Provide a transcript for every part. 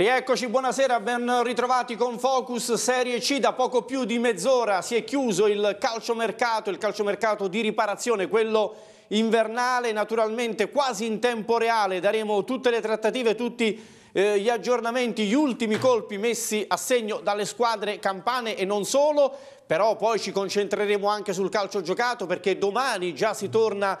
Rieccoci, buonasera, ben ritrovati con Focus Serie C. Da poco più di mezz'ora si è chiuso il calciomercato, il calciomercato di riparazione, quello invernale, naturalmente quasi in tempo reale. Daremo tutte le trattative, tutti eh, gli aggiornamenti, gli ultimi colpi messi a segno dalle squadre campane e non solo. Però poi ci concentreremo anche sul calcio giocato perché domani già si torna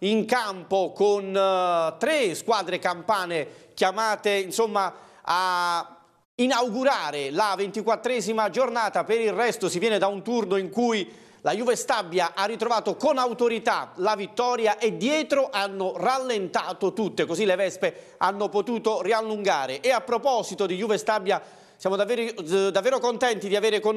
in campo con uh, tre squadre campane chiamate, insomma, a inaugurare la ventiquattresima giornata, per il resto si viene da un turno in cui la Juve Stabia ha ritrovato con autorità la vittoria e dietro hanno rallentato tutte, così le Vespe hanno potuto riallungare. E a proposito di Juve Stabia siamo davvero, eh, davvero, contenti di avere con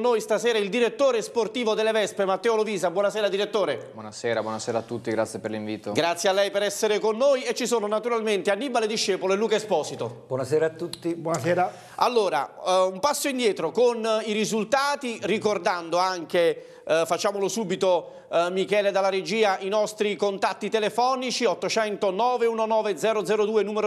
noi stasera il direttore sportivo delle Vespe, Matteo Lovisa. Buonasera direttore. Buonasera, buonasera a tutti, grazie per l'invito. Grazie a lei per essere con noi e ci sono naturalmente Annibale Discepolo e Luca Esposito. Buonasera a tutti. Buonasera. Allora, uh, un passo indietro con i risultati, ricordando anche eh, facciamolo subito eh, Michele dalla regia, i nostri contatti telefonici 800 919 002, numero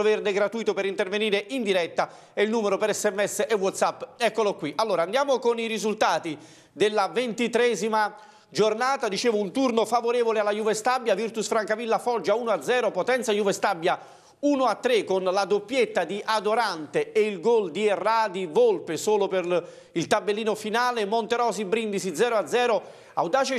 verde gratuito per intervenire in diretta e il numero per sms e whatsapp, eccolo qui. Allora andiamo con i risultati della ventitresima giornata, dicevo un turno favorevole alla Juve Stabia, Virtus Francavilla Foggia 1-0, Potenza Juve Stabia 1 a 3 con la doppietta di Adorante e il gol di Erradi Volpe solo per il tabellino finale, Monterosi Brindisi 0 a 0, Audace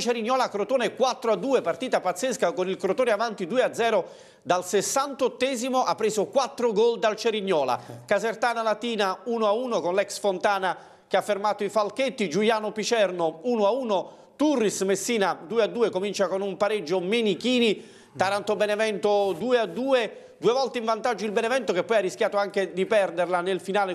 Cerignola Crotone 4 a 2, partita pazzesca con il Crotone avanti 2 a 0 dal 68esimo ha preso 4 gol dal Cerignola, Casertana Latina 1 a 1 con l'ex Fontana che ha fermato i Falchetti, Giuliano Picerno 1 a 1, Turris Messina 2 a 2 comincia con un pareggio Menichini, Taranto Benevento 2 a 2 due volte in vantaggio il Benevento che poi ha rischiato anche di perderla nel finale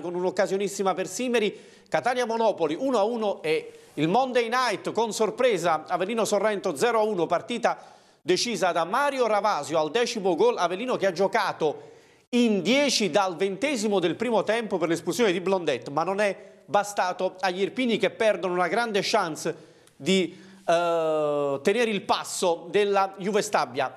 con un'occasionissima per Simeri, Catania Monopoli 1-1 e il Monday Night con sorpresa Avellino Sorrento 0-1, partita decisa da Mario Ravasio al decimo gol, Avellino che ha giocato in 10 dal ventesimo del primo tempo per l'espulsione di Blondet, ma non è bastato agli Irpini che perdono una grande chance di eh, tenere il passo della Juve Stabia.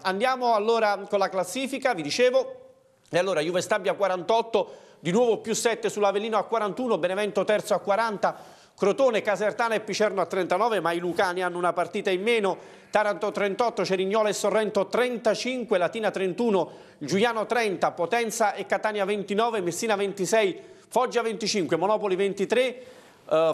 Andiamo allora con la classifica, vi dicevo, e allora Juve Stabia 48, di nuovo più 7 sull'Avellino a 41, Benevento terzo a 40, Crotone, Casertana e Picerno a 39, ma i Lucani hanno una partita in meno, Taranto 38, Cerignola e Sorrento 35, Latina 31, Giuliano 30, Potenza e Catania 29, Messina 26, Foggia 25, Monopoli 23, uh,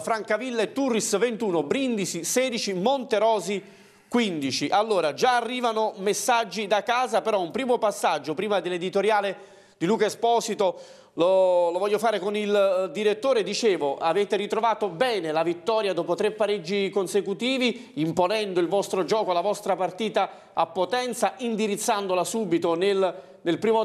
Francavilla e Turris 21, Brindisi 16, Monterosi 15. Allora, già arrivano messaggi da casa, però un primo passaggio prima dell'editoriale di Luca Esposito lo, lo, voglio fare con il uh, direttore, dicevo, avete ritrovato bene la vittoria dopo tre pareggi consecutivi, imponendo il vostro gioco, la vostra partita a potenza, indirizzandola subito nel, nel primo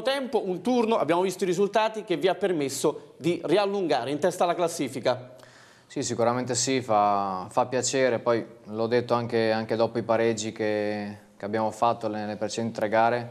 tempo, un turno, abbiamo visto i risultati, che vi ha permesso di riallungare in testa alla classifica. Sì, sicuramente sì, fa, fa piacere, poi l'ho detto anche, anche, dopo i pareggi che, che abbiamo fatto nelle precedenti tre gare,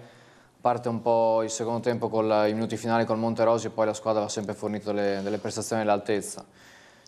parte un po' il secondo tempo con i minuti finali col Monterosi e poi la squadra ha sempre fornito le, delle prestazioni all'altezza.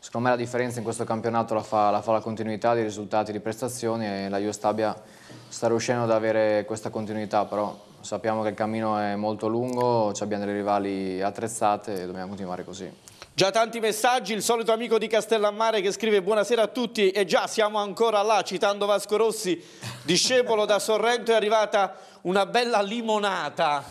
Secondo me la differenza in questo campionato la fa, la fa, la continuità di risultati di prestazioni e la Juve Stabia sta riuscendo ad avere questa continuità, però sappiamo che il cammino è molto lungo, abbiamo delle rivali attrezzate e dobbiamo continuare così. Già tanti messaggi, il solito amico di Castellammare che scrive buonasera a tutti e già siamo ancora là citando Vasco Rossi, discepolo da Sorrento è arrivata una bella limonata,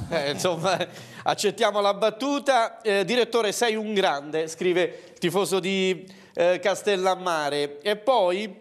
eh, insomma accettiamo la battuta, eh, direttore sei un grande, scrive il tifoso di eh, Castellammare. E poi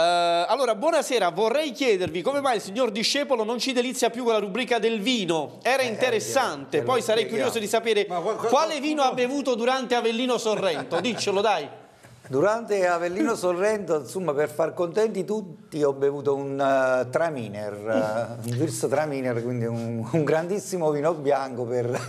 allora, buonasera, vorrei chiedervi come mai il signor Discepolo non ci delizia più con la rubrica del vino. Era eh, interessante, eh, poi sarei curioso di sapere quale vino ha bevuto durante Avellino Sorrento. Diccelo, dai. Durante Avellino Sorrento, insomma, per far contenti tutti, ho bevuto un uh, Traminer, uh, un Virso Traminer, quindi un, un, grandissimo vino bianco per,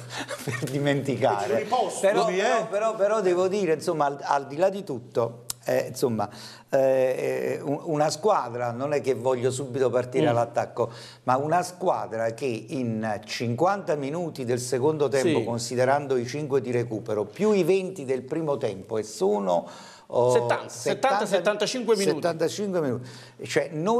per dimenticare. Però, però, però, però, devo dire, insomma, al, al di là di tutto, eh, insomma, eh, una squadra, non è che voglio subito partire mm. all'attacco, ma una squadra che in 50 minuti del secondo tempo, sì. considerando i 5 di recupero, più i 20 del primo tempo e sono 70-75 minuti. 75 minuti. Cioè non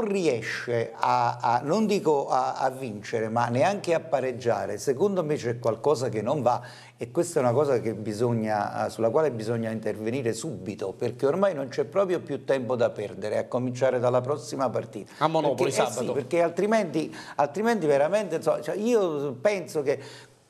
riesce a, a non dico a, a, vincere, ma neanche a pareggiare. Secondo me c'è qualcosa che non va e questa è una cosa bisogna, sulla quale bisogna intervenire subito, perché ormai non c'è proprio più tempo da perdere, a cominciare dalla prossima partita. A Monopoli perché, sabato. Eh sì, perché altrimenti, altrimenti veramente, cioè io penso che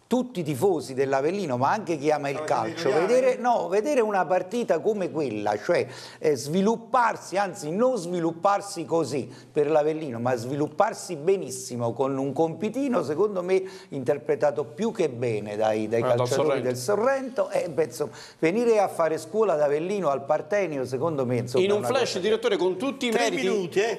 tutti i tifosi dell'Avellino, ma anche chi ama il calcio, vedere, no, vedere, una partita come quella, cioè eh, svilupparsi, anzi non svilupparsi così per l'Avellino, ma svilupparsi benissimo con un compitino, secondo me interpretato più che bene dai, dai calciatori Sorrento. del Sorrento, e penso, venire a fare scuola ad Avellino al Partenio, secondo me... Insomma, In un flash, direttore, con tutti i meriti, minuti, eh,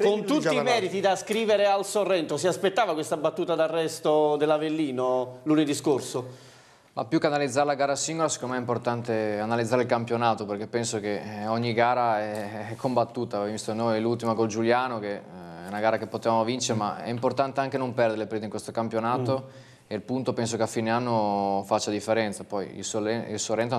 con tutti i meriti da scrivere al Sorrento, si aspettava questa battuta d'arresto dell'Avellino lunedì scorso? Scorso? Ma più che analizzare la gara singola, secondo me è importante analizzare il campionato, perché penso che eh, ogni gara è, combattuta. Abbiamo visto noi l'ultima col Giuliano, che eh, è una gara che potevamo vincere, ma è importante anche non perdere le partite in questo campionato. Mm. E il punto penso che a fine anno faccia differenza. Poi il, Sorrento è una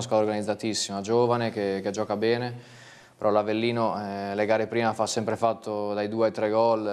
squadra organizzatissima, giovane, che, che gioca bene però l'Avellino eh, le gare prima ha sempre fatto dai 2 ai 3 gol, eh,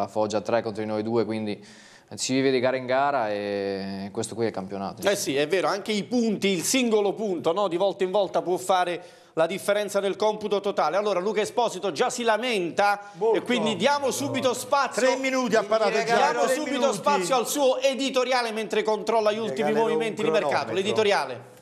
a Foggia 3 contro di noi 2, quindi si vive di gara in gara e questo qui è il campionato. Eh sì, è vero, anche i punti, il singolo punto, no? di volta in volta può fare la differenza nel computo totale. Allora Luca Esposito già si lamenta Molto. e quindi diamo subito spazio. Tre minuti a parlare Diamo subito minuti. spazio al suo editoriale mentre controlla gli ultimi movimenti di mercato. L'editoriale.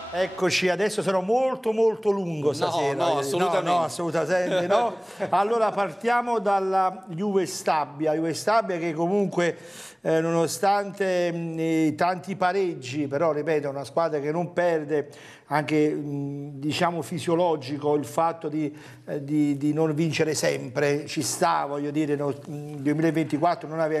Eccoci, adesso sarò molto molto lungo stasera. No, no, assolutamente. No, no, assolutamente no. Allora partiamo dalla Juve Stabia, Juve Stabia che comunque eh, nonostante mh, tanti pareggi, però ripeto, è una squadra che non perde, anche diciamo fisiologico il fatto di, eh, di, di, non vincere sempre, ci sta, voglio dire, nel 2024 non aveva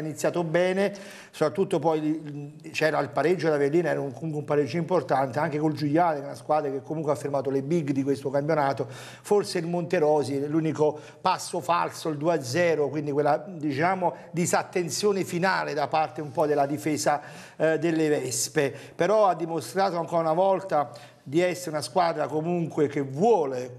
iniziato bene, soprattutto poi c'era il pareggio da Avellina, era un, comunque un pareggio importante, anche col Giuliani, una squadra che comunque ha fermato le big di questo campionato, forse il Monterosi, l'unico passo falso, il 2-0, quindi quella diciamo disattenzione finale da parte un po' della difesa eh, delle Vespe, però ha dimostrato ancora una volta di essere una squadra comunque che vuole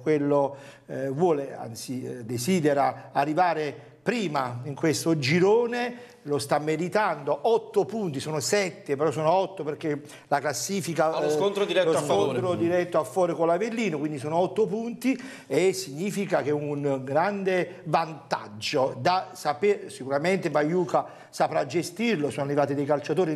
quello, eh, vuole, anzi eh, desidera arrivare prima in questo girone, lo sta meritando, 8 punti, sono 7, però sono 8 perché la classifica... Ha lo scontro diretto lo a favore. scontro diretto a favore con l'Avellino, quindi sono 8 punti e significa che è un grande vantaggio da sapere, sicuramente Baiuca saprà gestirlo, sono arrivati dei calciatori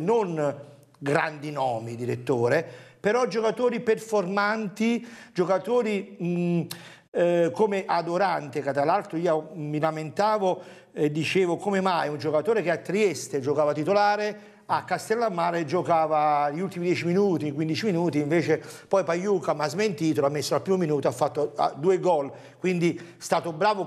non grandi nomi, direttore, però giocatori performanti, giocatori... Mh, eh, come Adorante, che tra l'altro io mi lamentavo e eh, dicevo come mai un giocatore che a Trieste giocava titolare a Castellammare giocava gli ultimi 10 minuti, 15 minuti, invece poi Paiuca mi ha smentito, l'ha messo al primo minuto, ha fatto due gol, quindi è stato bravo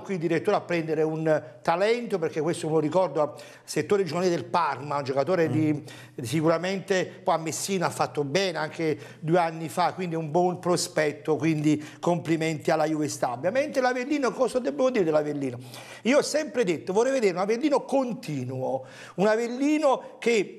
qui direttore a prendere un talento, perché questo me lo ricordo al settore giovanile del Parma, un giocatore mm. di, sicuramente, poi a Messina ha fatto bene anche due anni fa, quindi un buon prospetto, quindi complimenti alla Juve Stabia. Mentre l'Avellino, cosa devo dire dell'Avellino? Io ho sempre detto, vorrei vedere un Avellino continuo, un Avellino che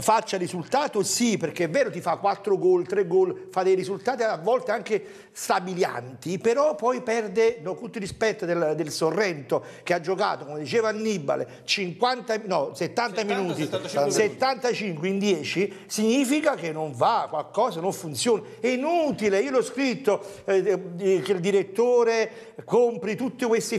faccia risultato sì perché è vero ti fa 4 gol 3 gol fa dei risultati a volte anche stabilianti però poi perde no, tutto il rispetto del, del, Sorrento che ha giocato come diceva Annibale 50, no, 70, 70 minuti 75, 75 in 10 significa che non va qualcosa non funziona. È inutile io l'ho scritto eh, eh, che il direttore compri tutte queste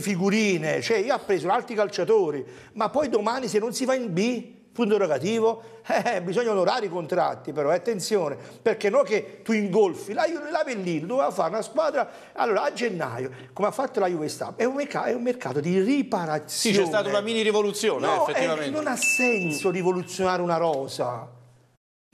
figurine cioè io ho preso altri calciatori ma poi domani se non si va in B punto erogativo, eh, bisogna onorare i contratti però, attenzione, perché non che tu ingolfi, la, l'Avellino doveva fare una squadra, allora a gennaio, come ha fatto la Juve Stab, è un, mercato, è un mercato di riparazione. Sì, c'è stata una mini rivoluzione, no, eh, effettivamente. non ha senso rivoluzionare una rosa,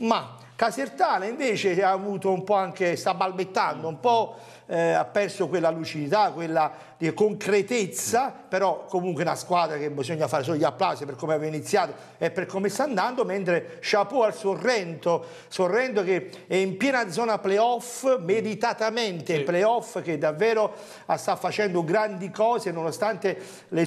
ma Casertana invece ha avuto un po' anche, sta balbettando un po' eh, ha perso quella lucidità, quella di concretezza, però comunque una squadra che bisogna fare solo gli applausi per come aveva iniziato e per come sta andando, mentre chapeau al Sorrento, Sorrento che è in piena zona playoff, meritatamente sì. playoff, che davvero sta facendo grandi cose nonostante le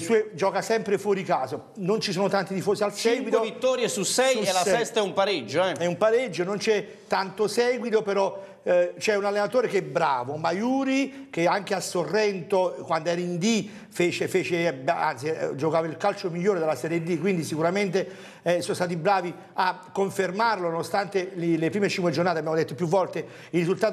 sue gioca sempre fuori casa. Non ci sono tanti tifosi al seguito. 5 vittorie su 6 e la sesta è un pareggio. Eh. È un pareggio, non c'è tanto seguito, però eh, c'è un allenatore che è bravo, Maiuri, che anche a Sorrento, quando era in D, fece, fece anzi, eh, giocava il calcio migliore della Serie D, quindi sicuramente eh, sono stati bravi a confermarlo, nonostante le, le prime cinque giornate, abbiamo detto più volte, i risultati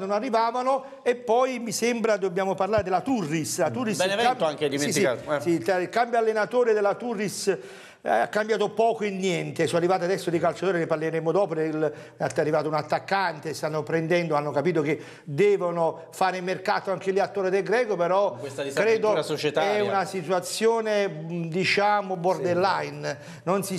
non arrivavano. E poi mi sembra dobbiamo parlare della Turris. La Turris Benevento cambio, anche dimenticato. Sì, sì, eh. il cambio allenatore della Turris ha cambiato poco e niente, sono arrivati adesso dei calciatori, ne parleremo dopo, è arrivato un attaccante, stanno prendendo, hanno capito che devono fare mercato anche lì a Torre del Greco, però credo societaria. è una situazione diciamo borderline, sì. non si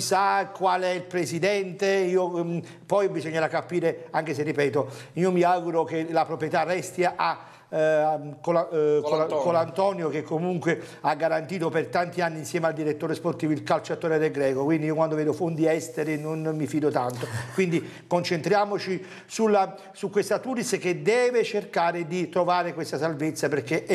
sa qual è il presidente, io, poi bisognerà capire, anche se ripeto, io mi auguro che la proprietà resti a eh, Colantonio che comunque ha garantito per tanti anni insieme al direttore sportivo il calciatore del Greco, quindi io quando vedo fondi esteri non mi fido tanto. Quindi concentriamoci sulla, su questa Turis che deve cercare di trovare questa salvezza perché è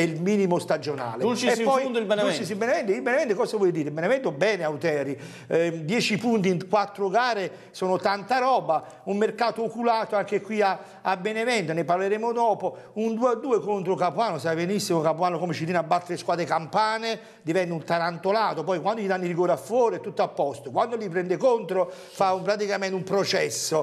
il minimo stagionale. Dulcis e poi, il Benevento. Dulcis Benevento. Il Benevento cosa vuoi dire? Il Benevento bene Auteri, 10 eh, punti in 4 gare sono tanta roba, un mercato oculato anche qui a, a Benevento, ne parleremo dopo, un 2-2 contro Capuano, sai benissimo Capuano come ci tiene a battere le squadre campane, diventa un tarantolato, poi quando gli danno il rigore a fuori è tutto a posto, quando li prende contro fa un, praticamente un processo,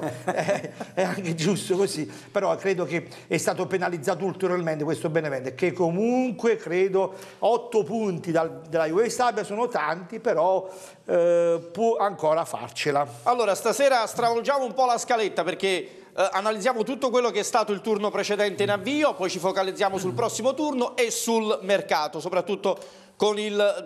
è, è, anche giusto così, però credo che è stato penalizzato ulteriormente questo Benevento, che comunque credo 8 punti dal, dalla Juve Stabia sono tanti, però eh, può ancora farcela. Allora, stasera stravolgiamo un po' la scaletta perché eh, analizziamo tutto quello che è stato il turno precedente in avvio, poi ci focalizziamo sul prossimo turno e sul mercato, soprattutto con il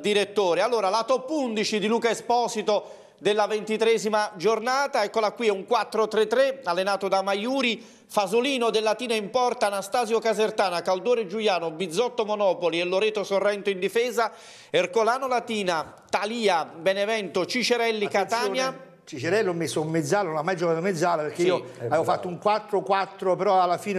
direttore. Allora, la top 11 di Luca Esposito della ventitresima giornata, eccola qui, è un 4-3-3 allenato da Maiuri, Fasolino del Latina in porta, Anastasio Casertana, Caldore Giuliano, Bizzotto Monopoli e Loreto Sorrento in difesa, Ercolano Latina, Talia, Benevento, Cicerelli, Attenzione. Catania Cicerello ho messo un mezzala, non ha mai giocato mezzala perché sì, io avevo fatto un 4-4 però alla fine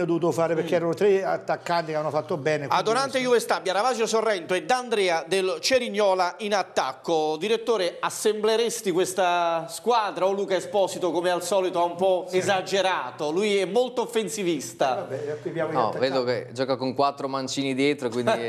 ho dovuto fare perché mm. erano tre attaccanti che hanno fatto bene. Adorante Juve Stabia, Ravasio Sorrento e D'Andrea del Cerignola in attacco. Direttore, assembleresti questa squadra o Luca Esposito come al solito ha un po' sì. esagerato? Lui è molto offensivista. Eh, vabbè, no, vedo che gioca con quattro mancini dietro quindi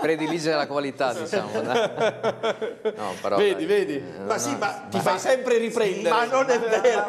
predilige la qualità diciamo. No, però, vedi, dai. vedi. Eh, ma sì, ma ti fai sempre riprendere. Ma non è vero.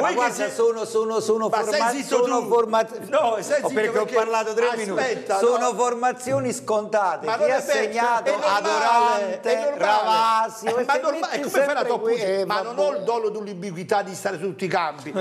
Ma guarda, sei... sono, sono, sono, forma... sono formazioni. No, sei oh, perché, perché ho parlato tre aspetta, minuti. No. Sono formazioni scontate. Ma Ti ha segnato Adorante, Ravasio. Eh, ma, norma... come fai la top eh, Ma non ho il dolo dell'ubiquità di stare su tutti i campi.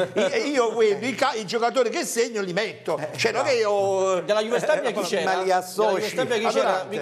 io quelli, i, giocatori che segno li metto. Eh, cioè, non è io. Della Juve Stabia chi c'era? Ma li associ.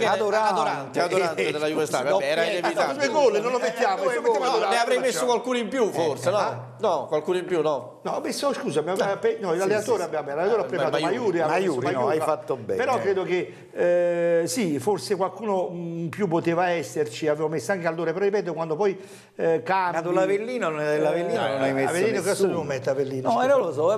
Adorante. Adorante della Juve Stabia. Era inevitabile. Non lo mettiamo. Ne avrei messo qualcuno in più forse, no? No, qualcuno in più no. No, ho messo, scusa, abbiamo, eh, no, l'allenatore sì, abbiamo, l'allenatore ha premiato Maiuri, Maiuri, no, hai fatto bene. Però credo che eh, sì, forse qualcuno in più poteva esserci, avevo messo anche Caldore, però ripeto, quando poi eh, cambi... Nato l'Avellino, l'Avellino eh, non hai messo Avellino, nessuno. cosa devo mettere Avellino? No, non lo so,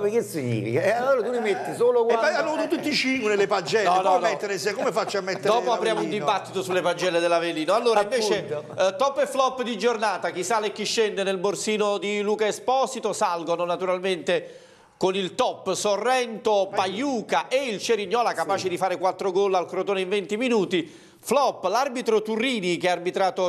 perché significa? E allora tu li metti solo quando... E poi hanno tutti i cinque nelle pagelle, no, no, no. Mettere, se, come faccio a mettere Dopo apriamo un dibattito sulle pagelle dell'Avellino. Allora invece eh, top e flop di giornata, chi sale e chi scende nel borsino di Luca Esposito, salgono naturalmente con il top Sorrento, Paiuca e il Cerignola capace sì. di fare 4 gol al Crotone in 20 minuti Flop, l'arbitro Turrini che ha arbitrato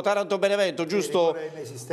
Taranto-Benevento, giusto?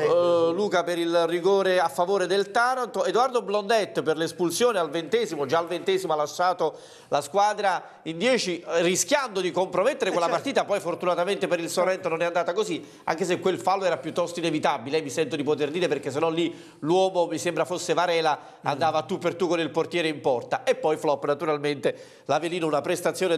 uh, Luca per il rigore a favore del Taranto, Edoardo Blondet per l'espulsione al ventesimo, già al ventesimo ha lasciato la squadra in 10 rischiando di compromettere quella certo. partita, poi fortunatamente per il Sorrento non è andata così, anche se quel fallo era piuttosto inevitabile, mi sento di poter dire perché se no lì l'uomo mi sembra fosse Varela, andava tu per tu con il portiere in porta. E poi Flop naturalmente l'Avelino una prestazione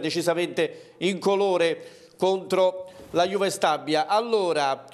decisamente incolore contro la Juve Stabia. Allora,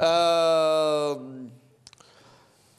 ehm,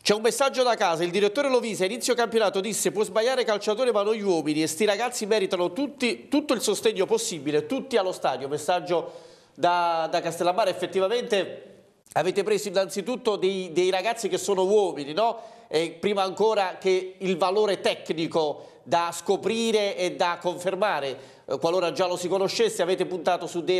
C'è un messaggio da casa, il direttore Lovisa a inizio campionato disse può sbagliare calciatore ma noi uomini e sti ragazzi meritano tutti, tutto il sostegno possibile, tutti allo stadio, messaggio da, da Castellammare, effettivamente avete preso innanzitutto dei, dei ragazzi che sono uomini, no? E prima ancora che il valore tecnico da scoprire e da confermare, qualora già lo si conoscesse, avete puntato su dei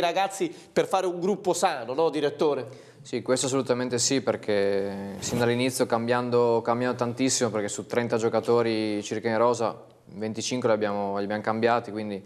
ragazzi per fare un gruppo sano, no direttore? Sì, questo assolutamente sì, perché sin dall'inizio cambiando, cambiando, tantissimo, perché su 30 giocatori circa in rosa, 25 li abbiamo, li abbiamo cambiati, quindi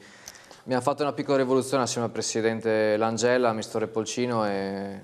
abbiamo fatto una piccola rivoluzione assieme al presidente Langella, al mistore Polcino e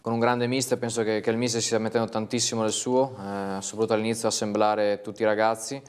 con un grande mister, penso che, che il mister si stia mettendo tantissimo del suo, eh, soprattutto all'inizio assemblare tutti i ragazzi.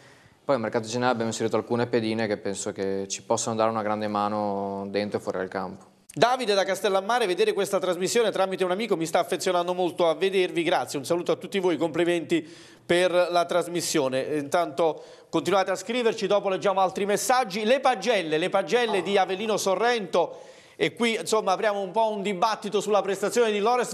Poi al mercato generale abbiamo inserito alcune pedine che penso che ci possano dare una grande mano dentro e fuori dal campo. Davide da Castellammare, vedere questa trasmissione tramite un amico mi sta affezionando molto a vedervi, grazie, un saluto a tutti voi, complimenti per la trasmissione. Intanto continuate a scriverci, dopo leggiamo altri messaggi. Le pagelle, le pagelle di Avellino Sorrento e qui insomma apriamo un po' un dibattito sulla prestazione di Lores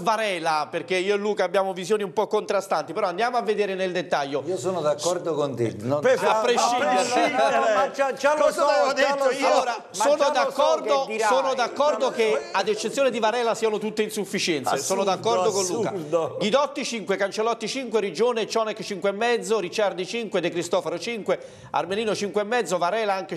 Varela perché io e Luca abbiamo visioni un po' contrastanti però andiamo a vedere nel dettaglio. Io sono d'accordo con te non... per, a prescindere. Ma già, già lo so, già detto lo so. allora sono d'accordo so sono d'accordo che ad eccezione di Varela siano tutte insufficienze. Assurdo, sono d'accordo con Luca. Ghidotti 5 Cancellotti 5 Rigione Cionec 5,5 Ricciardi 5 De Cristoforo 5 Armelino 5,5 Varela anche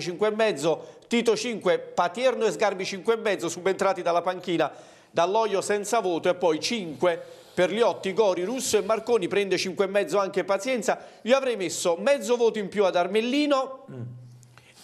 5,5 Tito 5 Patierno e Sgarbi 5,5 mezzo subentrati dalla panchina dall'Oio senza voto e poi 5 per Liotti, Gori, Russo e Marconi prende 5,5 anche Pazienza. Io avrei messo mezzo voto in più ad Armellino mm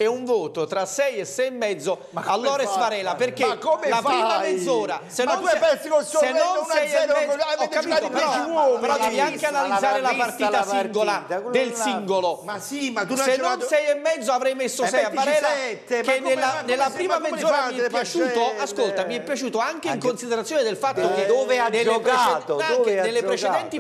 e un voto tra 6 e 6 e mezzo a Lores Varela perché la fai? prima mezz'ora se ma non, se, se non 6 e mezzo ho capito però, però devi anche analizzare la partita, la partita singola del singolo. Ma sì ma tu se non 6 e mezzo avrei messo 6 a Varela che nella prima mezz'ora mi è piaciuto ascolta mi è piaciuto anche in considerazione del fatto che dove ha giocato? nelle precedenti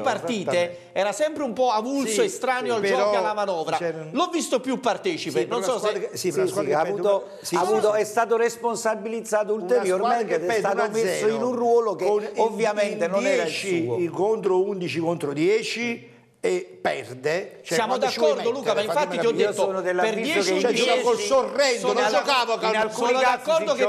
partite era sempre un po' avulso e strano al gioco alla manovra l'ho visto più partecipe non so se sì, sì, sì, ha avuto, sì, ha avuto, è stato responsabilizzato ulteriormente ed è stato messo in un ruolo che ovviamente non era il suo. contro 11 contro 10 e perde. Cioè, Siamo d'accordo Luca, ma infatti ti ho detto per 10 cioè, undicesimi col sorrento, non giocavo calcio. Sono d'accordo che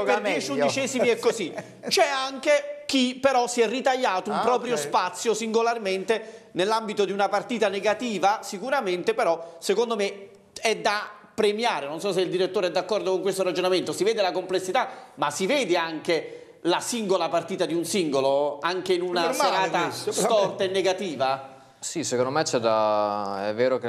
per 10 undicesimi è così. C'è anche chi però si è ritagliato un ah, proprio okay. spazio singolarmente nell'ambito di una partita negativa, sicuramente però secondo me è da premiare, non so se il direttore è d'accordo con questo ragionamento, si vede la complessità, ma si vede anche la singola partita di un singolo, anche in una serata questo, storta e negativa? Sì, secondo me c'è da... è vero che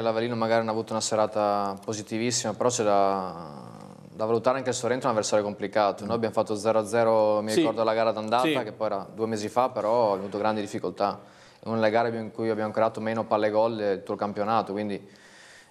l'Avellino magari non ha avuto una serata positivissima, però c'è da da valutare anche il Sorrento un avversario complicato. Noi abbiamo fatto 0-0, mi sì. ricordo la gara d'andata, sì. che poi era due mesi fa, però ha avuto grandi difficoltà. È una delle gare in cui abbiamo creato meno palle gol del tutto il campionato, quindi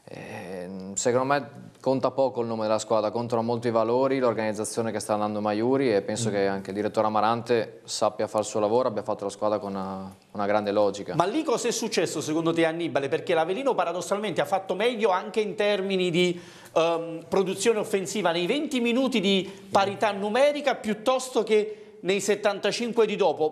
eh, secondo me conta poco il nome della squadra, contano molto i valori, l'organizzazione che sta andando Maiuri e penso mm. che anche il direttore Amarante sappia fare il suo lavoro, abbia fatto la squadra con una, una grande logica. Ma lì cosa è successo secondo te Annibale? Perché l'Avelino paradossalmente ha fatto meglio anche in termini di um, produzione offensiva nei 20 minuti di parità numerica piuttosto che nei 75 di dopo.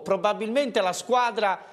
Probabilmente la squadra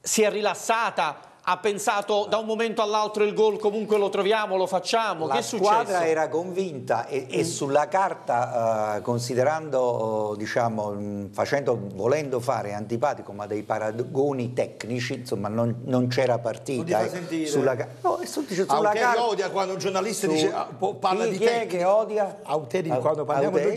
si è rilassata, ha pensato da un momento all'altro il gol comunque lo troviamo, lo facciamo? La che è successo? La squadra era convinta e, e mm. sulla carta, uh, considerando, diciamo, mm, facendo, volendo fare antipatico ma dei paragoni tecnici, insomma non, non c'era partita. Non ti eh, sulla, no, su, dice, sulla carta, odia quando un giornalista su, dice, ah, parla di chi è che odia? Auteri, quando parliamo Auteri, di un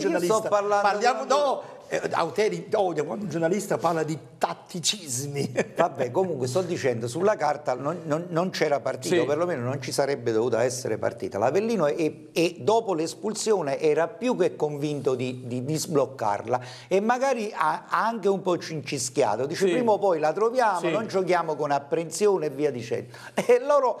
giornalista. Sto parlando parliamo, no, eh, Auteri odia quando un giornalista parla di tatticismi. Vabbè, comunque sto dicendo, sulla carta non, non, non c'era partita, sì. perlomeno non ci sarebbe dovuta essere partita. L'Avellino e, e dopo l'espulsione era più che convinto di, di, di sbloccarla e magari ha, ha, anche un po' cincischiato, dice sì. prima o poi la troviamo, sì. non giochiamo con apprensione e via dicendo. E loro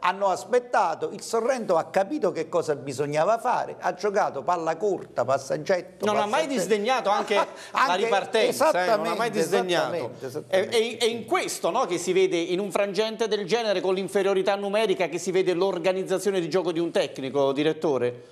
hanno aspettato, il Sorrento ha capito che cosa bisognava fare, ha giocato palla corta, passaggetto. Non passaggetto. ha mai disdegnato anche la ripartenza, eh, non ha mai disdegnato. È, è, è, in questo no, che si vede in un frangente del genere con l'inferiorità numerica che si vede l'organizzazione di gioco di un tecnico, direttore?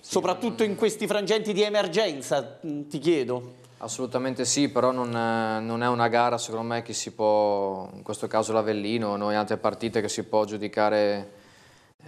Sì. Soprattutto in questi frangenti di emergenza, ti chiedo. Assolutamente sì, però non è, non è, una gara secondo me che si può, in questo caso l'Avellino, noi altre partite che si può giudicare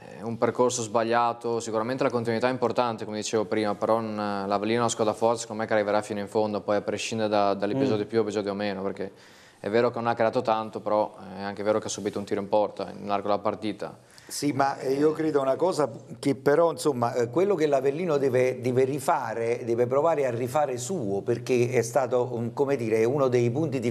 eh, un percorso sbagliato, sicuramente la continuità è importante come dicevo prima, però l'Avellino è una squadra forte secondo me che arriverà fino in fondo, poi a prescindere da, dall'episodio mm. più o episodio meno, perché è vero che non ha creato tanto, però è anche vero che ha subito un tiro in porta in largo della partita. Sì, ma eh, io credo una cosa che però, insomma, eh, quello che l'Avellino deve, deve, rifare, deve provare a rifare suo, perché è stato, come dire, uno dei punti di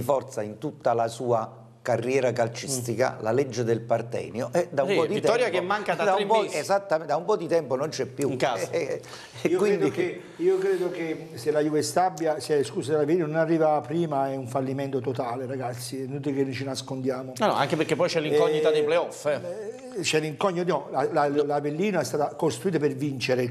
forza in tutta la sua carriera calcistica, mm. la legge del Partenio, e da un sì, po' di vittoria tempo, che manca da, da tre mesi. Esattamente, da un po' di tempo non c'è più. In casa. E, e io, quindi... credo che, io, credo che, se la Juve Stabia, se, scusa, la non arriva prima è un fallimento totale, ragazzi, è inutile che ci nascondiamo. No, no, anche perché poi c'è l'incognita eh, dei playoff. Eh. eh c'è l'incognita, no, la, la, l'Avellino è stata costruita per vincere il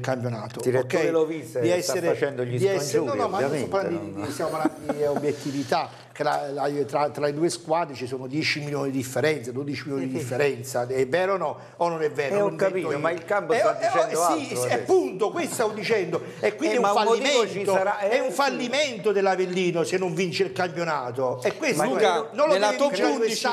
campionato. Direttore okay? Lovise di essere, sta facendo gli scongiuri, no, no, ma non stiamo parlando di, stiamo parlando di obiettività tra, tra, tra, le due squadre ci sono 10 milioni di differenza, 12 milioni di differenza, è vero o no? O non è vero? Eh, ho capito, ma il campo sta eh, dicendo eh, sì, altro. appunto, questo stavo dicendo, e quindi eh, è un fallimento, sarà, eh, è un fallimento dell'Avellino se non vince il campionato. E questo Luca, non lo nella top 11,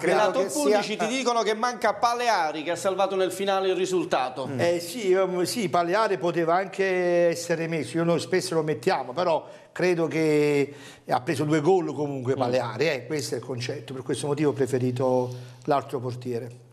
nella top 11 sia... ti dicono che manca Paleari che ha salvato nel finale il risultato. Mm. Eh, sì, um, sì, Paleari poteva anche essere messo, noi spesso lo mettiamo, però credo che ha preso due gol comunque mm. Paleari, eh, questo è il concetto, per questo motivo ho preferito l'altro portiere.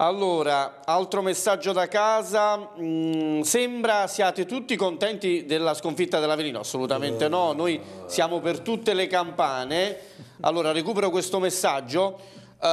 Allora, altro messaggio da casa, mm, sembra siate tutti contenti della sconfitta dell'Avelino, assolutamente no, noi siamo per tutte le campane. Allora, recupero questo messaggio, uh,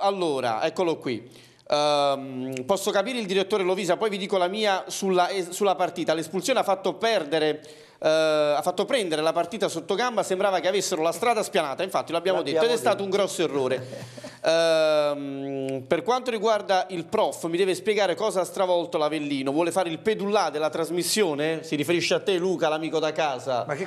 allora, eccolo qui. Uh, posso capire il direttore Lovisa, poi vi dico la mia sulla, sulla partita. L'espulsione ha fatto perdere eh, ha fatto prendere la partita sotto gamba, sembrava che avessero la strada spianata, infatti l'abbiamo detto, ed è stato un grosso errore. Uh, per quanto riguarda il prof, mi deve spiegare cosa ha stravolto l'Avellino. Vuole fare il pedullà della trasmissione? Si riferisce a te, Luca, l'amico da casa. Ma che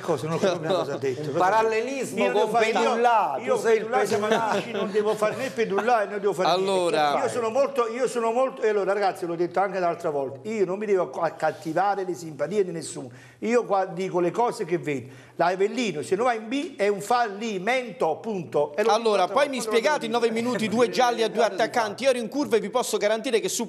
cosa? Non ho capito cosa ha detto. Un parallelismo io con pedullà. Io, io sei pedullà, il pedullà. non devo fare né pedullà non devo fare allora, niente. Io sono molto, io sono molto, e allora ragazzi, l'ho detto anche l'altra volta, io non mi devo accattivare le simpatie di nessuno. Io qua dico le cose che vedo. L'Avellino, se non va in B, è un fallimento, punto. Allora, poi mi spiegate in nove minuti due gialli a due attaccanti. Io ero in curva e vi posso garantire che su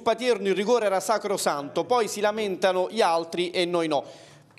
Patierno il rigore era sacrosanto. Poi si lamentano gli altri e noi no.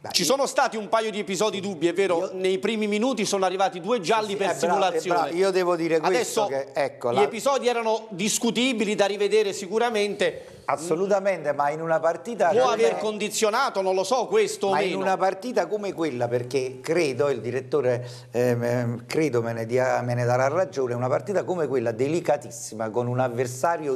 Beh, Ci sono stati un paio di episodi dubbi, è vero, io... nei primi minuti sono arrivati due gialli sì, per simulazione. Bravo, io devo dire questo Adesso che, ecco, gli la... episodi erano discutibili da rivedere sicuramente Assolutamente, ma in una partita... Può aver è... condizionato, non lo so, questo ma in una partita come quella, perché credo, il direttore eh, credo me ne, dia, me ne, darà ragione, una partita come quella delicatissima, con un avversario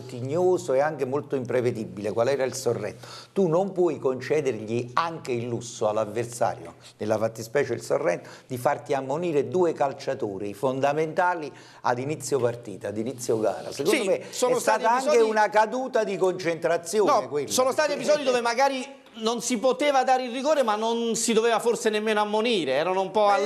tignoso e anche molto imprevedibile, qual era il Sorrento. Tu non puoi concedergli anche il lusso all'avversario, nella fattispecie il Sorrento, di farti ammonire due calciatori fondamentali ad inizio partita, ad inizio gara. Secondo sì, me è stata episodi... anche una caduta di concentrazione concentrazione. No, sono stati episodi dove magari non si poteva dare il rigore ma non si doveva forse nemmeno ammonire, erano un po' Beh, al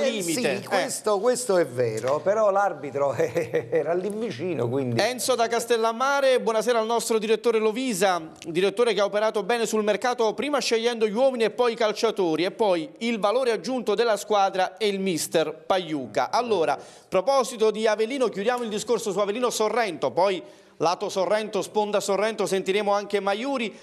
limite. Sì, questo, eh. questo, è vero, però l'arbitro era lì vicino. Quindi. Enzo da Castellammare, buonasera al nostro direttore Lovisa, direttore che ha operato bene sul mercato prima scegliendo gli uomini e poi i calciatori e poi il valore aggiunto della squadra e il mister Pagliuca. Allora, a proposito di Avellino, chiudiamo il discorso su Avellino Sorrento, poi lato Sorrento, sponda Sorrento, sentiremo anche Maiuri,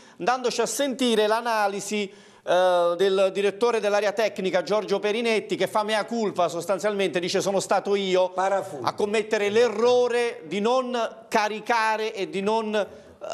andandoci a sentire l'analisi eh, del direttore dell'area tecnica Giorgio Perinetti che fa mea culpa sostanzialmente, dice sono stato io Parafuto. a commettere l'errore di non caricare e di non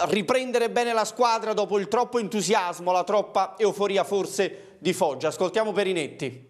riprendere bene la squadra dopo il troppo entusiasmo, la troppa euforia forse di Foggia. Ascoltiamo Perinetti.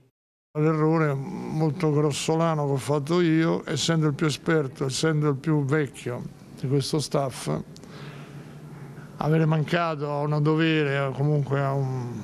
L'errore molto grossolano che ho fatto io, essendo il più esperto, essendo il più vecchio, di questo staff, avere mancato a un dovere o comunque a, un,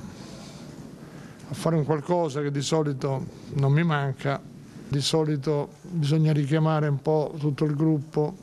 a fare un qualcosa che di solito non mi manca, di solito bisogna richiamare un po' tutto il gruppo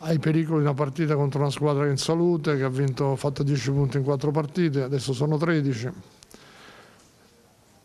ai pericoli di una partita contro una squadra che è in salute, che ha vinto, fatto 10 punti in 4 partite, adesso sono 13,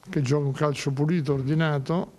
che gioca un calcio pulito, ordinato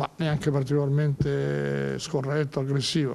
ma neanche particolarmente scorretto, aggressivo,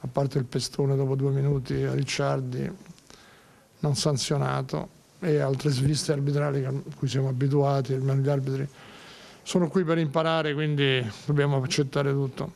a parte il pestone dopo due minuti a Ricciardi, non sanzionato. e altre sviste arbitrali a cui siamo abituati, gli arbitri sono qui per imparare, quindi dobbiamo accettare tutto.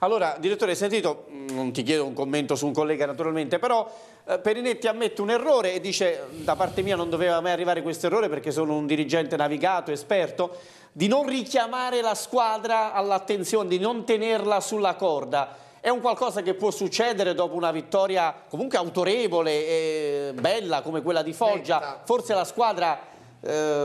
Allora, direttore, hai sentito, non ti chiedo un commento su un collega naturalmente, però eh, Perinetti ammette un errore e dice da parte mia non doveva mai arrivare questo errore perché sono un dirigente navigato, esperto, di non richiamare la squadra all'attenzione, di non tenerla sulla corda. È un qualcosa che può succedere dopo una vittoria comunque autorevole e bella come quella di Foggia. Forse la squadra eh,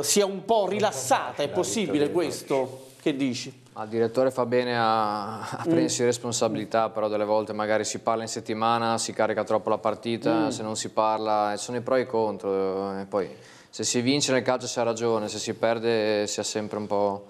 sia un po' rilassata, è possibile questo? Che dici? Il direttore fa bene a, a mm. prendersi mm. responsabilità, però delle volte magari si parla in settimana, si carica troppo la partita, mm. se non si parla, sono i pro e i contro. E poi se si vince nel calcio si ha ragione, se si perde si ha sempre un po'...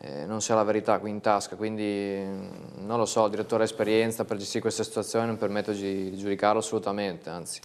Eh, non si ha la verità qui in tasca, quindi non lo so, il direttore ha esperienza per gestire queste situazioni, non permetto di, di giudicarlo assolutamente, anzi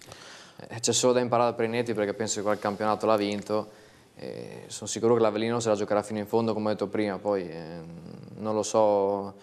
eh, c'è solo da imparare da Prenetti perché penso che quel campionato l'ha vinto e sono sicuro che l'Avellino se la giocherà fino in fondo come ho detto prima, poi eh, non lo so,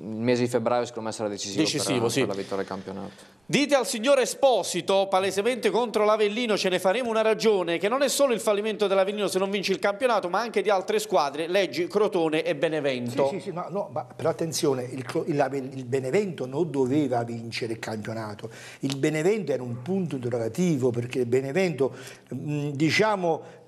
il mese di febbraio secondo me sarà decisivo, decisivo per, sì. per la vittoria del campionato. Dite al signor Esposito, palesemente contro l'Avellino, ce ne faremo una ragione, che non è solo il fallimento dell'Avellino se non vince il campionato, ma anche di altre squadre, leggi Crotone e Benevento. Sì, sì, sì no, no, ma però attenzione, il, il, il, Benevento non doveva vincere il campionato, il Benevento era un punto interrogativo, perché il Benevento, mh, diciamo,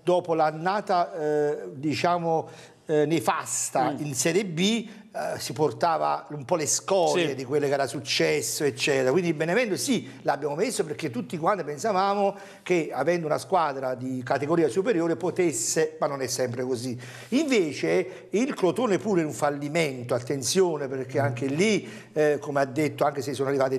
dopo l'annata, eh, diciamo, eh, nefasta mm. in Serie B eh, si portava un po' le scorie sì. di quello che era successo, eccetera. Quindi Benevento sì, l'abbiamo messo perché tutti quanti pensavamo che avendo una squadra di categoria superiore potesse, ma non è sempre così. Invece il Crotone pure è un fallimento, attenzione perché anche lì, eh, come ha detto, anche se sono arrivati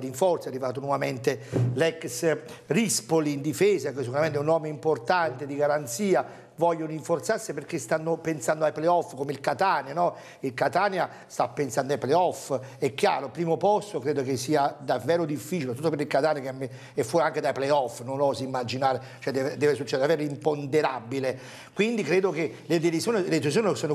rinforzi, è arrivato nuovamente l'ex Rispoli in difesa, che sicuramente è un nome importante di garanzia vogliono rinforzarsi perché stanno pensando ai playoff come il Catania, no? il Catania sta pensando ai playoff, è chiaro, primo posto credo che sia davvero difficile, soprattutto per il Catania che è fuori anche dai playoff, non oso immaginare, cioè deve, deve succedere davvero imponderabile, quindi credo che le decisioni, le decisioni sono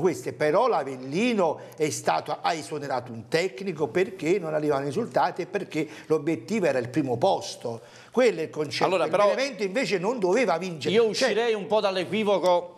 queste, però l'Avellino è stato, ha esonerato un tecnico perché non arrivavano i risultati e perché l'obiettivo era il primo posto. Quello è il concetto. Allora, il però, Benevento invece non doveva vincere. Io cioè uscirei cioè, un po' dall'equivoco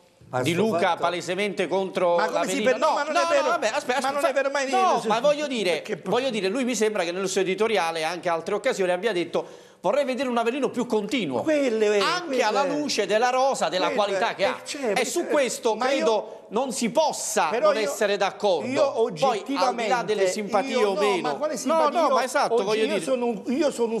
di Luca fatto... palesemente contro ma come si per... no, no, ma non no, è vero. no, vabbè, aspetta, ma non è vero mai no, ma voglio dire, voglio dire lui mi sembra che nel suo editoriale e anche altre occasioni abbia detto vorrei vedere un Avellino più continuo quelle, anche quelle, alla luce della rosa della quelle, qualità che ha. certo, e su questo credo io non si possa non io, essere d'accordo. Io oggettivamente... Poi, al di là delle simpatie io, o meno... Ma quale simpatia? No, no, ma esatto, voglio io dire... Sono un, io sono un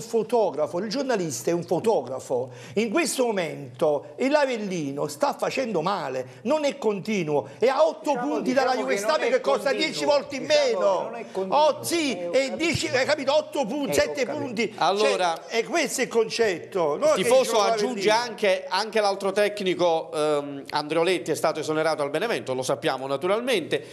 fotografo, il giornalista è un fotografo. In questo momento il Lavellino sta facendo male, non è continuo, è a 8 diciamo, punti diciamo dalla Juve Stabia che, che costa 10 volte in diciamo meno. Oh, sì, e 10, hai capito, 8 punti, 7 punti. Allora... Cioè, e questo è il concetto. Il tifoso aggiunge anche, anche l'altro tecnico ehm, Andreoletti è stato esonerato al Benevento momento, lo sappiamo naturalmente.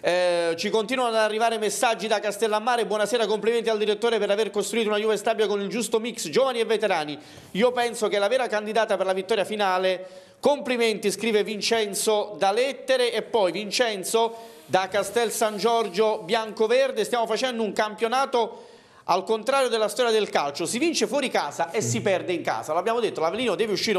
Eh, ci continuano ad arrivare messaggi da Castellammare, buonasera, complimenti al direttore per aver costruito una Juve stabile con il giusto mix, giovani e veterani. Io penso che la vera candidata per la vittoria finale, complimenti, scrive Vincenzo da Lettere e poi Vincenzo da Castel San Giorgio Biancoverde, stiamo facendo un campionato al contrario della storia del calcio, si vince fuori casa e si perde in casa. L'abbiamo detto, l'Avellino deve uscire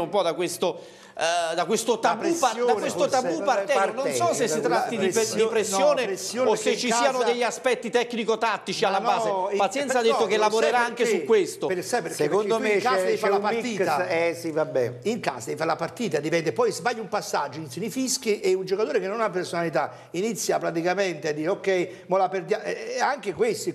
un po' da questo, eh, da questo tabù, da questo tabù parterre. Non so se si tratti di, di pressione, no, pressione, o se ci casa... siano degli aspetti tecnico-tattici alla no, base. Pazienza ha detto no, che lavorerà anche su questo. Per, perché, Secondo perché me in casa devi fare la partita. Eh sì, vabbè. In casa devi fare la partita, dipende. Poi sbagli un passaggio, iniziano i fischi e un giocatore che non ha personalità inizia praticamente a dire ok, mo la perdiamo. È anche questo il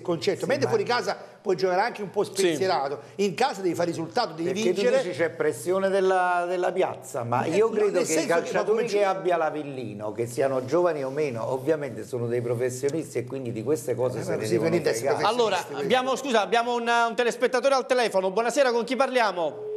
concetto. Mentre fuori casa puoi giocare anche un po' spensierato. Sì. In casa devi fare risultato, devi Perché vincere. Perché c'è pressione della, della, piazza, ma eh, io credo no, che i calciatori che, che abbia l'Avellino, che siano giovani o meno, ovviamente sono dei professionisti e quindi di queste cose eh, se ne devono fregare. Allora, abbiamo, scusa, abbiamo un, un telespettatore al telefono. Buonasera, con chi parliamo?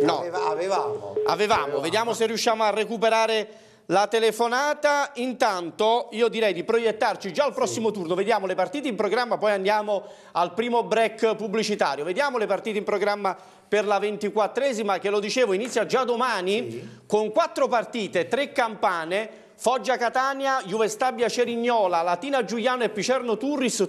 No. Aveva, avevamo. Avevamo, vediamo se riusciamo a recuperare la telefonata. Intanto io direi di proiettarci già al prossimo sì. turno, vediamo le partite in programma, poi andiamo al primo break pubblicitario. Vediamo le partite in programma per la 24esima che lo dicevo inizia già domani sì. con quattro partite, tre campane, Foggia Catania, Juve Stabia Cerignola, Latina Giuliano e Picerno Turris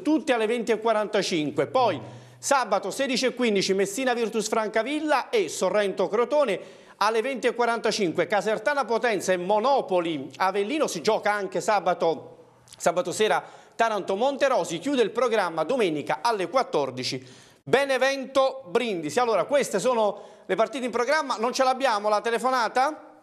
tutte alle 20.45. Poi Sabato 16.15 Messina Virtus Francavilla e Sorrento Crotone alle 20.45 Casertana Potenza e Monopoli Avellino si gioca anche sabato, sabato sera Taranto Monterosi chiude il programma domenica alle 14 Benevento Brindisi. Allora queste sono le partite in programma. Non ce l'abbiamo la telefonata?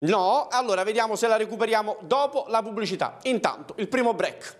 No, allora vediamo se la recuperiamo dopo la pubblicità. Intanto il primo break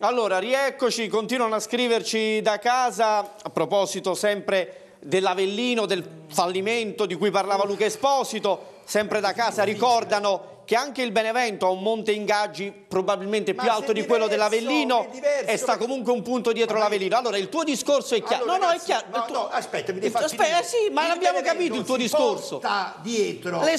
Allora, rieccoci, continuano a scriverci da casa, a proposito sempre dell'Avellino, del fallimento di cui parlava Luca Esposito, sempre da casa ricordano che anche il Benevento ha un monte ingaggi probabilmente più alto di quello dell'Avellino e sta comunque un punto dietro l'Avellino. Allora il tuo discorso è chiaro. Allora, no, no, ragazzi, è chiaro. no, tuo... no, aspetta, mi devi far Aspetta, finire. eh sì, ma l'abbiamo capito il tuo discorso. porta dietro Le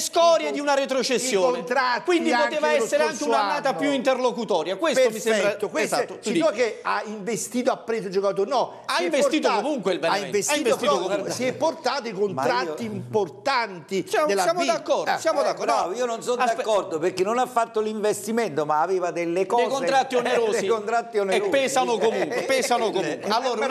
scorie di una retrocessione. Quindi poteva essere anche un'annata più interlocutoria. Questo mi sembra Perfetto, questo è- esatto, tu significa dici. che ha investito, ha preso il giocatore, no. Ha è investito comunque il Ha Benevento, investito, ha investito proprio, comunque. si è portato i contratti io- importanti Siamo- della siamo d'accordo, Eh, siamo Eh, d'accordo. bravo, No, io non sono aspe- d'accordo perché non ha fatto l'investimento ma aveva delle cose dei contratti onerosi, dei contratti onerosi. e pesano comunque, pesano comunque. Allora, un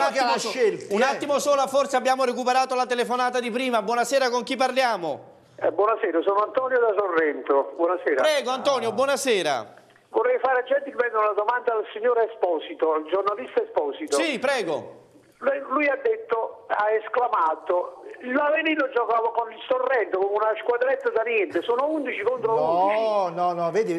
attimo, so- scelti, un eh. attimo solo, forse abbiamo recuperato la telefonata di prima. Buonasera, con chi parliamo? Eh, buonasera, sono Antonio da Sorrento. Buonasera. Prego Antonio, buonasera. Vorrei fare gentilmente una domanda al signor Esposito, al giornalista Esposito. Sì, prego. Lui, lui ha detto, ha esclamato, l'Avelino giocava con il Sorrento, con una squadretta da niente, sono 11 contro 11. No, no, no, vedi,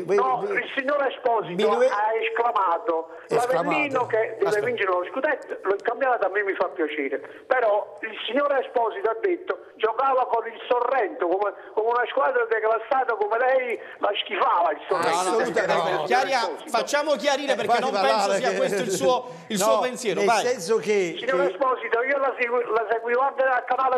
vedi- No, vedi- il signor Esposito Bilue- ha esclamato l'Avellino Esclamato. che deve Aspetta. vincere lo scudetto, l'ho cambiato a me mi fa piacere, però il signor Esposito ha detto giocava con il Sorrento come, come una squadra declassata come lei la schifava il Sorrento. No, no, Assolutamente aspetta, no. Chiaria- facciamo chiarire Eh, perché non penso sia che- questo il suo, il No, suo pensiero. Nel Vai. senso che... Signor che- Esposito, io la, segui- la seguivo anche dal canale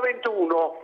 21.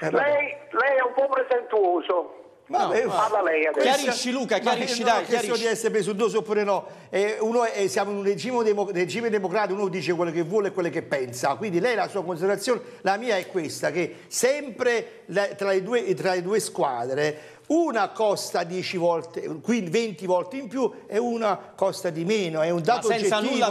Eh, lei, lei è un po' presentuoso. Vabbè, Parla lei adesso. Chiarisci, Luca, chiarisci, Ma dai, non è questione chiarisci. di essere presuntuoso oppure no. Eh, uno è- siamo in un regime, demo- regime democratico, uno dice quello che vuole e quello che pensa. Quindi lei la sua considerazione, la mia è questa, che sempre la- tra, le due, tra le due squadre una costa 10 volte, quindi 20 volte in più e una costa di meno. È un dato senza oggettivo. nulla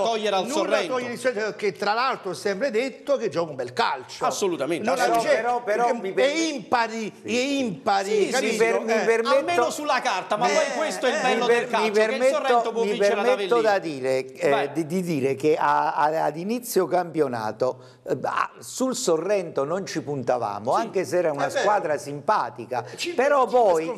togliere al Nulla Sorrento. togliere al Sorrento, che tra l'altro ho sempre detto che gioca un bel calcio. Assolutamente, Non Però- però perché mi è impari, è impari, Sì, sì, per- mi Eh. permetto- Almeno sulla carta, ma Eh, poi questo è il eh, bello mi per- del calcio, mi che il Sorrento può mi permetto da dire, eh, di, di dire che a- a- ad inizio campionato eh, sul Sorrento non ci puntavamo, anche se era una è vero. squadra simpatica, Cinque- però cinque poi,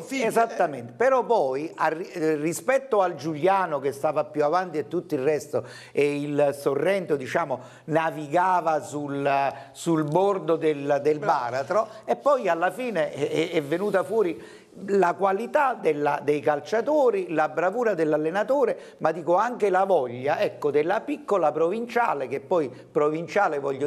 sconfitte, esattamente, però poi eh, rispetto al Giuliano che stava più avanti e tutto il resto e il Sorrento diciamo navigava sul, sul bordo del, del baratro e poi alla fine è- è venuta fuori la qualità della- dei calciatori, la bravura dell'allenatore, ma dico anche la voglia ecco, della piccola provinciale, che poi provinciale voglio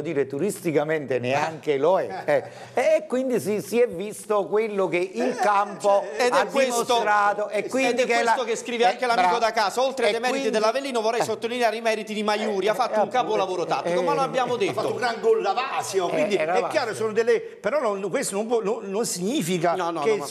dire turisticamente neanche lo è. eh. E quindi si, si è visto quello che il campo Ed ha è questo, dimostrato. E quindi ed è che questo la- che scrive eh, anche l'amico bravo. da casa. Oltre ai demeriti quindi- dell'Avellino vorrei eh, sottolineare i meriti di Maiuri. Ha fatto eh, un capolavoro tattico, ma lo eh, abbiamo ha fatto un detto. gran gol Lavasio, quindi era è chiaro, sono delle, però non- questo non, può- non- non significa No, no, che no, il ma-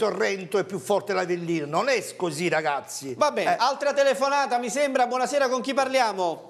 Sorrento è più forte dell'Avellino, non è così ragazzi. Va bene, Eh, altra telefonata mi sembra. Buonasera, con chi parliamo?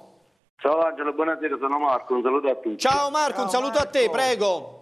Ciao Angelo, buonasera, sono Marco, un saluto a tutti. Ciao Marco, un saluto a te, Marco. prego.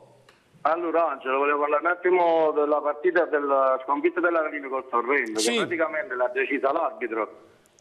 Allora Angelo, volevo parlare un attimo della partita della sconfitta dell'Avelino col Sorrento, Sì. che praticamente l'ha decisa l'arbitro,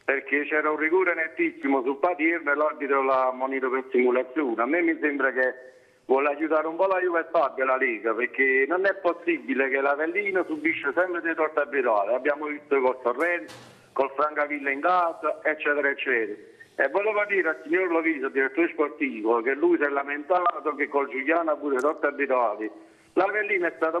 perché c'era un rigore nettissimo su Patirno e l'arbitro l'ha ammonito per simulazione. A me mi sembra che vuole aiutare un po' la Juve e Fabio la Lega, perché non è possibile che l'Avellino subisce sempre dei torti abituali. Abbiamo visto col Sorrento, col Francavilla in casa, eccetera, eccetera. E volevo dire al signor Loviso, direttore sportivo, che lui si è lamentato che col Giuliano ha pure torti abituali. L'Avellino è stato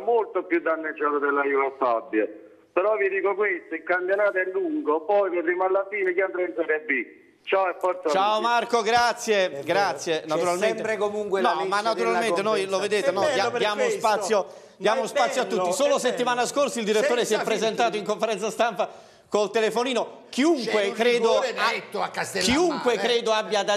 molto più danneggiato della Juve e Fabio. Però vi dico questo, il campionato è lungo, poi vedremo alla fine chi andrà in Serie B. Ciao forza Ciao. Marco, grazie, grazie. Naturalmente. sempre comunque la no, ma naturalmente noi lo vedete, no, diamo questo. spazio, diamo spazio a bello, tutti. Solo settimana bello. scorsa il direttore si è presentato filtri. in conferenza stampa col telefonino. Chiunque un credo, a Castellammare, chiunque eh. credo abbia da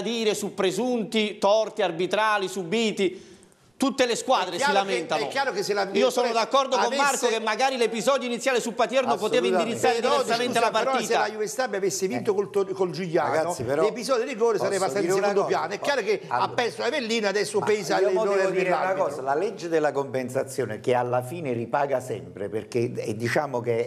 dire su presunti torti arbitrali subiti tutte le squadre si lamentano. che se la- Io sono d'accordo con avesse- Marco che magari l'episodio iniziale su Patierno poteva indirizzare Però, diversamente scusa, la però se partita. la Juve Stabia avesse vinto col, Tor- col Giuliano, Ragazzi, però, l'episodio di rigore sarebbe passato in secondo cosa? piano. È chiaro che Allora. ha perso Avellino, adesso Ma pesa io l'errore devo dire una cosa, la legge della compensazione che alla fine ripaga sempre perché è, diciamo che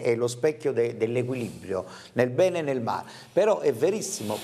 è lo specchio de- dell'equilibrio nel bene e nel male, però è verissimo,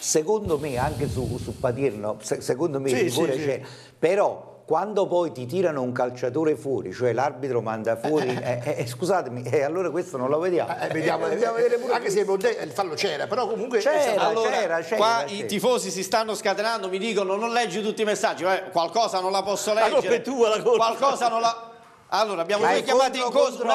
secondo me anche su, su Patirno, se- secondo me Sì, il rigore sì, sì. c'è, però quando poi ti tirano un calciatore fuori, cioè l'arbitro manda fuori, eh, eh, scusatemi, e allora questo non lo vediamo. Eh, vediamo, Eh, pure anche se il fallo c'era, però comunque C'era, Allora, c'era, c'era, qua c'era. i tifosi si stanno scatenando, mi dicono non leggi tutti i messaggi, qualcosa non la posso leggere. colpa è tua, la colpa. Qualcosa non la... Allora, abbiamo due chiamate in contro- coda, contro- un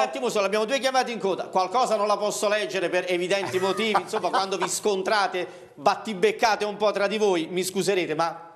attimo solo, abbiamo due chiamate in coda. Qualcosa non la posso leggere per evidenti motivi, insomma, quando vi scontrate, battibeccate un po' tra di voi, mi scuserete, ma eh,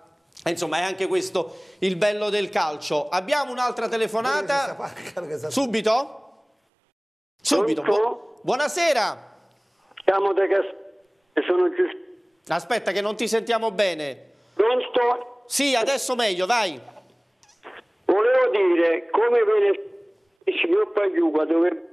insomma è anche questo il bello del calcio. Abbiamo un'altra telefonata. Subito? Subito. Bu- buonasera. Chiamo da Castello, sono Giuseppe. Aspetta che non ti sentiamo bene. Pronto? Sì, adesso meglio, vai. Volevo dire, come viene il signor Pagliuca dove...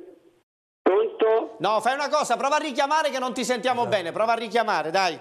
Pronto? No, fai una cosa, prova a richiamare che non ti sentiamo bene, prova a richiamare, dai.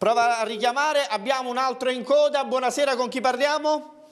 Prova a richiamare, abbiamo un altro in coda. Buonasera, con chi parliamo?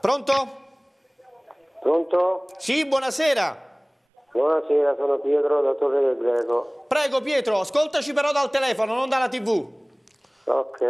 Pronto? Pronto? Sì, buonasera. Buonasera, sono Pietro da Torre del Greco. Prego Pietro, ascoltaci però dal telefono, non dalla tv. Ok.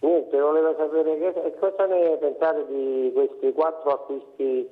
Niente, volevo sapere che, cosa ne pensate di questi quattro acquisti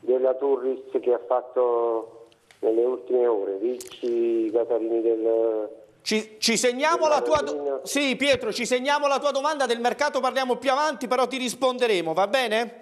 della Turris che ha fatto nelle ultime ore, Ricci, Casarini del... Ci, ci segniamo la tua... Do- Sì, Pietro, ci segniamo la tua domanda del mercato, parliamo più avanti, però ti risponderemo, va bene?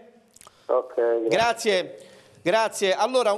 Ok, Grazie, grazie. Allora,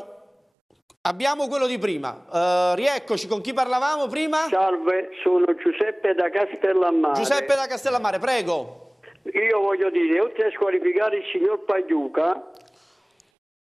abbiamo quello di prima. Eh, rieccoci, con chi parlavamo prima? Salve, sono Giuseppe da Castellammare. Giuseppe da Castellammare, prego. Io voglio dire, oltre a squalificare il signor Pagliuca,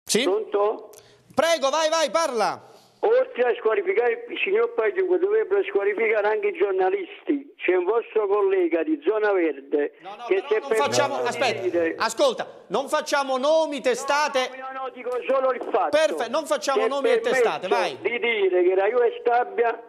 Sì? pronto? Prego, vai, vai, parla. Oltre a squalificare il signor Pagliuca dovrebbero squalificare anche i giornalisti. C'è un vostro collega di Zona Verde No, no, che si è non facciamo... Aspetta, dire- ascolta, non facciamo nomi, testate... No, no, dico solo il fatto. Perfetto, non facciamo nomi e testate, vai. Di dire che la Juve Stabia,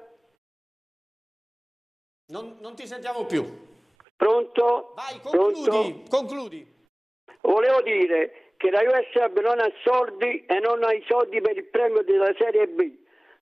Non, non ti sentiamo più. pronto? Vai, Pronto? concludi, concludi. Volevo dire che la Stabia non ha soldi e non ha i soldi per il premio della Serie B.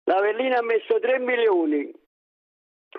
La Avellina ha messo 3 milioni.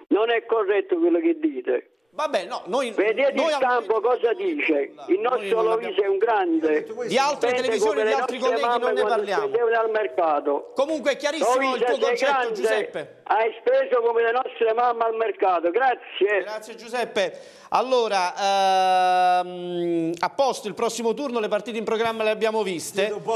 Non è corretto quello che dite. Vabbè, no, noi... Vedete noi il momento cosa dice? Il nostro non Lovise è un grande. Di altre televisioni, di altri colleghi non ne parliamo. al mercato. Comunque è chiarissimo il Lovise tuo concetto, grande, Giuseppe. Hai speso come le nostre mamme al mercato. Grazie. Grazie Giuseppe. Allora, ehm, a posto, il prossimo turno le partite in programma le abbiamo viste. un po'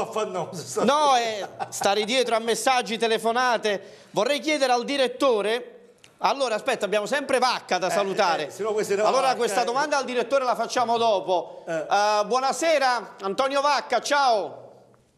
affannoso. No, è stare dietro a messaggi, telefonate. Vorrei chiedere al direttore. Allora, aspetta, abbiamo sempre Vacca da salutare. eh, questa era allora, Vacca, questa eh. domanda al direttore la facciamo dopo. Eh, buonasera, Antonio Vacca, ciao.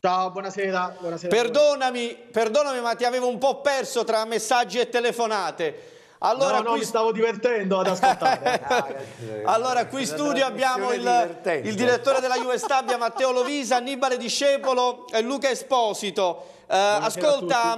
Ciao, buonasera. buonasera. Perdonami, perdonami, ma ti avevo un po' perso tra messaggi e telefonate. Allora, no, no, qui- mi stavo divertendo ad ascoltare. Allora, qui in studio abbiamo il, il direttore della Juve Stabia, Matteo Lovisa, Annibale Discepolo e Luca Esposito. Eh, ascolta,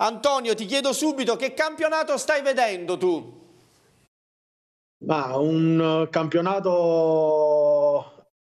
Antonio, ti chiedo subito che campionato stai vedendo tu? Ma un eh, campionato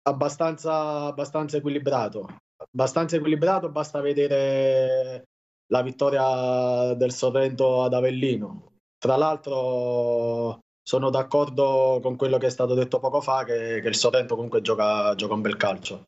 abbastanza, abbastanza equilibrato. Abbastanza equilibrato, basta vedere la vittoria del Sorrento ad Avellino. Tra l'altro sono d'accordo con quello che è stato detto poco fa, che, che il Sorrento comunque gioca, gioca un bel calcio.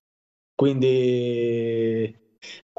Quindi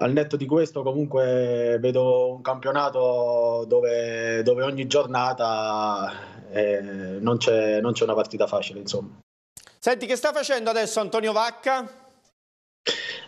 al netto di questo comunque vedo un campionato dove, dove ogni giornata eh, non c'è, non c'è una partita facile, insomma. Senti, che sta facendo adesso Antonio Vacca?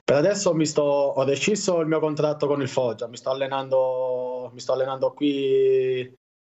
Per adesso mi sto, ho rescisso il mio contratto con il Foggia, mi sto allenando, mi sto allenando qui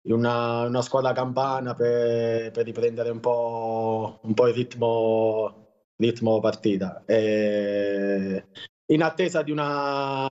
in una, una squadra campana per, per riprendere un po', un po' il ritmo, ritmo partita. E in attesa di una,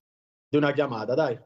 di una chiamata, dai.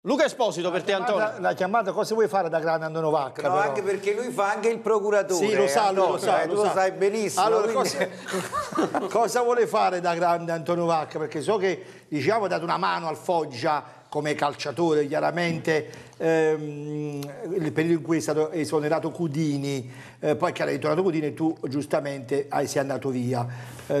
Luca Esposito per te Antonio. La chiamata cosa vuoi fare da grande Andonovac? No, anche perché lui fa anche il procuratore. Sì, lo sa, Antonio, lo sa, eh, lo tu sa. lo sai benissimo. Allora, quindi- cosa, cosa vuole fare da grande Antonio Vacca? Perché so che diciamo ha dato una mano al Foggia come calciatore, chiaramente ehm, il periodo in cui è stato esonerato Cudini, eh, poi che era ritornato Cudini e tu giustamente hai, sei andato via, eh,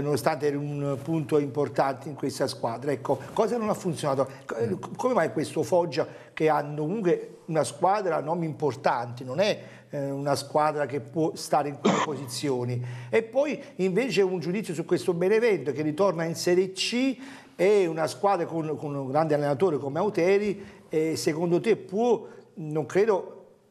nonostante eri un punto importante in questa squadra. Ecco, cosa non ha funzionato? Co- Come mai questo Foggia che hanno comunque una squadra a nomi importanti, non è eh, una squadra che può stare in quelle posizioni. E poi invece un giudizio su questo Benevento che ritorna in Serie C e una squadra con, con un grande allenatore come Auteri, eh, secondo te può, non credo,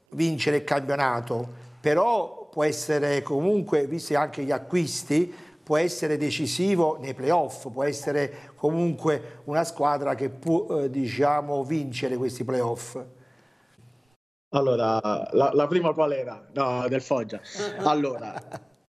vincere il campionato, però può essere comunque, visti anche gli acquisti, può essere decisivo nei playoff, può essere comunque una squadra che può eh, diciamo, vincere questi playoff. Allora, la, la prima qual era? No, del Foggia. Allora,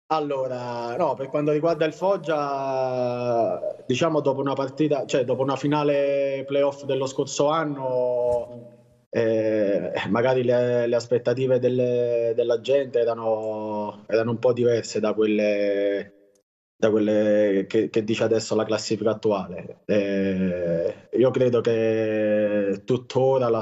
allora, no, per quanto riguarda il Foggia, diciamo dopo una partita, cioè dopo una finale playoff dello scorso anno, eh, magari le, le aspettative delle- della gente erano, erano un po' diverse da quelle, da quelle che, che dice adesso la classifica attuale. Eh, io credo che tuttora la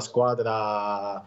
squadra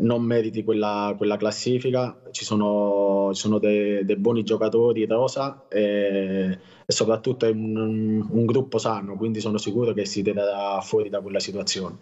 non meriti quella, quella classifica. Ci sono, ci sono dei, dei buoni giocatori rosa e, e soprattutto è un, un gruppo sano, quindi sono sicuro che si tirerà fuori da quella situazione.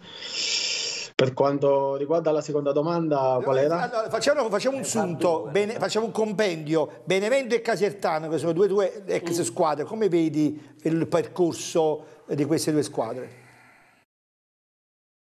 Per quanto riguarda la seconda domanda, qual era? Allora, facciamo, facciamo un sunto, Bene- facciamo un compendio. Benevento e Casertano, che sono due tue ex squadre, come vedi il percorso di queste due squadre?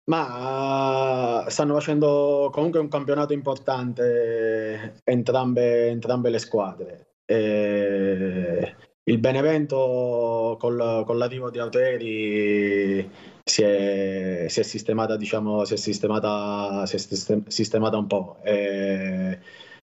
Ma eh, stanno facendo comunque un campionato importante entrambe, entrambe le squadre. E il Benevento col- con l'arrivo di Auteri si è, si è sistemata, diciamo, si è sistemata, si è sistem- sistemata un po'. E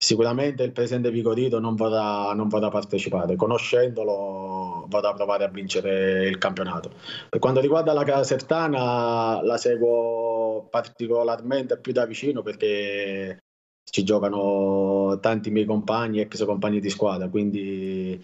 sicuramente il presidente Vigorito non vorrà, non vorrà partecipare, conoscendolo vorrà provare a vincere il campionato. Per quanto riguarda la Casertana, la seguo particolarmente più da vicino perché ci giocano tanti miei compagni, ex compagni di squadra, quindi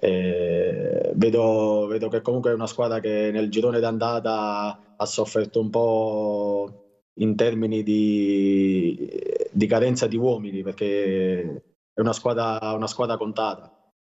eh, vedo, vedo che comunque è una squadra che nel girone d'andata ha sofferto un po' in termini di, di carenza di uomini perché è una squadra, una squadra contata.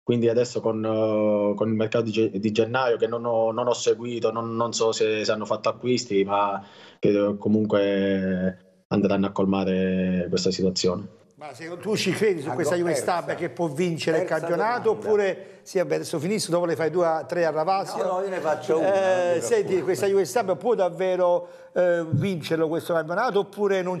Quindi adesso con, eh, con il mercato di, di gennaio che non ho, non ho seguito, non, non so se, se hanno fatto acquisti, ma che comunque andranno a colmare questa situazione. Ma se tu ci credi su questa Juve. Stabia che può vincere il campionato domanda. oppure sì, vabbè, adesso finisco, dopo le fai due a tre a Ravassia. No, no, io ne faccio una, Eh, senti, questa Juve Stabia può davvero eh, vincerlo questo campionato oppure non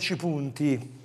ci punti?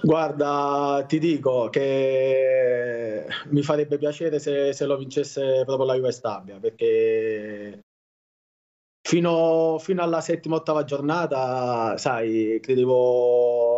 Guarda, ti dico che mi farebbe piacere se, se lo vincesse proprio la Juve Stabia, perché fino, fino alla settima, ottava giornata, sai, credevo,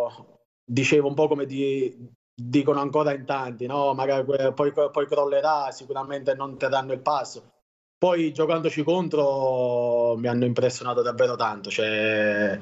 dicevo un po' come di- dicono ancora in tanti, no? Magari poi, poi crollerà, sicuramente non terranno il passo. Poi giocandoci contro mi hanno impressionato davvero tanto, cioè,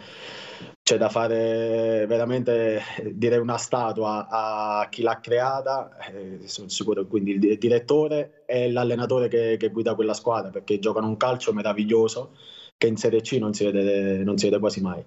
c'è da fare veramente, direi, una statua a chi l'ha creata, eh, sono sicuro quindi il di- direttore e l'allenatore che, che guida quella squadra, perché giocano un calcio meraviglioso che in Serie C non si vede, non si vede quasi mai.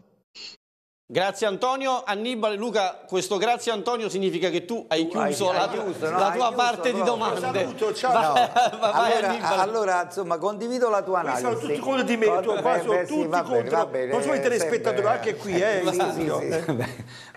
Grazie Antonio. Annibale, Luca, questo grazie Antonio significa che tu hai hai- chiuso, hai la, chiuso, no, la hai tua chiuso parte di domande. Saluto, ciao. Va- No. va- allora, allora, insomma, condivido la tua analisi. sono tutti contro di me, tu- Con- qua eh, sono tutti va bene, contro- va bene, non solo i eh, telespettatori, sempre- anche qui, eh, Sì, sì, sì,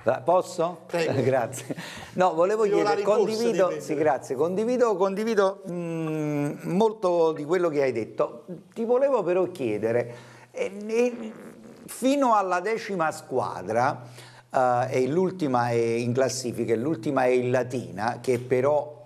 Posso? Grazie. No, volevo Devo chiedere, condivido, di sì, grazie, condivido, condivido mm, molto di quello che hai detto. Ti volevo però chiedere, eh, eh, fino alla decima squadra, eh, e l'ultima è in classifica, l'ultima è il Latina, che però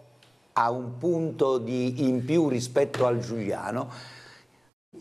ha un punto di in più rispetto al Giuliano,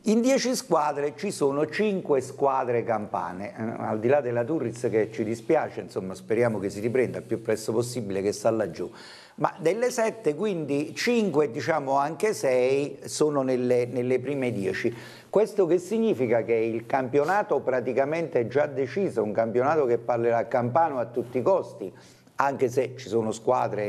In 10 squadre ci sono 5 squadre campane, eh, al di là della Turris che ci dispiace, insomma speriamo che si riprenda il più presto possibile che sta laggiù. Ma delle 7 quindi 5, diciamo anche 6 sono nelle, nelle prime 10. Questo che significa? Che il campionato praticamente è già deciso, un campionato che parlerà a Campano a tutti i costi, anche se ci sono squadre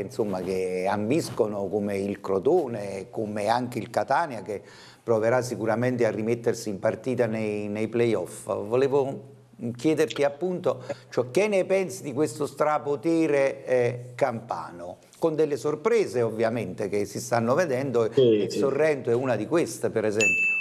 insomma, che ambiscono come il Crotone, come anche il Catania che proverà sicuramente a rimettersi in partita nei, nei playoff. Volevo chiederti appunto cioè, che ne pensi di questo strapotere eh, campano, con delle sorprese ovviamente che si stanno vedendo sì, e sì. Sorrento è una di queste per esempio.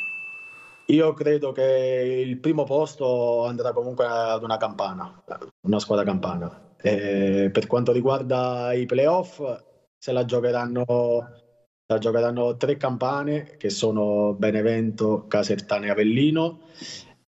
Io credo che il primo posto andrà comunque ad una campana, una squadra campana. E per quanto riguarda i playoff, se la giocheranno la giocheranno tre campane che sono Benevento, Casertano e Avellino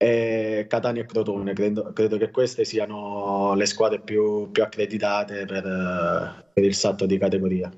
e Catania e Crotone. Credo, credo, che queste siano le squadre più, più accreditate per, per, il salto di categoria.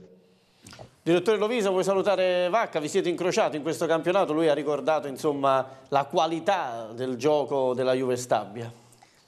Direttore Lovisa, vuoi salutare Vacca? Vi siete incrociati in questo campionato? Lui ha ricordato insomma, la qualità del gioco della Juve Stabia.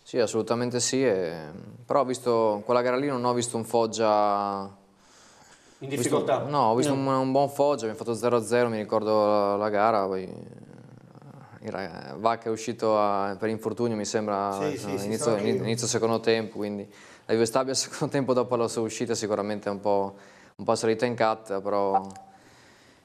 Sì, assolutamente sì, e... però ho visto quella gara lì non ho visto un Foggia in difficoltà? Visto, no, ho visto no. Un, un, buon Foggia, abbiamo fatto 0-0, mi ricordo la, la gara, poi Vacca è uscito a, per infortunio mi sembra sì, sì, inizio, inizio, secondo tempo quindi la Juve Stabia secondo tempo dopo la sua uscita sicuramente è un po', un po salita in cat però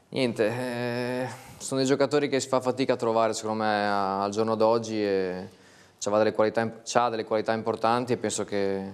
niente eh, sono dei giocatori che si fa fatica a trovare secondo me al giorno d'oggi e ha delle, delle qualità importanti e penso che,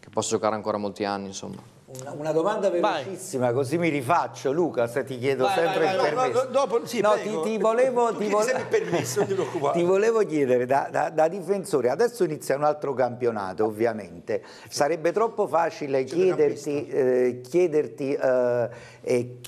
che possa giocare ancora molti anni insomma una, una, domanda velocissima, vai. così mi rifaccio. Luca, se ti chiedo vai, sempre vai, il permesso. No, dopo, sì, no ti, ti, volevo, ti, vo permesso, ti volevo chiedere da, da, da, difensore, adesso inizia un altro campionato ovviamente, sarebbe troppo facile chiederti, eh, chiederti eh, eh,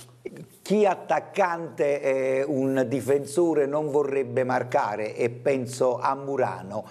chi attaccante eh, un difensore non vorrebbe marcare e penso a Murano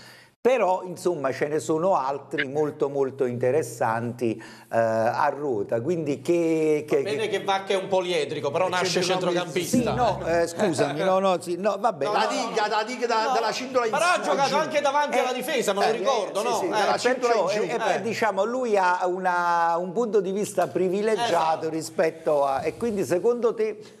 però insomma ce ne sono altri molto molto interessanti eh, a ruota. Quindi che, che, bene che, Vacca è un poliedrico però nasce centrocampista. sì, no, eh, scusami no, no, sì, no, vabbè no, la diga, la diga da, no. dalla cintola in però ha giocato anche davanti eh, alla difesa me lo eh, ricordo sì, no? Sì, eh, perciò, eh, diciamo lui ha una, un punto di vista privilegiato esatto. rispetto a e quindi secondo te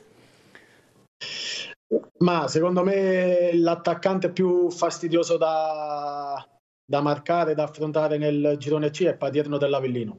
ma secondo me l'attaccante più fastidioso da, da marcare, da affrontare nel girone C è Padierno dell'Avellino.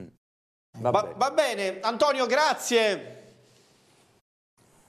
Mm. Va, va, va, bene, Antonio, grazie.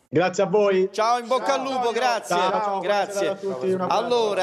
Grazie a voi. Ciao, in bocca ciao, al lupo, Antonio. grazie. Ciao, grazie. Tutti, allora,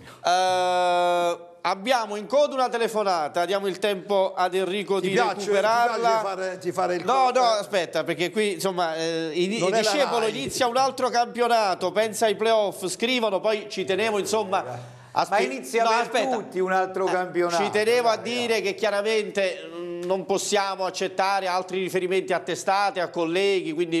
ciao. Abbiamo in coda una telefonata, diamo il tempo ad Enrico ti di piace, recuperarla. Ti fare, ti fare il no, no, aspetta, perché qui insomma eh, il, il discepolo inizia un altro campionato, pensa ai playoff, scrivono, poi ci tenevo insomma Aspe- Ma inizia no, per aspetta. tutti un altro eh, campionato. Ci tenevo a dire che chiaramente non possiamo accettare altri riferimenti a testate, a colleghi, quindi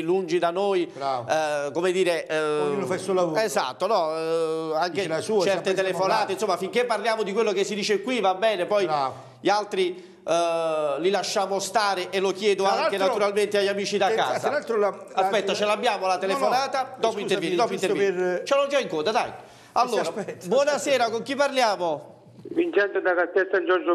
lungi da noi, eh, come dire... Eh, Ognuno fa il suo lavoro. Esatto, no, eh, anche sua, certe telefonate, insomma, finché parliamo di quello che si dice qui va bene, poi Bravo. gli altri... Uh, li lasciamo stare e lo chiedo tra anche naturalmente agli amici da casa. La, la, Aspetta, ce l'abbiamo la telefonata, no, no, dopo intervieni, dopo intervieni. Per... Ce l'ho già in coda, dai. Allora, buonasera, con chi parliamo? Vincenzo da Castel San Giorgio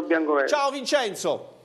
Biancovello. Ciao Vincenzo.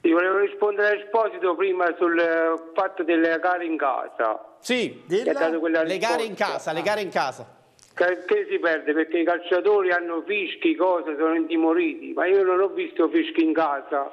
Ti volevo rispondere all'esposito prima sul eh, fatto delle gare in casa. Sì, le gare in casa, le gare in casa. Che, che, si perde? Perché i calciatori hanno fischi, cose, sono intimoriti, ma io non ho visto fischi in casa,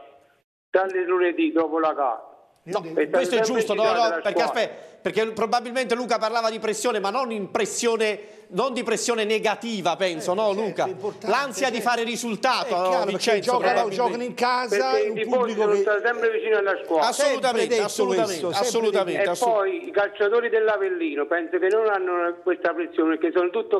tranne lunedì dopo la gara. No, questo è giusto, no, no, perché, aspetta, perché probabilmente Luca parlava di pressione, ma non in pressione non di pressione negativa, penso, eh, no certo, Luca? L'ansia di fare risultato, è chiaro, no, Vincenzo, giocano, giocano, in casa perché un pubblico che sta sempre vicino alla scuola. Assolutamente, assolutamente, questo, assolutamente. E assolutamente. poi i calciatori dell'Avellino penso che non hanno questa pressione, perché sono tutto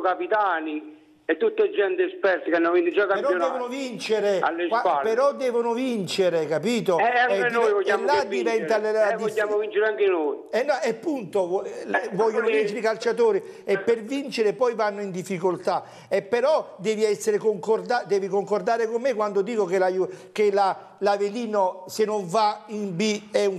capitani è tutta gente esperta che hanno vinto già. Però devono vincere, qua, però devono vincere, capito? Eh, anche e, noi vogliamo e là diventa la, eh, vogliamo vincere anche noi. E, no, e punto, eh, vogliono vincere i calciatori e per vincere poi vanno in difficoltà. E però devi, essere concorda devi concordare con me quando dico che l'Avelino la, se non va in B è un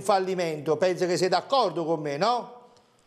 fallimento. Penso che sei d'accordo con me, no?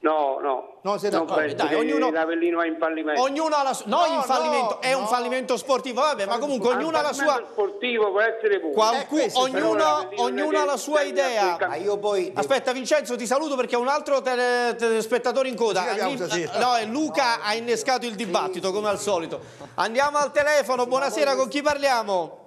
No, no. No, sei d'accordo. Dai, ognuno- l'Avellino è in fallimento. Ognuno ha la sua... No, No, in fallimento, no, è un no. fallimento sportivo, vabbè, ma comunque ognuno ha la sua... Sportivo può essere pure. Qualcu- Eh, ognuno, ognuno ha la sua idea. Ma io poi... devo- Aspetta Vincenzo ti saluto perché ho un altro tele- telespettatore in coda. Anni- stasera. no, e Luca ha innescato il dibattito come al solito. Andiamo al telefono, buonasera, con chi parliamo?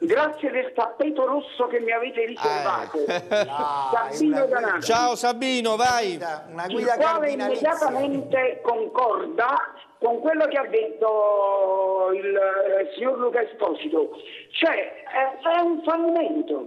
Grazie del tappeto rosso che mi avete riservato. Dai, Sabino una- Donato. Ciao Sabino, vai. Una il guida quale cardinalizia. immediatamente concorda con quello che ha detto il eh, signor Luca Esposito. Cioè, eh, è un fallimento.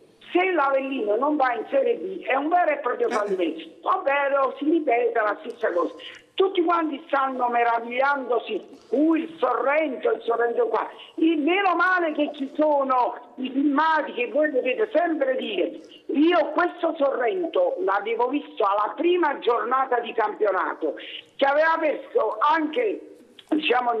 Se l'Avellino non va in Serie B è un vero e proprio fallimento, ovvero si ripete la stessa cosa. Tutti quanti stanno meravigliandosi, uh, il Sorrento, il Sorrento qua. Il meno male che ci sono i filmati che voi dovete sempre dire. Io questo Sorrento l'avevo visto alla prima giornata di campionato, che aveva perso anche diciamo in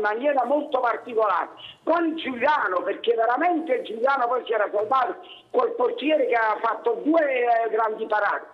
maniera molto particolare con Giuliano perché veramente Giuliano poi si era salvato col portiere che aveva fatto due eh, grandi parate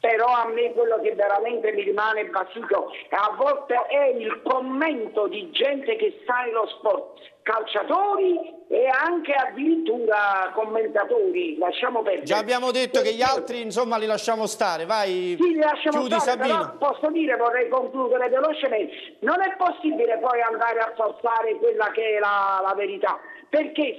però a me quello che veramente mi rimane basito a volte è il commento di gente che sta nello sport calciatori e anche addirittura commentatori lasciamo perdere Già abbiamo detto che gli altri insomma li lasciamo stare, vai. sì, li lasciamo Chiudi stare, Sabino. posso dire, vorrei concludere velocemente, non è possibile poi andare a forzare quella che è la, la verità, perché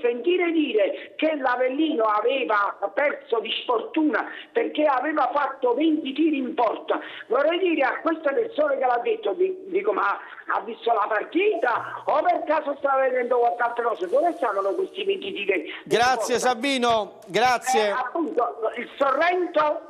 sentire dire che l'Avellino aveva perso di sfortuna perché aveva fatto 20 tiri in porta, vorrei dire a queste persone che l'ha detto, di- dico ma ha visto la partita o per caso sta vedendo qualche altra cosa, dove stanno questi 20 tiri? Grazie? Sabino, Eh, grazie. appunto, il Sorrento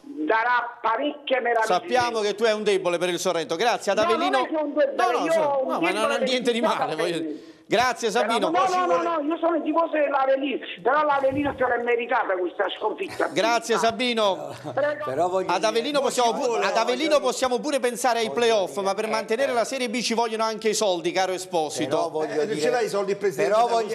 darà parecchie meraviglie. Sappiamo che tu hai un debole per il Sorrento. Grazie ad No, Avellino. non è che un debole, io so- ho un no, ma non ha niente di per il male. Grazie Sabino. No, no, no, no, io sono tifoso dell'Avellino, però l'Avellino se l'è meritata questa sconfitta. Grazie Sabino. Prego. Però voglio Ad Avellino, possiamo, pu- ad Avellino possiamo pure pensare ai playoff, ma per mantenere la Serie B ci vogliono anche i soldi, caro Però Esposito. voglio Eh, dire, ce l'hai i soldi, il presidente però voglio,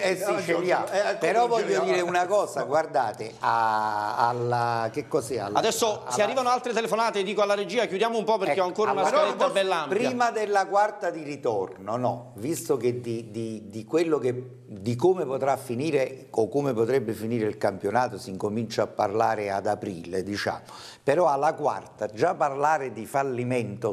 eh sì, Costituzione, ce li ha. Eh, però voglio dire una cosa, guardate, a- alla, che cos'è? Alla- Adesso se alla- arrivano altre telefonate, dico alla regia, chiudiamo un po' perché Ecco, ho ancora una allora, scaletta posso- bella ampia. Prima della quarta di ritorno, no, visto che di, di- di quello che di come potrà finire o come potrebbe finire il campionato si incomincia a parlare ad aprile, diciamo. Però alla quarta già parlare di fallimento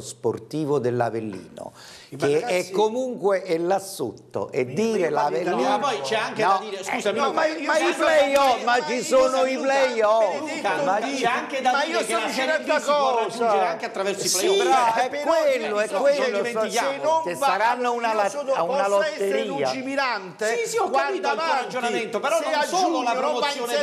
sportivo dell'Avellino, che ragazzi- è comunque è là sotto e dire l'Avellino No, ma poi c'è anche No, da dire, scusami, eh, Luca, ma, io ma sono- i play-off, ma ma ci io sono i play-off. Ma c'è anche da Ma dire io che la Serie B si può raggiungere anche attraverso i Sì, playoff. Però eh, è però quello, è io quello, se dimentichiamo. non che saranno una, io la- una lotteria. lungimirante Sì, sì, ho capito il tuo ragionamento, però non solo la promozione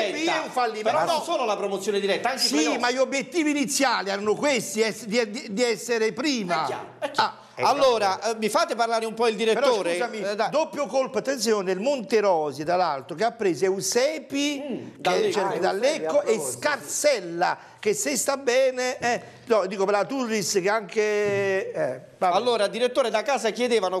diretta. Però No, non solo la promozione diretta, anche Sì, ma gli obiettivi iniziali erano questi, di, essere prima. È chiaro, è chiaro. Ah, Allora, eh, mi fate parlare un po' il però direttore? scusami, Eh, doppio colpo, attenzione, del Monterosi dall'altro che ha preso Eusepi Mm, che dal è- Lecco. cioè, Ah, dal Eusepi, Lecco a e. Scarsella che se sta bene, eh, no, dico per la Turris che anche... eh. Allora, direttore, da casa chiedevano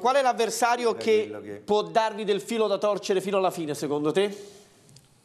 qual è l'avversario che, che- può darvi del filo da torcere fino alla fine, secondo te?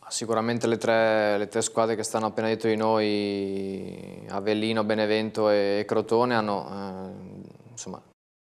Sicuramente le tre, le tre squadre che stanno appena dietro di noi, Avellino, Benevento e Crotone, hanno eh, insomma,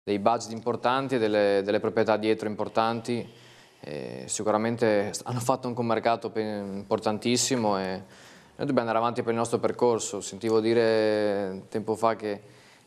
dei budget importanti e delle, delle proprietà dietro importanti. E sicuramente hanno fatto un commercato pe- importantissimo e noi dobbiamo andare avanti per il nostro percorso. Sentivo dire tempo fa che,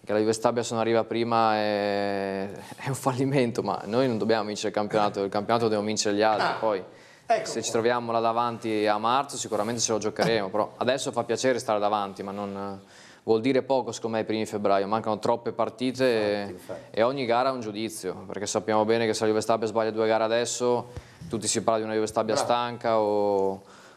che la Juve Stabia se non arriva prima è, è un fallimento, ma noi non dobbiamo vincere il campionato, il campionato dobbiamo vincere gli altri. Poi ecco se ci troviamo là davanti a marzo sicuramente ce lo giocheremo, però adesso fa piacere stare davanti, ma non, vuol dire poco secondo me i primi febbraio, mancano troppe partite e, e ogni gara ha un giudizio, perché sappiamo bene che se la Juve Stabia sbaglia due gare adesso, tutti si parla di una Juve Stabia stanca o,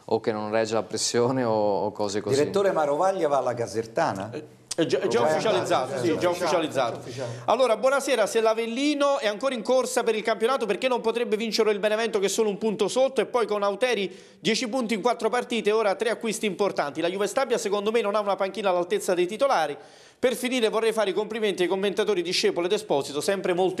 o che non regge la pressione o, o cose così. Direttore Marovaglia va alla Casertana? È già, è già Già ufficializzato, andato, sì, eh, già ufficializzato. Allora, buonasera, se l'Avellino è ancora in corsa per il campionato, perché non potrebbe vincere il Benevento che è solo un punto sotto e poi con Auteri 10 punti in 4 partite, ora tre acquisti importanti. La Juve Stabia secondo me non ha una panchina all'altezza dei titolari, Per finire vorrei fare i complimenti ai commentatori discepoli ed Esposito, sempre molto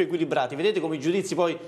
equilibrati. Vedete come i giudizi poi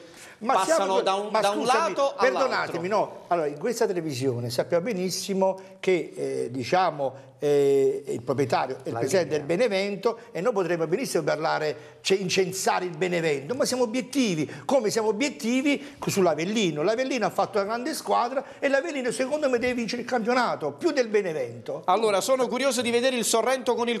ma passano siamo, da, un, da un, lato all'altro. Perdonatemi, no, allora in questa televisione sappiamo benissimo che eh, diciamo eh, il proprietario e il presidente del Benevento e noi potremmo benissimo parlare, cioè, incensare il Benevento, ma siamo obiettivi, come siamo obiettivi sull'Avellino. L'Avellino ha fatto una grande squadra e l'Avellino secondo me deve vincere il campionato, più del Benevento. Allora, sono curioso di vedere il Sorrento con il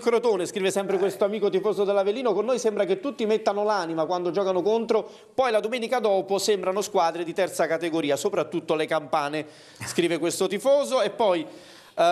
Crotone, scrive sempre eh. questo amico tifoso dell'Avellino, con noi sembra che tutti mettano l'anima quando giocano contro, poi la domenica dopo sembrano squadre di terza categoria, soprattutto le campane, scrive questo tifoso e poi... Uh,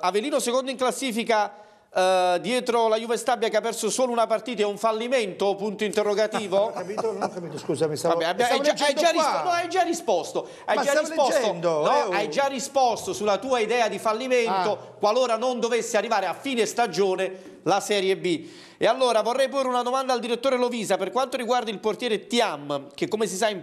Avellino secondo in classifica uh, dietro la Juve Stabia che ha perso solo una partita è un fallimento? Punto interrogativo? Non ho capito, non ho capito scusami. Stavo, Vabbè, hai, già, hai, già rispo- no, hai, già, risposto. Hai già risposto, leggendo, no, eh, hai già risposto sulla tua idea di fallimento ah. qualora non dovesse arrivare a fine stagione la Serie B. E allora vorrei porre una domanda al direttore Lovisa per quanto riguarda il portiere Tiam, che come si sa è in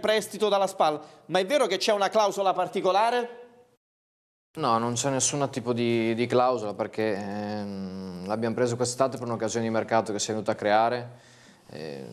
prestito dalla SPAL, ma è vero che c'è una clausola particolare? No, non c'è nessun tipo di, di clausola perché ehm, l'abbiamo preso quest'estate per un'occasione di mercato che si è venuta a creare. Eh,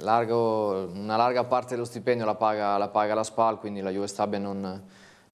largo, una larga parte dello stipendio la paga la, paga la SPAL, quindi la Juve Stabia non,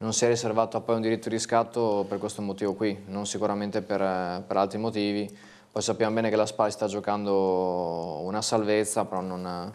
non, si è riservato poi un diritto di riscatto per questo motivo qui, non sicuramente per, per altri motivi. Poi sappiamo bene che la SPAL sta giocando una salvezza, però non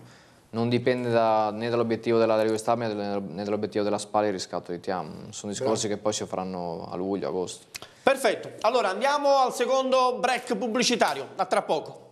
non dipende da, né dall'obiettivo della Juve Stabia né dall'obiettivo della Spal il riscatto di Tiam. Sono discorsi Bravo. che poi si faranno a luglio, agosto. Perfetto, allora andiamo al secondo break pubblicitario, a tra poco.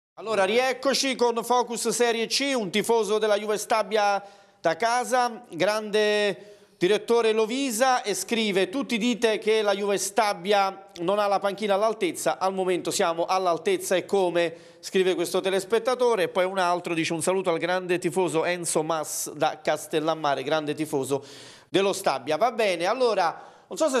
Allora, rieccoci con Focus Serie C, un tifoso della Juve Stabia da casa, grande direttore Lovisa e scrive tutti dite che la Juve Stabia non ha la panchina all'altezza, al momento siamo all'altezza e come scrive questo telespettatore e poi un altro dice un saluto al grande tifoso Enzo Mas da Castellammare, grande tifoso dello Stabia. Va bene, allora non so se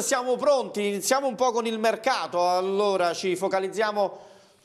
siamo pronti, iniziamo un po' con il mercato, allora ci focalizziamo,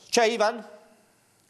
c'è Ivan?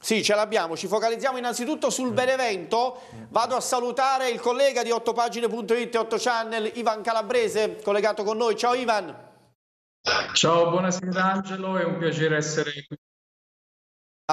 Sì, ce l'abbiamo. Ci focalizziamo innanzitutto sul mm. Benevento. Vado a salutare il collega di 8pagine.it e 8 Channel, Ivan Calabrese, collegato con noi. Ciao Ivan. Ciao, buonasera Angelo, è un piacere essere qui.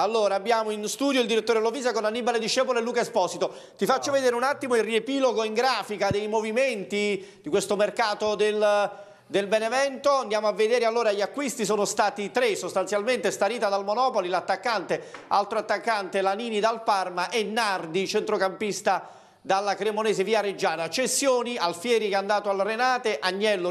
Allora, abbiamo in studio il direttore Lovisa con Annibale Discepolo e Luca Esposito. Ti faccio vedere un attimo il riepilogo in grafica dei movimenti di questo mercato del del Benevento. Andiamo a vedere allora gli acquisti, sono stati tre sostanzialmente, Starita dal Monopoli, l'attaccante, altro attaccante Lanini dal Parma e Nardi, centrocampista dalla Cremonese via Reggiana. Cessioni, Alfieri che è andato al Renate, Agnello,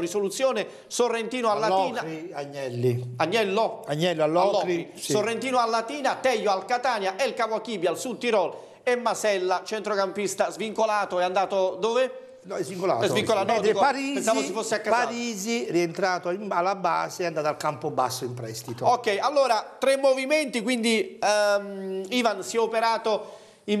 risoluzione, Sorrentino al Latina. Agnelli. Agnello? Agnello all'Ocri. Sì. Sorrentino al Latina, Teglio al Catania, El Cavochibi al Sud Tirol e Masella, centrocampista svincolato, è andato dove? No, è svincolato. È svincolato, no, dico, Parisi, pensavo si fosse accasato. Parisi, rientrato in, alla base, è andato al campo basso in prestito. Ok, allora, tre movimenti, quindi um, Ivan si è operato in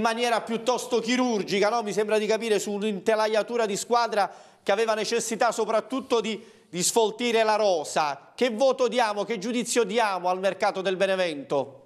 maniera piuttosto chirurgica, no? mi sembra di capire, su un'intelaiatura di squadra che aveva necessità soprattutto di, di sfoltire la rosa. Che voto diamo, che giudizio diamo al mercato del Benevento?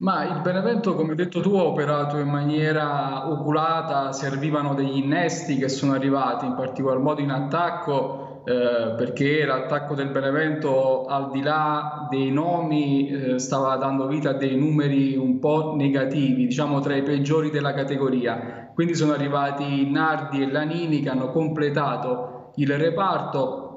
Ma il Benevento, come detto tu, ha operato in maniera oculata, servivano degli innesti che sono arrivati, in particolar modo in attacco, eh, perché l'attacco del Benevento, al di là dei nomi, eh, stava dando vita a dei numeri un po' negativi, diciamo tra i peggiori della categoria. Quindi sono arrivati Nardi e Lanini che hanno completato il reparto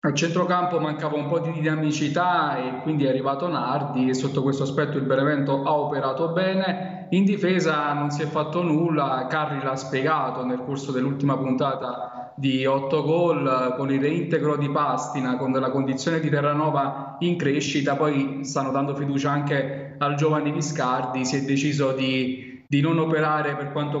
al centrocampo mancava un po' di dinamicità e quindi è arrivato Nardi e sotto questo aspetto il Benevento ha operato bene. In difesa non si è fatto nulla, Carri l'ha spiegato nel corso dell'ultima puntata di 8 gol con il reintegro di Pastina, con della condizione di Terranova in crescita, poi stanno dando fiducia anche al giovane Viscardi, si è deciso di, di non operare per quanto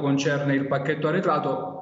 concerne il pacchetto arretrato,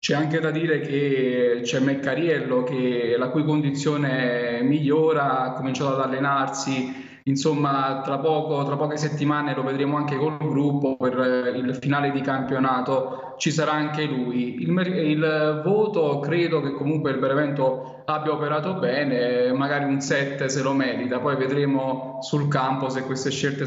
c'è anche da dire che c'è Meccariello che, la cui condizione migliora, ha cominciato ad allenarsi, insomma tra, poco, tra poche settimane lo vedremo anche col gruppo per il finale di campionato, ci sarà anche lui. Il, il voto credo che comunque il Benevento abbia operato bene, magari un 7 se lo merita, poi vedremo sul campo se queste scelte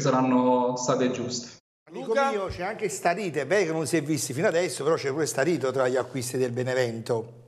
saranno state giuste. Luca? Amico mio, c'è anche Starito, è vero che non si è visti fino adesso, però c'è pure Starito tra gli acquisti del Benevento.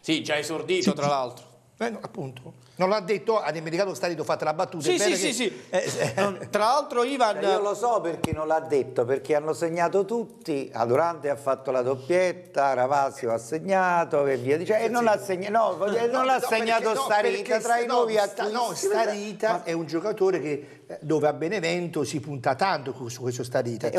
Sì, già esordito sì, tra l'altro. Eh, appunto. Non l'ha detto, ha dimenticato Starito, fate la battuta. Sì, sì, che... sì, sì. Eh, eh. Tra l'altro Ivan... Io lo so perché non l'ha detto, perché hanno segnato tutti, Adurante ha fatto la doppietta, Ravasio ha segnato e via dicendo. E non l'ha segnato, no, no, non no, segnato perché, Starita tra i nuovi acquisti. No, Starita Ma... è un giocatore che dove a Benevento si punta tanto su questo Starita. Eh,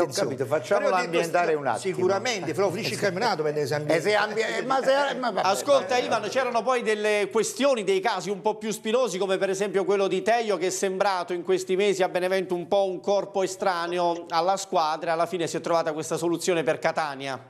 ho capito, facciamolo ambientare un attimo. Sicuramente, però finisce il campionato per se ambienta. ma se, ma Ascolta Ivan, c'erano poi delle questioni, dei casi un po' più spinosi, come per esempio quello di Teio, che è sembrato in questi mesi a Benevento un po' un corpo estraneo alla squadra, alla fine si è trovata questa soluzione per Catania.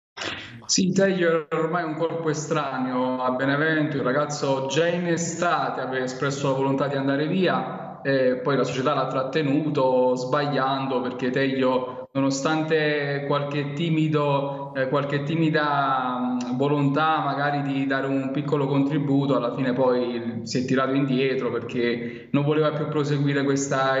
Sì, Teglio era ormai un corpo estraneo a Benevento, il ragazzo già in estate aveva espresso la volontà di andare via, e poi la società l'ha trattenuto sbagliando perché Teglio, nonostante qualche, timido, eh, qualche timida volontà magari di dare un piccolo contributo, alla fine poi si è tirato indietro perché non voleva più proseguire questa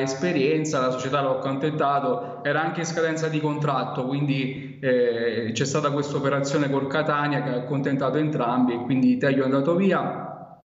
esperienza, la società l'ha accontentato, era anche in scadenza di contratto, quindi eh, c'è stata questa operazione col Catania che ha accontentato entrambi e quindi Teglio è andato via.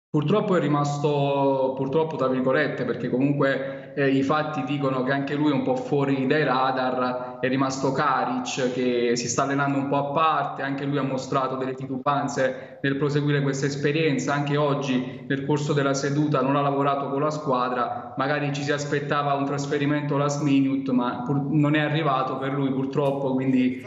Purtroppo è rimasto, purtroppo tra virgolette, perché comunque eh, i fatti dicono che anche lui è un po' fuori dai radar, è rimasto Karic che si sta allenando un po' a parte, anche lui ha mostrato delle titubanze nel proseguire questa esperienza, anche oggi nel corso della seduta non ha lavorato con la squadra, magari ci si aspettava un trasferimento last minute, ma pur, non è arrivato per lui purtroppo, quindi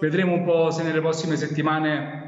vedremo un po' se nelle prossime settimane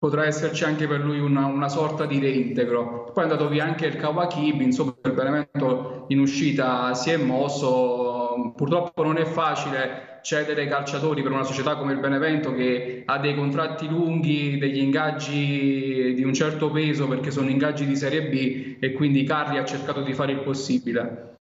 potrà esserci anche per lui una, una, sorta di reintegro. Poi è andato via anche il Kawakibi, insomma il Benevento in uscita si è mosso, purtroppo non è facile cedere calciatori per una società come il Benevento che ha dei contratti lunghi, degli ingaggi di un certo peso perché sono ingaggi di Serie B e quindi Carri ha cercato di fare il possibile.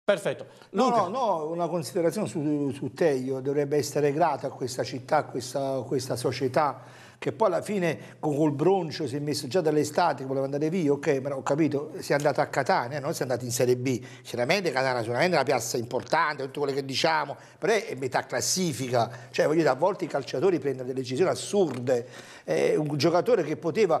Perfetto. No, no, no, una considerazione su, su Teio, dovrebbe essere grato a questa città, a questa, a questa società che poi alla fine col broncio si è messo già dall'estate voleva andare via, ok, però ho capito, si è andato a Catania, non si è andato in Serie B, chiaramente Catania sicuramente è una piazza importante, tutto quello che diciamo, però è metà classifica, cioè voglio dire, a volte i calciatori prendono delle decisioni assurde, eh, un giocatore che poteva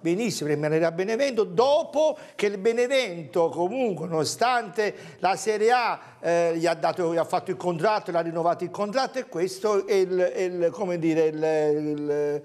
benissimo rimanere a Benevento dopo che il Benevento comunque nonostante la Serie A eh, gli, ha dato, gli, ha fatto il contratto, l'ha rinnovato il contratto e questo è il, è il come dire, il, il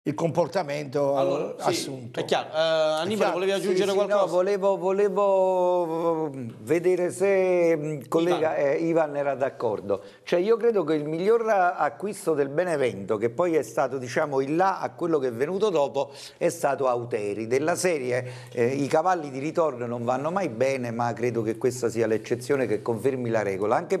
il comportamento allora, assunto. Sì, è chiaro. Uh, Annibale, volevi aggiungere sì, qualcosa? no, volevo, volevo, mm, vedere se il mm, collega Ivan. Eh, Ivan era d'accordo. Cioè io credo che il miglior acquisto del Benevento, che poi è stato diciamo il là a quello che è venuto dopo, è stato Auteri. Della serie eh, i cavalli di ritorno non vanno mai bene, ma credo che questa sia l'eccezione che confermi la regola, anche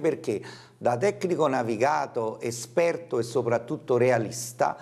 perché da tecnico navigato, esperto e soprattutto realista,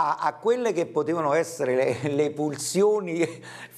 a, a, quelle che potevano essere le, le, pulsioni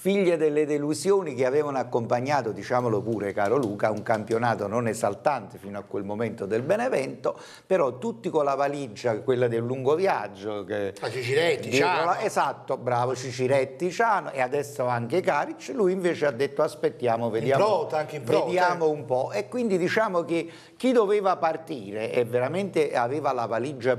figlie delle delusioni che avevano accompagnato, diciamolo pure caro Luca, un campionato non esaltante fino a quel momento del Benevento, però tutti con la valigia, quella del lungo viaggio. Che, a Ciciretti, Ciano. Esatto, bravo, Ciciretti, Ciano e adesso anche Caric, lui invece ha detto aspettiamo, vediamo, prota, prota, vediamo un po'. E quindi diciamo che chi doveva partire e veramente aveva la valigia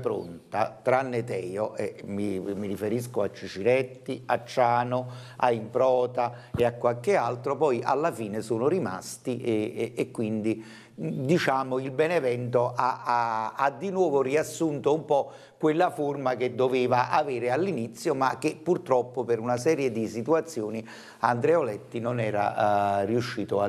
pronta, tranne Teo, e mi, mi riferisco a Ciciretti, a Ciano, a Improta e a qualche altro, poi alla fine sono rimasti e, e, e quindi diciamo il Benevento ha, ha, ha, di nuovo riassunto un po' quella forma che doveva avere all'inizio ma che purtroppo per una serie di situazioni Andreoletti non era uh, riuscito a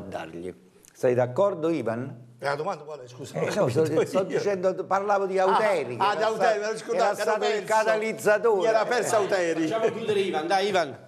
dargli. Sei d'accordo Ivan? La domanda qual è? Scusa. Eh, no, sto, sto dicendo, parlavo di Auteri. Ah, ah di Auteri, scusate, era stato il catalizzatore. Mi era persa Auteri. Facciamo chiudere Ivan, dai Ivan.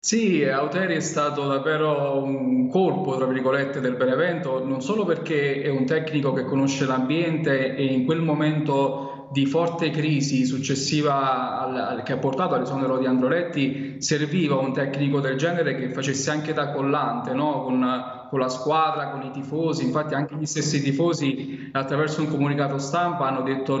Sì, Auteri è stato davvero un colpo, tra virgolette, del Benevento, non solo perché è un tecnico che conosce l'ambiente e in quel momento di forte crisi successiva al, al, che ha portato all'esonero di Androletti serviva un tecnico del genere che facesse anche da collante no? con con la squadra, con i tifosi, infatti anche gli stessi tifosi attraverso un comunicato stampa hanno detto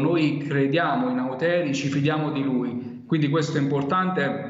noi crediamo in Auteri, ci fidiamo di lui, quindi questo è importante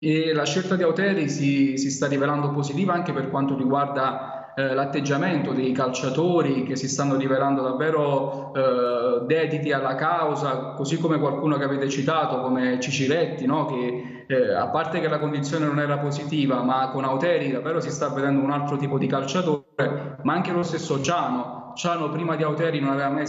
e la scelta di Auteri si, si sta rivelando positiva anche per quanto riguarda eh, l'atteggiamento dei calciatori che si stanno rivelando davvero eh, dediti alla causa, così come qualcuno che avete citato come Ciciretti, no? che eh, a parte che la condizione non era positiva, ma con Auteri davvero si sta vedendo un altro tipo di calciatore, ma anche lo stesso Ciano. Ciano prima di Auteri non aveva mai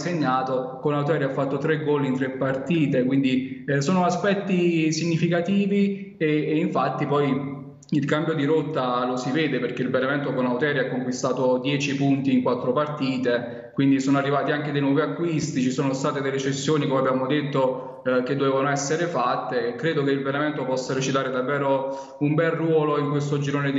segnato, con Auteri ha fatto tre gol in tre partite, quindi eh, sono aspetti significativi e, e infatti poi il cambio di rotta lo si vede perché il Benevento con Auteri ha conquistato 10 punti in 4 partite, quindi sono arrivati anche dei nuovi acquisti, ci sono state delle cessioni, come abbiamo detto, eh, che dovevano essere fatte e credo che il Benevento possa recitare davvero un bel ruolo in questo girone di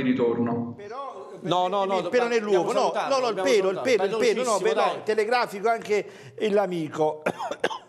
ritorno. Però No, no, no, il pelo nell'uovo, no, no, no, il pelo, il pelo, il pelo, no, però telegrafico anche l'amico.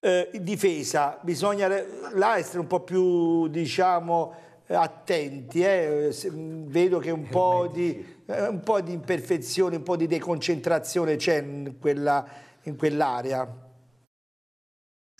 Eh, difesa, bisogna là essere un po' più, diciamo, attenti, eh. vedo che un po, di, eh, un po' di imperfezione, un po' di deconcentrazione c'è in quella, in quell'area.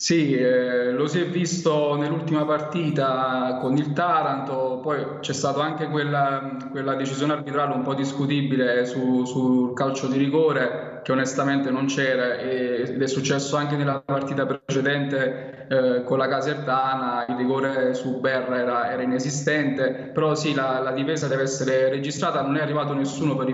Sì, eh, lo si è visto nell'ultima partita con il Taranto, poi c'è stata anche quella, quella, decisione arbitrale un po' discutibile su, sul calcio di rigore che onestamente non c'era ed è successo anche nella partita precedente eh, con la Casertana, il rigore su Berra era, era inesistente, però sì, la, la, difesa deve essere registrata, non è arrivato nessuno per i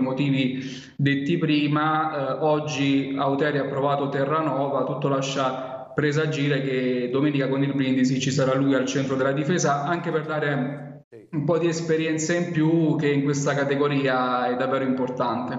motivi detti prima, eh, oggi Auteri ha provato Terranova, tutto lascia presagire che domenica con il Brindisi ci sarà lui al centro della difesa, anche per dare un po' di esperienza in più che in questa categoria è davvero importante.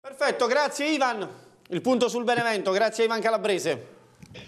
Perfetto, grazie Ivan. Il punto sul Benevento, grazie Ivan Calabrese.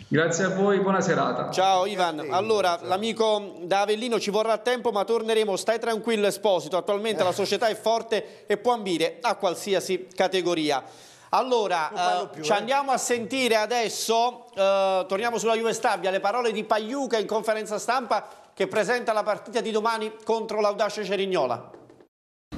Grazie a voi, buona serata. Ciao Ivan. Allora, l'amico da Avellino ci vorrà tempo, ma torneremo. Stai tranquillo, Esposito. Attualmente la società è forte e può ambire a qualsiasi categoria. Allora, eh, più, ci eh. andiamo a sentire adesso, eh, torniamo sulla Juve Stabia, le parole di Pagliuca in conferenza stampa che presenta la partita di domani contro l'Audace Cerignola.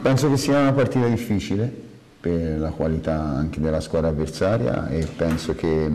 Penso che sia una partita difficile per la qualità anche della squadra avversaria e penso che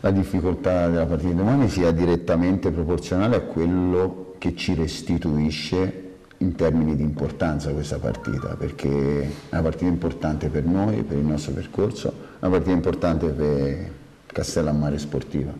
la difficoltà della partita di domani sia direttamente proporzionale a quello che ci restituisce in termini di importanza questa partita, perché è una partita importante per noi, per il nostro percorso, una partita importante per Castellammare Sportiva.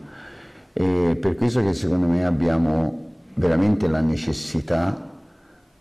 E per questo che secondo me abbiamo veramente la necessità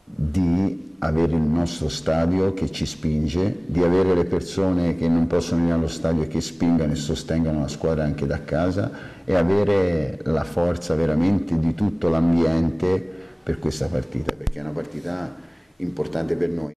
di avere il nostro stadio che ci spinge, di avere le persone che non possono venire allo stadio e che spingano e sostengano la squadra anche da casa e avere la forza veramente di tutto l'ambiente per questa partita, perché è una partita importante per noi.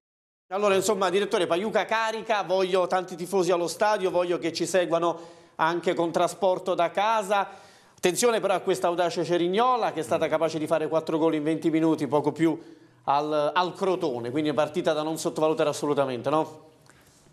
Allora, insomma, direttore Paiuca carica, voglio tanti tifosi allo stadio, voglio che ci seguano anche con trasporto da casa. Attenzione però a questa audace Cerignola che è stata capace di fare 4 gol in 20 minuti, poco più al, al Crotone, quindi è partita da non sottovalutare assolutamente, no?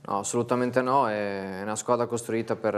No, assolutamente no, è una squadra costruita per,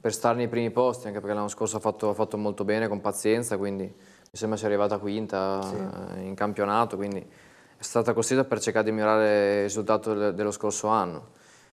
per stare nei primi posti, anche perché l'anno scorso ha fatto, ha fatto molto bene, con pazienza, quindi mi sembra sia arrivata quinta sì. Eh, in campionato, quindi è stata costruita per cercare di migliorare il risultato dello scorso anno.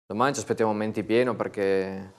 Domani ci aspettiamo un menti pieno perché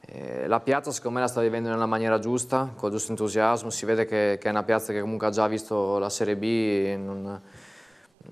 eh, la piazza secondo me la sta vivendo nella maniera giusta, con il giusto entusiasmo, si vede che, che, è una piazza che comunque ha già visto la Serie B,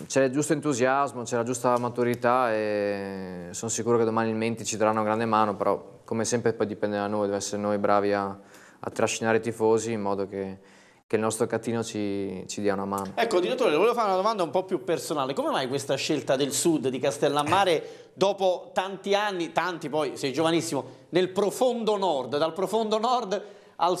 c'è il giusto entusiasmo, c'è la giusta maturità e sono sicuro che domani il Menti ci daranno una grande mano, però come sempre poi dipende da noi, deve essere noi bravi a, a trascinare i tifosi in modo che che il nostro Catino ci, ci, dia una mano. Ecco, direttore, le volevo fare una domanda un po' più personale. Come mai questa scelta del sud di Castellammare dopo tanti anni, tanti poi, sei giovanissimo, nel profondo nord, dal profondo nord al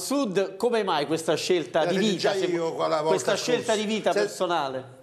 sud, come mai questa scelta di vita? questa scelta di vita personale?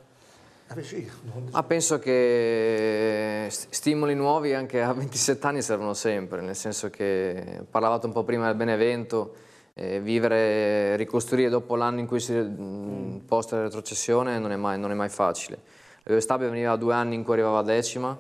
Ma penso che stimoli nuovi anche a 27 anni servono sempre, nel senso che parlavate un po' prima del Benevento, eh, vivere, ricostruire dopo l'anno in cui si mm. posta la retrocessione non è mai, non è mai facile. La Stabia veniva da due anni in cui arrivava decima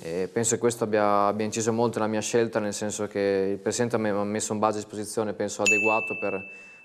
e penso che questo abbia, abbia, inciso molto nella mia scelta, nel senso che il Presidente mi ha messo un budget a disposizione, penso adeguato per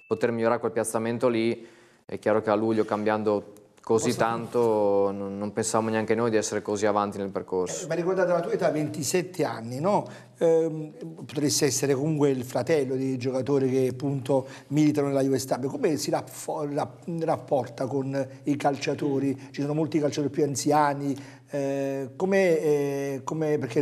poter migliorare quel piazzamento lì. È chiaro che a luglio cambiando così tanto non, non pensavamo neanche noi di essere così avanti nel percorso. Eh, ma ricordate la tua età, 27 anni, no? Eh, potresti essere comunque il fratello dei giocatori che appunto militano nella Juve Stabile. Come si rapporta con i calciatori? Ci sono molti calciatori più anziani, eh, come, eh, come, perché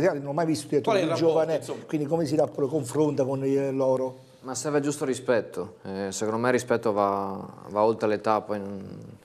non ho mai visto un direttore giovane, insomma. quindi come si confronta con loro? Ma serve giusto rispetto, eh, secondo me il rispetto va, va oltre l'età, poi non,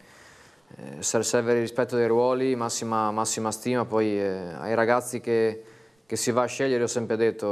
eh, serve il rispetto dei ruoli, massima, massima stima, poi eh, ai ragazzi che, che, si va a scegliere, ho sempre detto,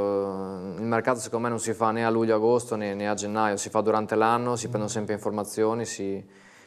il mercato secondo me non si fa né a luglio-agosto né, né, a gennaio, si fa durante l'anno, si prendono sempre informazioni, si,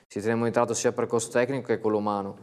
si tiene monitorato sia il percorso tecnico che quello umano.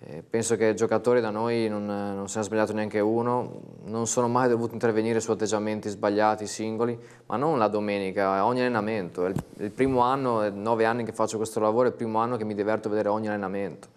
Eh, penso che giocatori da noi non, non se ne sbagliato neanche uno, non sono mai dovuto intervenire su atteggiamenti sbagliati, singoli, ma non la domenica, ogni allenamento. È il, il primo anno, nove anni che faccio questo lavoro, è il primo anno che mi diverto a vedere ogni allenamento.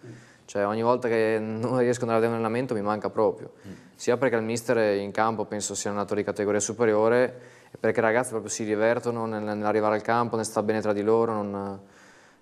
Cioè ogni volta che non riesco ad andare ad un allenamento mi manca proprio. Sia perché il mister in campo penso sia un attore di categoria superiore, e perché i ragazzi proprio si divertono nell'arrivare al campo, ne sta bene tra di loro, non,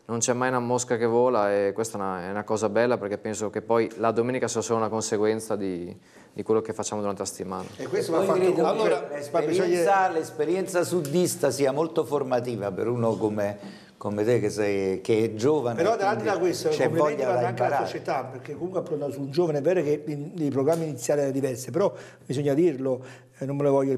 non c'è mai una mosca che vola e questa è una, è una, cosa bella perché penso che poi la domenica sia solo una conseguenza di, di quello che facciamo durante la settimana. E questo va fatto allora, l'esperienza, l'esperienza sudista sia molto formativa per uno come come te che, sei, che è giovane. Però davanti a questo complimenti vanno anche alla società, perché comunque appunto su un giovane è vero che i programmi iniziali erano diversi, però bisogna dirlo, eh, non me lo voglio il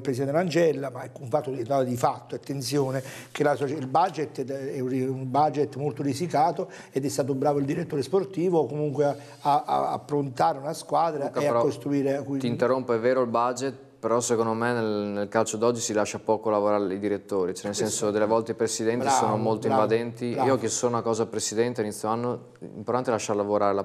Presidente Rangella, ma è un fatto di, fatto, attenzione, che la, il budget è un budget molto risicato ed è stato bravo il direttore sportivo comunque a, a, a approntare una squadra Luca, e a costruire... Ti interrompo, è vero il budget, però secondo me nel, nel calcio d'oggi si lascia poco lavorare i direttori, cioè nel senso delle volte i presidenti bravo, sono molto bravo, invadenti, bravo. io che sono una cosa presidente inizio anno, l'importante è lasciare lavorare la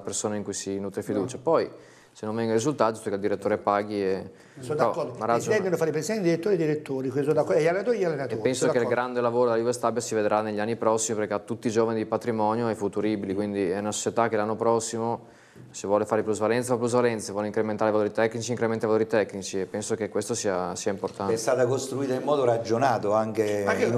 persona in cui si nutre fiducia, poi se non vengono i risultati, giusto che il direttore paghi e... Sono d'accordo, i presidenti devono fare i presidenti, i direttori e i direttori, sono d'accordo, gli allenatori gli allenatori. E penso che il grande lavoro della Juve Stabia si vedrà negli anni prossimi perché ha tutti i giovani di patrimonio e futuribili, quindi è una società che l'anno prossimo se vuole fare plusvalenza fa plusvalenza, se vuole incrementare i valori tecnici incrementa i valori tecnici e penso che questo sia, sia importante. È stata costruita in modo ragionato anche, anche in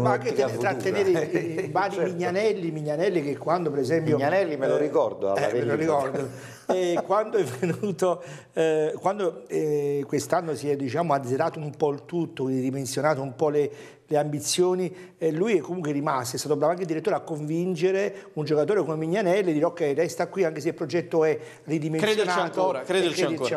ma anche trattenere i, i vari certo. Mignanelli, Mignanelli che quando per esempio... Mignanelli me lo ricordo. Eh, me lo ricordo. e quando è venuto, eh, quando eh, quest'anno si è diciamo, azzerato un po' il tutto, ridimensionato un po' le, le ambizioni, eh, lui è comunque rimasto, è stato bravo anche il direttore a convincere un giocatore come Mignanelli, dire ok resta qui anche se il progetto è ridimensionato. Crederci ancora, crederci ancora.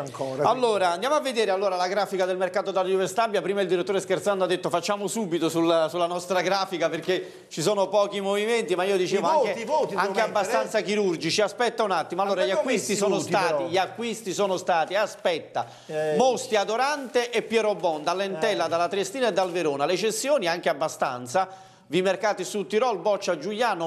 ancora. Allora andiamo a vedere allora, la grafica del mercato della Juve Stabia, prima il direttore scherzando ha detto facciamo subito sulla, sulla nostra grafica perché ci sono pochi movimenti, ma io dicevo voti, anche, voti anche abbastanza eh? chirurgici, aspetta un attimo, allora gli acquisti sono stati, gli acquisti sono stati, aspetta, eh. Mosti, Adorante e Piero Bonda, Lentella eh. dalla Triestina e dal Verona, le cessioni anche abbastanza, Vimercati su Tirol, Boccia Giuliano,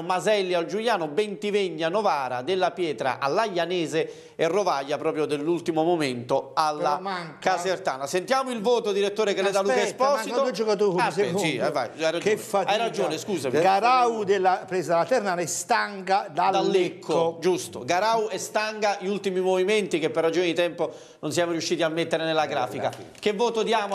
Maselli al Giuliano, Bentivegna, Novara, Della Pietra all'Aglianese e Rovaglia proprio dell'ultimo momento alla Casertana. Sentiamo il voto, direttore, che Aspetta, le dà Luca Esposito. due giocatori ah, beh, sì, eh, vai, hai ragione, che fatica. hai ragione scusami. Garau della presa dalla Ternana e Stanga dal, dal Lecco. Lecco. Giusto, Garau e Stanga, gli ultimi movimenti che per ragioni di tempo non siamo riusciti a mettere nella grafica. Che voto diamo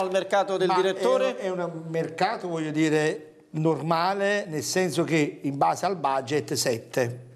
al mercato del Ma direttore? È un, è un mercato, voglio dire normale, nel senso che in base al budget 7.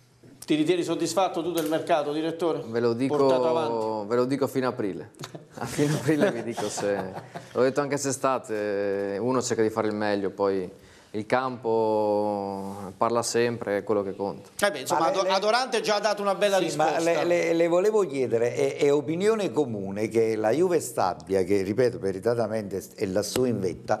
Ti ritieni soddisfatto tu del mercato, direttore? Ve lo dico, ve lo dico fino a aprile. A fine aprile vi dico se... L'ho detto anche se state, uno cerca di fare il meglio, poi il campo parla sempre, è quello che conta. Eh beh, insomma, le, Adorante già ha dato una bella sì, risposta. Le, le, le, volevo chiedere, è, è, opinione comune che la Juve Stabia, che ripeto meritatamente è lassù in vetta,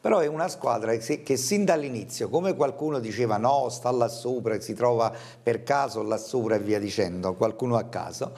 però è una squadra che, che sin dall'inizio, come qualcuno diceva no, sta là sopra, si trova per caso là sopra e via dicendo, qualcuno a caso,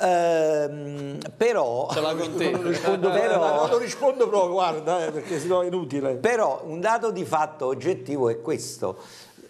Ehm, però, Ce te. Non rispondo, però, non, non rispondo proprio, guarda, eh, perché sennò è inutile. Però un dato di fatto oggettivo è questo.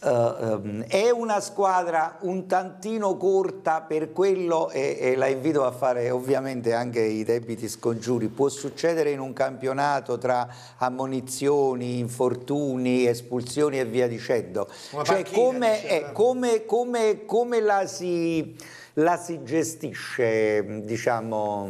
Uh, um, è una squadra un tantino corta per quello e, e, la invito a fare ovviamente anche i debiti scongiuri può succedere in un campionato tra ammonizioni, infortuni, espulsioni e via dicendo una cioè come, è, come, come, come la si la si gestisce diciamo,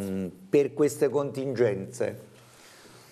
per queste contingenze?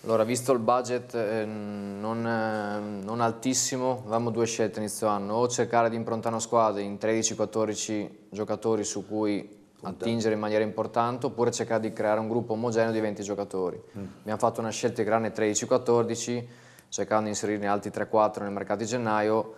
Allora, visto il budget eh, non, eh, non, altissimo, avevamo due scelte inizio anno, o cercare di improntare una squadra in 13-14 giocatori su cui attingere in maniera importante, oppure cercare di creare un gruppo omogeneo di 20 giocatori. Mm. Abbiamo fatto una scelta di crearne 13-14, cercando di inserirne altri 3-4 nel mercato di gennaio.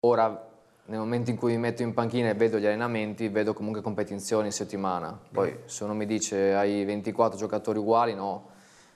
Ora, nel momento in cui mi metto in panchina e vedo gli allenamenti, vedo comunque competizioni in settimana. Poi, se uno mi dice hai 24 giocatori uguali, no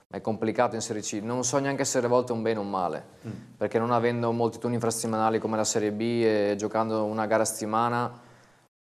è complicato inserirci, non so neanche se a volte è un bene o un male, mm. perché non avendo molti turni infrasettimanali come la Serie B e giocando una gara a settimana,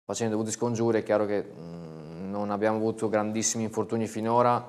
facendo dovuti scongiuri, è chiaro che mm, non abbiamo avuto grandissimi infortuni finora,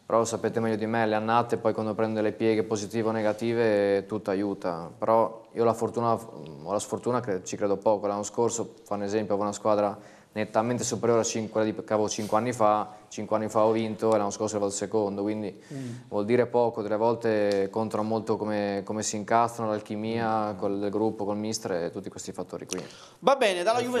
però sapete meglio di me, le annate poi quando prendo le pieghe positive o negative tutto aiuta, però io la fortuna, ho la sfortuna, ci credo poco, l'anno scorso, fa un esempio, avevo una squadra nettamente superiore a quella di che avevo 5 anni fa, 5 anni fa ho vinto e l'anno scorso ero il secondo, quindi mm. vuol dire poco, delle volte contano molto come, come si incastrano l'alchimia mm. col gruppo, col mister e tutti questi fattori qui. Va bene, dalla Juve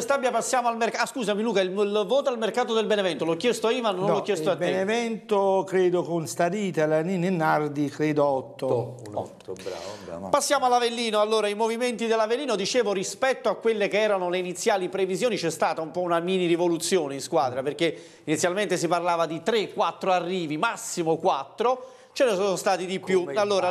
Stabia passiamo al mercato, ah scusami Luca, il, il, voto al mercato del Benevento, l'ho chiesto a Ivan, non no, l'ho chiesto a te. Benevento credo con Starita, Lanini e Nardi credo 8. 8, bravo, bravo. Passiamo all'Avellino, allora i movimenti dell'Avellino, dicevo rispetto a quelle che erano le iniziali previsioni c'è stata un po' una mini rivoluzione in squadra perché inizialmente si parlava di 3-4 arrivi, massimo 4, ce ne sono stati di più. Come allora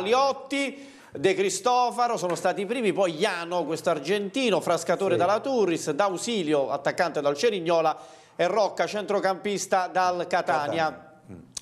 Liotti, De Cristofaro sono stati i primi, poi Iano, questo argentino, frascatore sì. dalla Turris, D'Ausilio, attaccante dal Cerignola e Rocca, centrocampista dal Catania. Catania.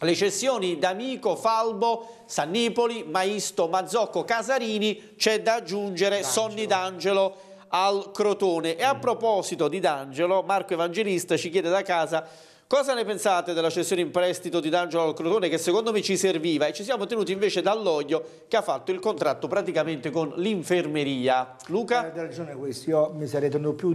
Le cessioni D'Amico, Falbo, Sannipoli, Maisto, Mazzocco, Casarini, c'è da aggiungere Sonny D'Angelo al Crotone. E a proposito di D'Angelo, Marco Evangelista ci chiede da casa Cosa ne pensate della cessione in prestito di D'Angelo al Crotone che secondo me ci serviva e ci siamo tenuti invece dall'Oglio che ha fatto il contratto praticamente con l'infermeria. Luca? Avete ragione questo, io mi sarei tenuto più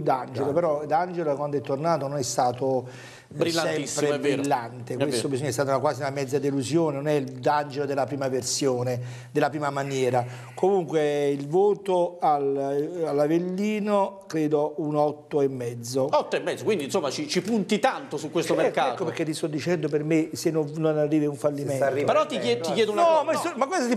D'Angelo, però D'Angelo quando è tornato non è stato brillantissimo, è brillante. È Questo bisogna, è stata una, quasi una mezza delusione, non è il D'Angelo della prima versione, della prima maniera. Comunque il voto al, all'Avellino credo un 8,5. 8,5, quindi insomma ci, ci, punti tanto su questo certo, mercato. Ecco perché ti sto dicendo per me se non, non arrivi un fallimento. Però ti, chied, ti chiedo una no, cosa. Ma, no, ma cosa ti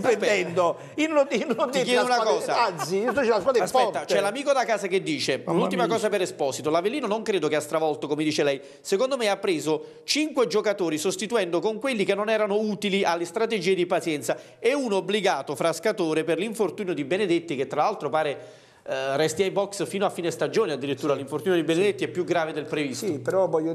pretendo? Io non, io non ti chiedo una squadra, cosa. Anzi, io sto la squadra Aspetta, c'è l'amico da casa che dice, un'ultima cosa per Esposito, l'Avellino non credo che ha stravolto come dice lei, secondo me ha preso 5 giocatori sostituendo con quelli che non erano utili alle strategie di pazienza e uno obbligato frascatore per l'infortunio di Benedetti che tra l'altro pare eh, resti ai box fino a fine stagione addirittura sì. l'infortunio di Benedetti sì. è più grave del previsto sì però voglio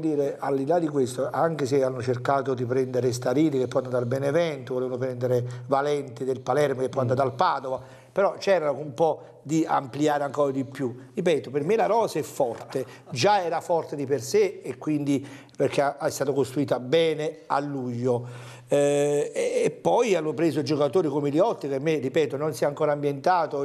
dire al di là di questo anche se hanno cercato di prendere Starini che poi è andato dal Benevento volevano prendere Valente del Palermo che poi è andato mm. dal Padova però c'era un po' di ampliare ancora di più. Ripeto, per me la rosa è forte, già era forte di per sé e quindi perché è stata costruita bene a luglio. Eh, e poi hanno preso giocatori come Liotti, che a me, ripeto, non si è ancora ambientato,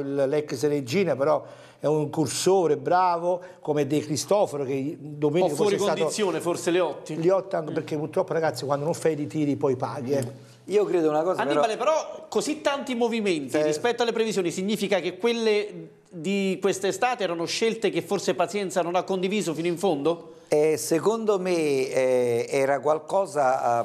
l'ex Regina, però è un cursore bravo, come De Cristoforo, che domenica... Un po' fuori condizione stato... forse Liotti? Liotti anche perché purtroppo ragazzi quando non fai i tiri poi paghi. Eh. Io credo una cosa Annibale, però, però così tanti movimenti eh. rispetto alle previsioni significa che quelle di quest'estate erano scelte che forse Pazienza non ha condiviso fino in fondo? Eh, secondo me eh, era qualcosa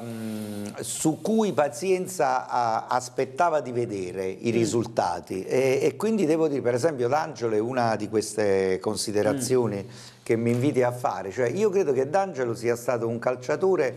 um, su cui Pazienza uh, aspettava di vedere i mm. risultati e, e, quindi devo dire, per esempio, D'Angelo è una di queste considerazioni mm. che mi inviti a fare, cioè io credo che D'Angelo sia stato un calciatore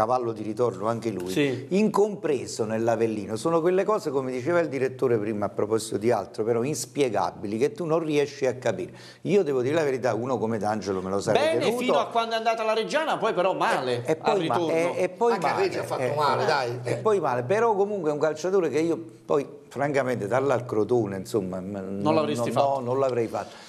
cavallo di ritorno anche lui, sì. incompreso nell'Avellino. Sono quelle cose, come diceva il direttore prima a proposito di altro, però inspiegabili, che tu non riesci a capire. Io devo dire la verità, uno come D'Angelo me lo sarei Bene tenuto. fino a quando è andata la Reggiana, poi però male e, e poi, ma, e, e poi Anche male. ha fatto eh, male, dai. E poi male, però comunque è un calciatore che io poi, francamente, darla al Crotone, insomma, non, non l'avresti fatto. No, non l'avrei fatto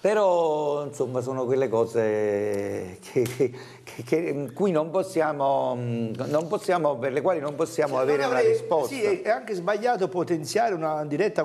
però insomma sono quelle cose che, che, che, cui non possiamo, non possiamo, per le quali non possiamo cioè, avere non avrei, una risposta. Sì, è anche sbagliato potenziare una diretta,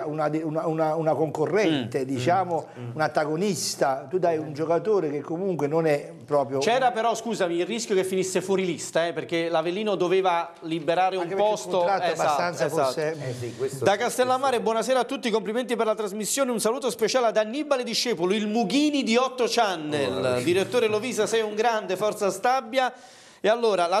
una, una, una concorrente, mm, diciamo, mm, mm. un antagonista. Tu dai un giocatore che comunque non è proprio... C'era però, scusami, il rischio che finisse fuori lista, eh, perché l'Avellino doveva liberare anche un posto. esatto, abbastanza esatto. Fosse... Eh sì, da Castellammare, buonasera a tutti, complimenti per la trasmissione, un saluto speciale ad Annibale Di Discepolo, il Mughini di 8 Channel. Oh, direttore Lovisa, sei un grande, forza Stabia. E allora la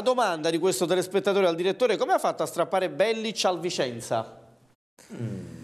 domanda di questo telespettatore al direttore, come ha fatto a strappare Bellic al Vicenza? Mm.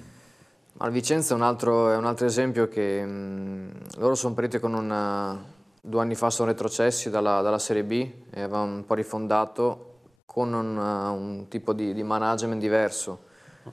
Al Vicenza è un altro, è un altro esempio che mh, mm, loro sono partiti con una, due anni fa sono retrocessi dalla, dalla Serie B e avevano un po' rifondato con un, un tipo di, di, management diverso.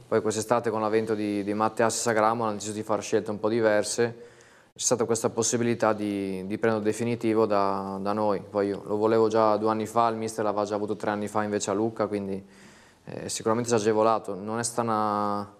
Poi quest'estate con l'avvento di, di Matteas e Sagramo hanno deciso di fare scelte un po' diverse c'è stata questa possibilità di, di prendere definitivo da, da, noi. Poi io lo volevo già due anni fa, il mister l'aveva già avuto tre anni fa invece a Lucca, quindi eh, sicuramente ci ha agevolato. Non è stata una,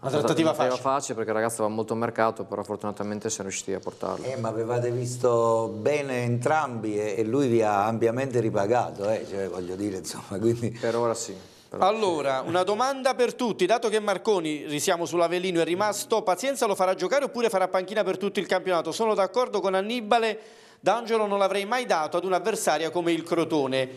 una trattativa facile. facile perché il ragazzo aveva molto mercato, però fortunatamente siamo riusciti a portarlo. Eh, ma avevate visto bene entrambi e, e lui vi ha ampiamente ripagato, eh? cioè, voglio dire, insomma, quindi... Per ora sì. Allora, una domanda per tutti, dato che Marconi, risiamo sull'Avellino, è rimasto, pazienza lo farà giocare oppure farà panchina per tutto il campionato? Sono d'accordo con Annibale, D'Angelo non l'avrei mai dato ad un'avversaria come il Crotone.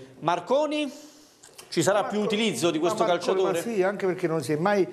Marconi? Ci sarà Marconi, più utilizzo di questo Marconi, calciatore? sì, anche perché non si è mai,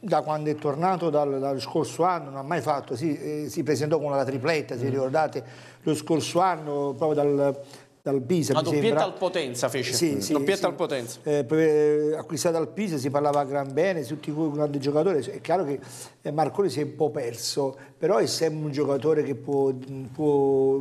da quando è tornato dal, dal scorso anno, non ha mai fatto, sì, eh, si presentò con la tripletta, mm. se ricordate, lo scorso anno, proprio dal dal Pisa. Una doppietta al Potenza fece. Sì, sì, doppietta sì. al Potenza. Eh, acquistata al Pisa si parlava gran bene, tutti i grandi giocatori. È chiaro che eh, Marconi si è un po' perso, però è sempre un giocatore che può, può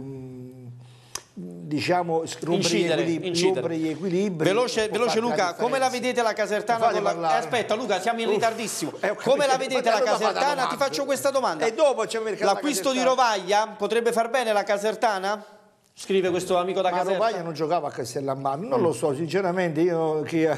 diciamo rompere, gli gli equilibri. Veloce, veloce Luca, come la vedete la Casertana? La... Eh, aspetta Luca, siamo in Uff, ritardissimo. Eh, come la vedete la Casertana? Ti faccio questa domanda. E dopo c'è L'acquisto di Rovaglia potrebbe far bene la Casertana? Scrive questo amico da. Ma Rovaglia non giocava a Castellammare, non mm. lo so, sinceramente io che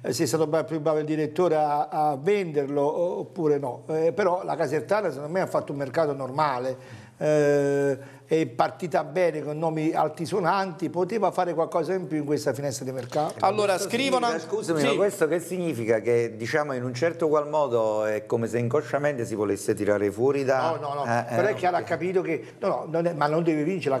eh, sia stato più bravo il direttore a, a venderlo oppure no, eh, però la Casertana secondo me ha fatto un mercato normale. Eh, è partita bene con nomi altisonanti, poteva fare qualcosa in più in questa finestra di mercato. Allora scrivono... Scusami, sì. ma questo che significa? Che diciamo in un certo qual modo è come se inconsciamente si volesse tirare fuori da... No, no, no, eh, però eh, è chiaro, ha capito che... No, no, non è, ma non deve vincere la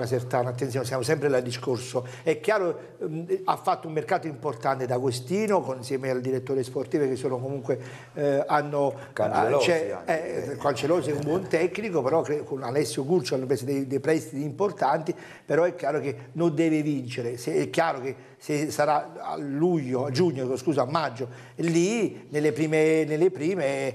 Casertana, attenzione, siamo sempre là discorso. È chiaro, mh, ha fatto un mercato importante da Agostino, con, insieme al direttore sportivo che sono comunque... Eh, hanno... Cancelosi. Cioè, eh, Cancelosi è un buon tecnico, però con Alessio Curcio hanno preso dei, dei prestiti importanti, però è chiaro che non deve vincere, se, è chiaro che se sarà a luglio, a giugno, scusa, a maggio, lì nelle prime, nelle prime,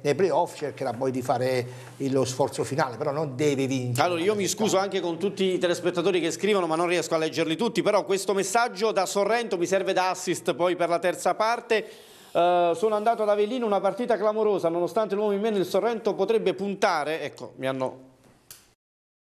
nei playoff cercherà poi di fare lo sforzo finale, però non deve vincere. Allora io mi scuso anche con tutti i telespettatori che scrivono, ma non riesco a leggerli tutti, però questo messaggio da Sorrento mi serve da assist poi per la terza parte. Uh, sono andato ad Avellino, una partita clamorosa, nonostante l'uomo in meno il Sorrento potrebbe puntare, ecco, mi hanno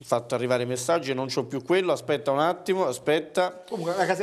fatto arrivare i messaggi e non c'ho più quello, aspetta un attimo, aspetta.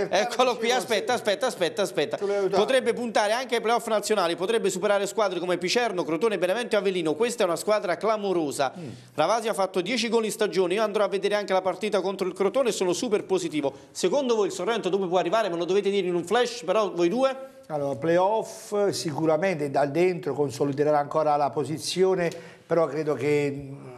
Eccolo qui, aspetta, aspetta, aspetta, aspetta. Potrebbe puntare anche ai playoff nazionali, potrebbe superare squadre come Picerno, Crotone, Benevento e Avellino. Questa è una squadra clamorosa. Mm. Ravasi ha fatto 10 gol in stagione, io andrò a vedere anche la partita contro il Crotone e sono super positivo. Secondo voi il Sorrento dove può arrivare? Me lo dovete dire in un flash, però voi due? Allora, playoff sicuramente da dentro consoliderà ancora la posizione, però credo che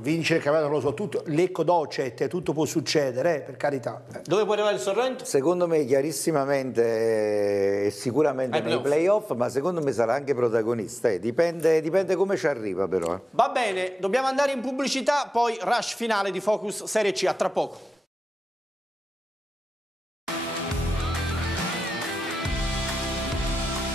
vincere il campionato non lo so, tutto, lecco docet, tutto può succedere, eh, per carità. Dove può arrivare il Sorrento? Secondo me chiarissimamente e sicuramente Ai nei playoff, ma secondo me sarà anche protagonista, eh. dipende, dipende, come ci arriva però. Eh. Va bene, dobbiamo andare in pubblicità, poi rush finale di Focus Serie C, a tra poco.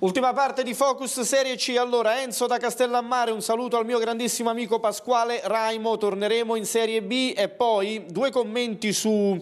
Ultima parte di Focus Serie C, allora Enzo da Castellammare, un saluto al mio grandissimo amico Pasquale Raimo, torneremo in Serie B e poi due commenti su,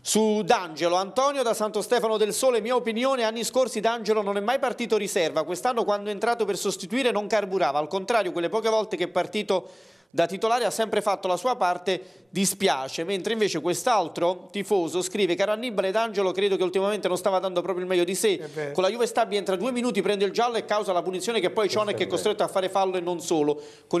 su D'Angelo. Antonio da Santo Stefano del Sole, mia opinione, anni scorsi D'Angelo non è mai partito riserva, quest'anno quando è entrato per sostituire non carburava, al contrario quelle poche volte che è partito da titolare ha sempre fatto la sua parte, dispiace, mentre invece quest'altro tifoso scrive caro Annibale D'Angelo credo che ultimamente non stava dando proprio il meglio di sé, con la Juve Stabbi entra due minuti, prende il giallo e causa la punizione che poi Cionek è costretto a fare fallo e non solo, con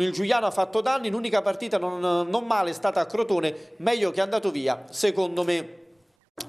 il Giuliano ha fatto danni, l'unica partita non, non male è stata a Crotone, meglio che è andato via, secondo me.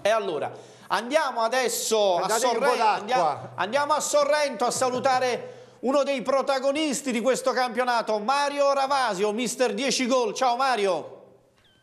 E allora, andiamo adesso a Sorrento, andiamo, andiamo a Sorrento a salutare uno dei protagonisti di questo campionato, Mario Ravasio, mister 10 gol. Ciao Mario.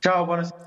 Ciao, buonasera.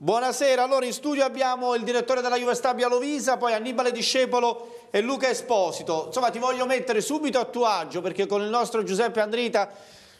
Buonasera, allora in studio abbiamo il direttore della Juve Stabia Lovisa, poi Annibale Discepolo e Luca Esposito. Insomma ti voglio mettere subito a tuo agio perché con il nostro Giuseppe Andrita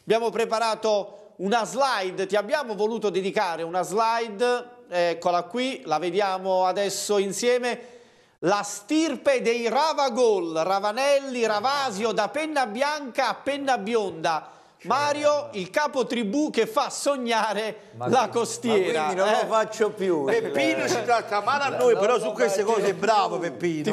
abbiamo preparato una slide, ti abbiamo voluto dedicare una slide, eccola qui, la vediamo adesso insieme, la stirpe dei Ravagol, Ravanelli, Ravasio, da penna bianca a penna bionda. Mario, il capo tribù che fa sognare Ma la costiera. ma quindi non eh. lo faccio più. Peppino Eh, si tratta male a noi, però su queste cose è bravo Peppino. Ti eh.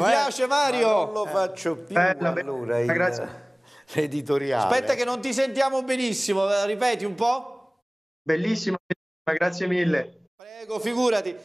piace ma Mario? non lo faccio più Bella, allora il- grazie. l'editoriale. Aspetta che non ti sentiamo benissimo, eh, ripeti un po'? Bellissimo, grazie mille. Prego, figurati.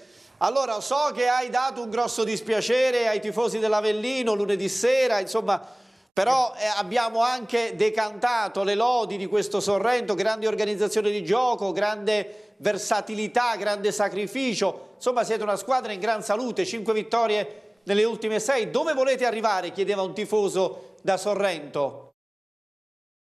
Allora, so che hai dato un grosso dispiacere ai tifosi dell'Avellino lunedì sera, insomma, però eh, abbiamo anche decantato le lodi di questo Sorrento, grande organizzazione di gioco, grande versatilità, grande sacrificio. Insomma, siete una squadra in gran salute, cinque vittorie nelle ultime sei. Dove volete arrivare? chiedeva un tifoso da Sorrento.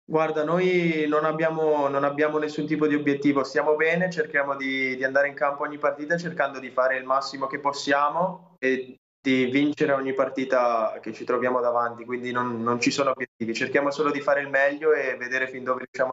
Guarda, noi non abbiamo, non abbiamo nessun tipo di obiettivo, stiamo bene, cerchiamo di, di andare in campo ogni partita cercando di fare il massimo che possiamo e di vincere ogni partita che ci troviamo davanti, quindi non, non ci sono obiettivi, cerchiamo solo di fare il meglio e vedere fin dove riusciamo.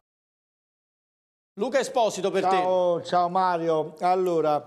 Luca Esposito per te. Ciao, ciao Mario. Allora,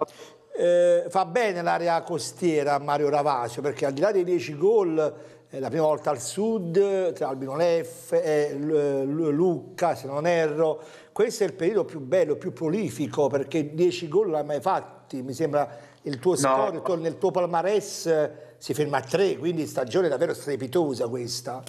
eh, fa bene l'area costiera a Mario Ravasio perché al di là dei 10 gol, la prima volta al sud, tra Albino Leff e Lu- Lu- Lucca, se non erro, questo è il periodo più bello, più prolifico perché 10 gol l'hai mai fatti, mi sembra il tuo score, tuo- nel tuo palmarès si ferma a 3, quindi stagione davvero strepitosa questa.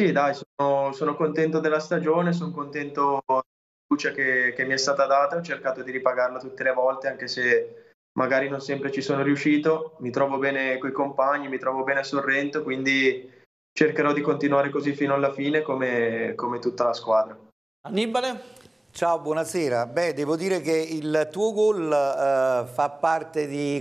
Sì, dai, sono, sono contento della stagione, sono contento della fiducia che, che mi è stata data, ho cercato di ripagarla tutte le volte, anche se magari non sempre ci sono riuscito. Mi trovo bene coi compagni, mi trovo bene a Sorrento, quindi cercherò di continuare così fino alla fine come, come tutta la squadra. Annibale? Ciao, buonasera. Beh, devo dire che il tuo gol eh, fa parte di,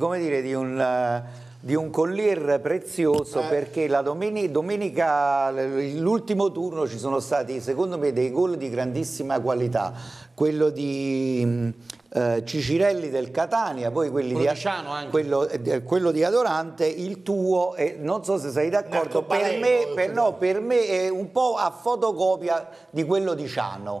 come dire, di un, eh, di un collier prezioso perché la domeni- domenica, l- l'ultimo turno ci sono stati, secondo me, dei gol di grandissima qualità. Quello di eh, Cicirelli del Catania, poi quelli Quello di, quello, eh, quello di Adorante, il tuo, e non so se sei d'accordo, per me, per, no, per me è un po' a fotocopia di quello di Ciano,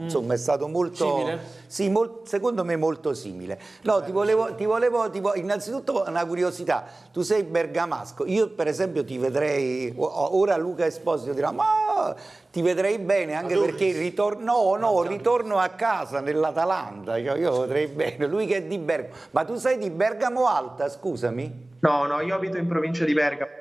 insomma è stato molto, Mm. Simile? Sì, mol- secondo me molto simile. No, ti volevo, ti volevo, ti vo- innanzitutto una curiosità, tu sei bergamasco, io per esempio ti vedrei, ora Luca Esposito dirà, ma ti vedrei bene anche perché ritorno, no, no, ritorno a casa nell'Atalanta, io, io vedrei bene, lui che è di Bergamo, ma tu sei di Bergamo Alta, scusami? No, no, io abito in provincia di Bergamo,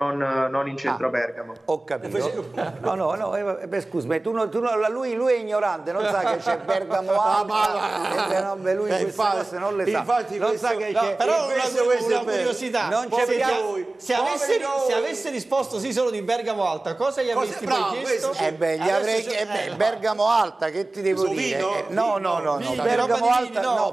non, non in centro Ah. Bergamo. Ho capito. No, no, no, eh, beh, scusami, tu non- tu lui, lui è ignorante, non sa che c'è Bergamo Alta, e robe, lui Eh, queste infatti- cose non le sa. infatti Non questo- sa che No, c'è... però questo- una, questo una curiosità, Non c'è se, più- se avesse, se avesse risposto sì solo di Bergamo Alta, cosa gli Cosa- avresti bravo, poi chiesto? Eh beh, gli avrei eh beh, eh, no. Bergamo Alta, che ti devo Su dire? Eh, no, no, no, no. Vino, Bergamo, Alta, vini, no. no,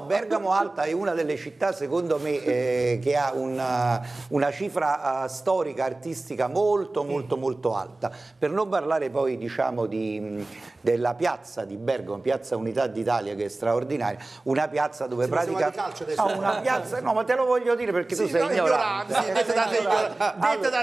Bergamo Alta è una delle città, secondo me, eh, che ha una, una cifra eh, storica, artistica molto, molto, molto alta. Per non parlare poi, diciamo, di, mh, della piazza di Bergamo, Piazza Unità d'Italia, che è straordinaria, una piazza dove pratica... No, una piazza, no, ma te lo voglio dire perché tu Sì, sei no, ignorante. sì, detto da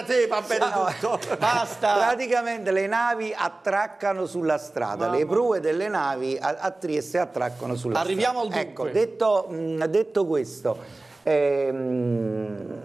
te, da va bene tutto. Basta. Praticamente le navi attraccano sulla strada, le prue delle navi a, a Trieste attraccano sulla Arriviamo al strada. dunque. Ecco, detto, mh, detto questo, ehm,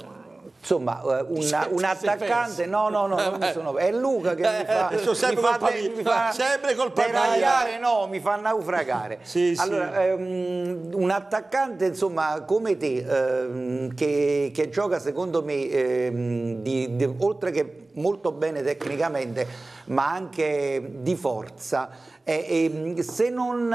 insomma, eh, una- un attaccante, no, no, no, non mi sono, è Luca che mi fa, Eh, sono sempre mi fa, colpa mi fa sempre colpa deragliare, no, mi fa naufragare. Sì, sì. allora, ehm, un attaccante, insomma, come te, ehm, che, che gioca secondo me, ehm, di- di- oltre che molto bene tecnicamente, ma anche di forza, e, e, se non eh,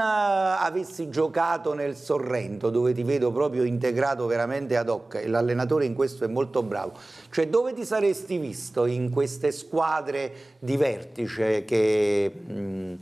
avessi giocato nel Sorrento, dove ti vedo proprio integrato veramente ad hoc, e l'allenatore in questo è molto bravo, cioè dove ti saresti visto in queste squadre di vertice che, mh,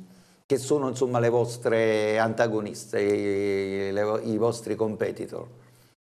che sono insomma le vostre antagoniste, i, le- i vostri competitor?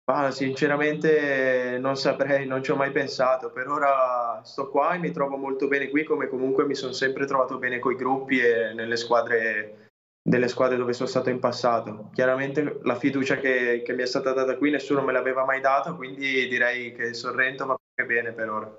Ma sinceramente non saprei, non ci ho mai pensato. Per ora sto qua e mi trovo molto bene qui, come comunque mi sono sempre trovato bene coi gruppi e nelle squadre, delle squadre dove sono stato in passato. Chiaramente la fiducia che, che mi è stata data qui nessuno me l'aveva mai data, quindi direi che Sorrento va bene per ora.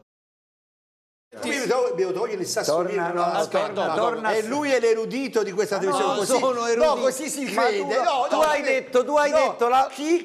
Devo togliere il sassolino. Torna, no, torna. E lui è l'erudito di questa televisione. no, così, sono erudito. no, così si crede. tu- no, tu no, hai no, detto- tu hai no, detto la- Chi,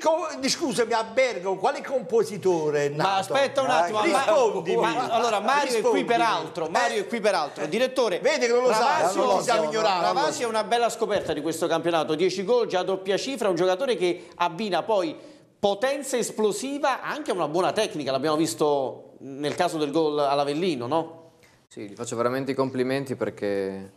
scusami, a Bergamo, quale compositore è nato? Ma aspetta un attimo, ma- rispondimi. ma- allora Mario è qui Rispondimi. peraltro, Mario è qui peraltro. Direttore, Vede che non lo sa, non lo siamo ignorati. Ravasio è una bella scoperta di questo campionato, 10 gol, già doppia cifra, un giocatore che abbina poi potenza esplosiva, anche una buona tecnica, l'abbiamo visto nel caso del gol all'Avellino, no? Sì, gli faccio veramente i complimenti perché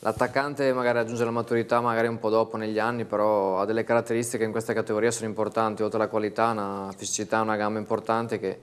l'attaccante magari raggiunge la maturità magari un po' dopo negli anni, però ha delle caratteristiche che in questa categoria sono importanti, oltre alla qualità, una fisicità, una gamba importante che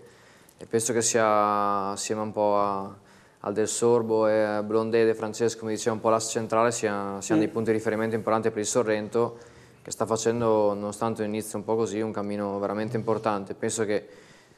penso che sia assieme un po' a- al Del Sorbo e a Blondé e Francesco, come diceva un po' l'asse centrale, sia- siano dei punti di riferimento importanti per il Sorrento che sta facendo, nonostante un inizio un po' così, un cammino veramente importante. Penso che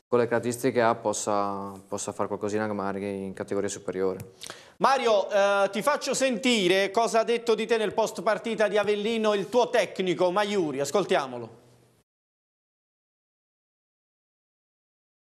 con le caratteristiche che ha possa, possa fare qualcosina magari in categoria superiore. Mario, eh, ti faccio sentire cosa ha detto di te nel post partita di Avellino il tuo tecnico Maiuri, ascoltiamolo.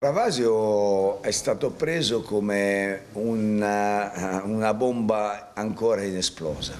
Ravasio è stato preso come una, una bomba ancora inesplosa,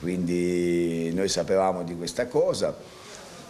quindi noi sapevamo di questa cosa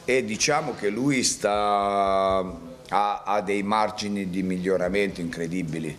e diciamo che lui sta, ha, ha dei margini di miglioramento incredibili.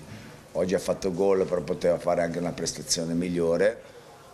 Oggi ha fatto gol, però poteva fare anche una prestazione migliore,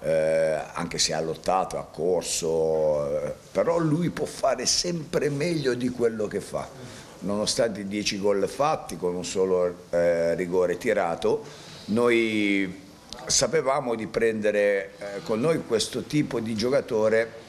eh, anche se ha lottato, ha corso, eh, però lui può fare sempre meglio di quello che fa nonostante i 10 gol fatti con un solo eh, rigore tirato, noi sapevamo di prendere eh, con noi questo tipo di giocatore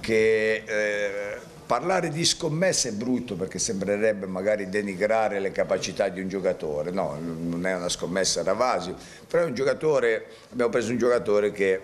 che eh, parlare di scommesse è brutto perché sembrerebbe magari denigrare le capacità di un giocatore, no, non è una scommessa Ravasi, però è un giocatore, abbiamo preso un giocatore che eh,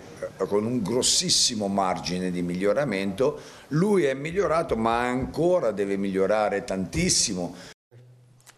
con un grossissimo margine di miglioramento, lui è migliorato ma ancora deve migliorare tantissimo.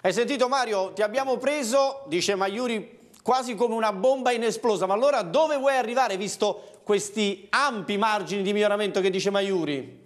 Hai sentito Mario? Ti abbiamo preso, dice Maiuri, quasi come una bomba inesplosa, ma allora dove vuoi arrivare visto questi ampi margini di miglioramento che dice Maiuri?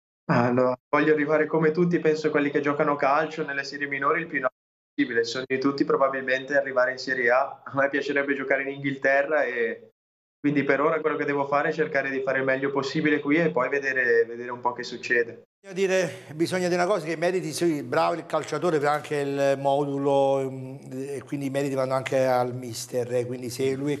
Allora, voglio arrivare come tutti, penso quelli che giocano calcio nelle serie minori il più in alto possibile. Il sogno di tutti probabilmente arrivare in Serie A. A me piacerebbe giocare in Inghilterra e quindi per ora quello che devo fare è cercare di fare il meglio possibile qui e poi vedere, vedere un po' che succede. Bisogna dire, bisogna dire una cosa che i meriti, sì, bravo il calciatore per anche il modulo mm, e quindi i meriti vanno anche al mister, quindi se lui è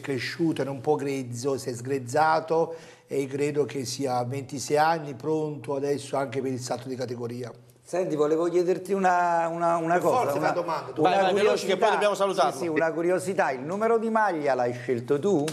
cresciuto, era un po' grezzo, si è sgrezzato e credo che sia a 26 anni pronto adesso anche per il salto di categoria. Senti, volevo chiederti una, una, una cosa. forza, una, una domanda, tu. Vai, vai, veloci, che poi dobbiamo salutarlo. Sì, sì, una curiosità, il numero di maglia l'hai scelto tu?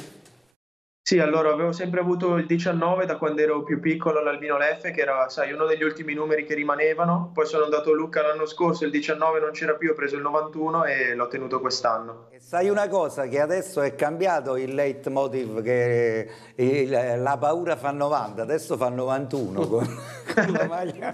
Sì, allora avevo sempre avuto il 19 da quando ero più piccolo all'Albino Leffe, che era, sai, uno degli ultimi numeri che rimanevano. Poi sono andato a Lucca l'anno scorso, il 19 non c'era più, ho preso il 91 e l'ho tenuto quest'anno. E sai una cosa, che adesso è cambiato il leitmotiv, che il- la paura fa 90, adesso fa 91 con, con la maglia.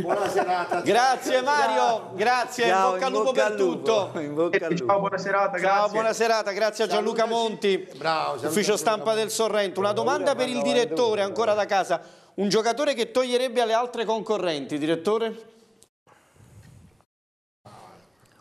Buona serata. Grazie Mario, grazie, Ciao, in bocca al lupo bocca per al lupo, tutto. in bocca al Ciao, buona serata, Ciao, grazie. buona serata, grazie a Gianluca Monti, Bravo, ufficio stampa del Sorrento. Una domanda per il direttore ancora da casa, un giocatore che toglierebbe alle altre concorrenti, direttore?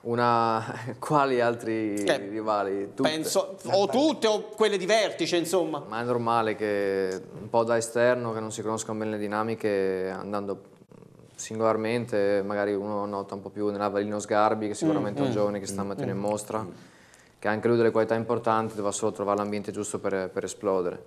Una... Quali altri Eh, rivali? Tutte. Penso, o tutte o quelle di vertice, insomma. Ma è normale che un po' da esterno, che non si conoscono bene le dinamiche, andando singolarmente, magari uno nota un po' più nell'Avellino Sgarbi, che sicuramente è un giovane che sta mettendo in mostra, che ha anche lui delle qualità importanti, deve solo trovare l'ambiente giusto per, per esplodere.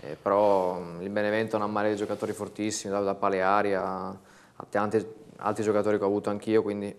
Eh, però mh, il Benevento ha una marea di giocatori fortissimi, da, da Paleari a, a tanti altri giocatori che ho avuto anch'io, quindi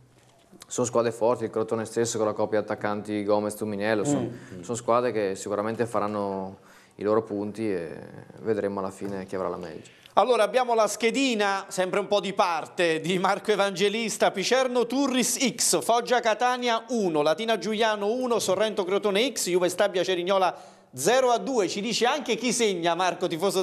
sono squadre forti, il Crotone stesso con la coppia di attaccanti Gomez-Tuminello, sono, sono squadre che sicuramente faranno i loro punti e vedremo alla fine chi avrà la meglio. Allora abbiamo la schedina, sempre un po' di parte, di Marco Evangelista, Picerno Turris X, Foggia Catania 1, Latina Giuliano 1, Sorrento Crotone X, Juve Stabia Cerignola 0 a 2, ci dice anche chi segna Marco tifoso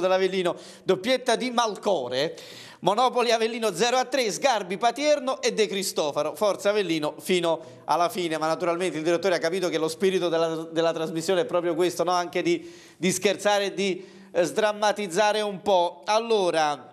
dell'Avellino, doppietta di Malcore, Monopoli Avellino 0 a 3, Sgarbi Patierno e De Cristofaro, Forza Avellino fino alla fine, ma naturalmente il direttore ha capito che lo spirito della, della trasmissione è proprio questo, no? anche di, di scherzare e di sdrammatizzare un po'. Allora,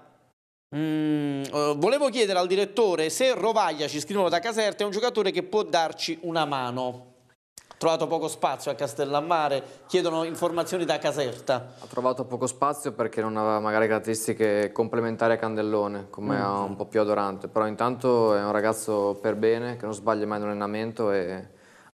mm, eh, volevo chiedere al direttore se Rovaglia, ci scrivono da Caserta, è un giocatore che può darci una mano. trovato poco spazio a Castellammare, chiedono informazioni da Caserta. Ha trovato poco spazio perché non aveva magari caratteristiche complementari a Candellone, come Mm. un po' più adorante, però intanto è un ragazzo per bene, che non sbaglia mai in un allenamento e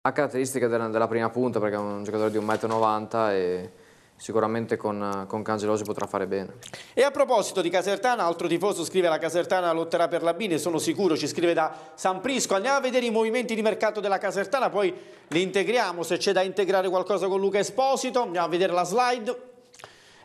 ha caratteristiche della, della prima punta perché è un giocatore di 1,90 m e sicuramente con, con Cangelosi potrà fare bene. E a proposito di Casertana, altro tifoso scrive la Casertana lotterà per la Bine, sono sicuro, ci scrive da San Prisco. Andiamo a vedere i movimenti di mercato della Casertana, poi li integriamo, se c'è da integrare qualcosa con Luca Esposito. Andiamo a vedere la slide.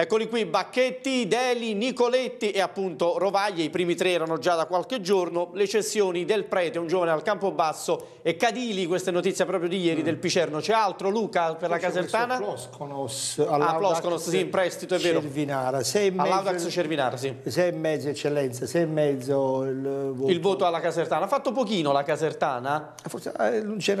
Eccoli qui, Bacchetti, Deli, Nicoletti e appunto Rovaglie, i primi tre erano già da qualche giorno, le cessioni del Prete, un giovane al Campobasso e Cadili, questa è notizia proprio di ieri del Picerno. C'è altro Luca per la Poi questo Casertana? Ploskonos, Ah, Ploskonos, sì, in prestito, è vero. Cervinara, sei e mezzo, All'Audax Cervinara, sì. sei e mezzo eccellenza, sei e mezzo il voto. Il voto alla Casertana. Ha fatto pochino la Casertana? Forse eh, non c'era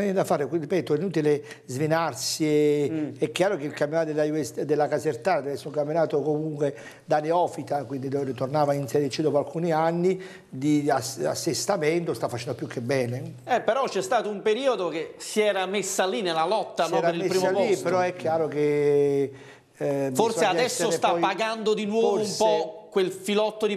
niente da fare, quindi, ripeto, è inutile svenarsi. e- Mm. È chiaro che il campionato della, della Casertana deve essere un campionato comunque da neofita, quindi ritornava in Serie C dopo alcuni anni di ass- assestamento, sta facendo più che bene. Eh, però c'è stato un periodo che si era messa lì nella lotta Si no, per il primo lì, posto. però è chiaro che... eh, Forse adesso sta poi- pagando di nuovo un po' quel filotto di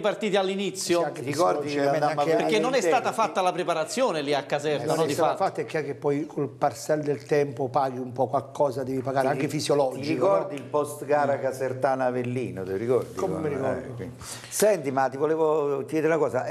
partite all'inizio. Sì, ricordi che andammo a perché non è stata fatta la preparazione lì a Caserta, Non no, è di stata fatto. fatta, è chiaro che poi col parcel del tempo paghi un po' qualcosa, devi pagare anche fisiologico. Ti ricordi no? il post gara Casertana Avellino? Ti ricordi? Come mi ricordo? Eh. Senti, ma ti volevo chiedere una cosa.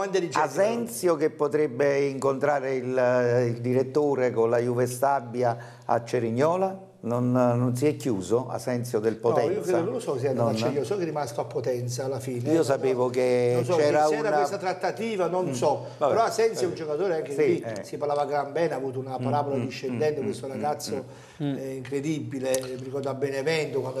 intelligenti, Asensio, Asensio che potrebbe incontrare il, il direttore con la Juve Stabia a Cerignola? Non, non si è chiuso Asensio del No, Potenza? io credo, non lo so se è andato a Non- Ceglio, so che è rimasto a Potenza alla fine. Io sapevo che non so, c'era una- questa trattativa, non Mm. so. Vabbè. Però Asensio è un giocatore anche Sì, lì, eh. si parlava gran bene, ha avuto una parabola mm, discendente, mm, questo mm, ragazzo mm. eh, incredibile, mi ricordo a Benevento, quando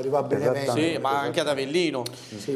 arrivò a Benevento. Sì, ma anche ad Avellino.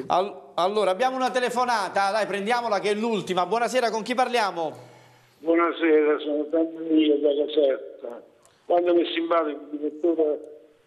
Al- allora, abbiamo una telefonata, dai, prendiamola che è l'ultima. Buonasera, con chi parliamo? Buonasera, sono sempre io da Caserta. Quando mi è simpatico il direttore,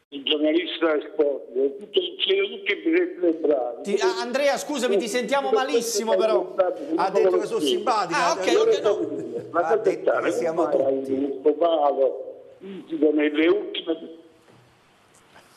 il giornalista e sport, tutto, c'era tutti i biglietti. Ti- ah, Andrea, scusami, ti sentiamo malissimo però. Ha detto che sono simpatico. Ah, ok, ok, no. Ma Ha detto che siamo tutti. Nelle ultime...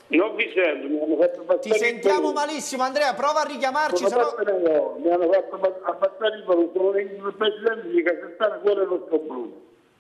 Non vi sento, mi hanno fatto passare Ti sentiamo malissimo, Andrea, prova a richiamarci, Sono se no... fatto no, mi hanno fatto abbassare il valore, sono il presidente di Casertana, quello è il nostro.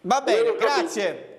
Va bene, grazie.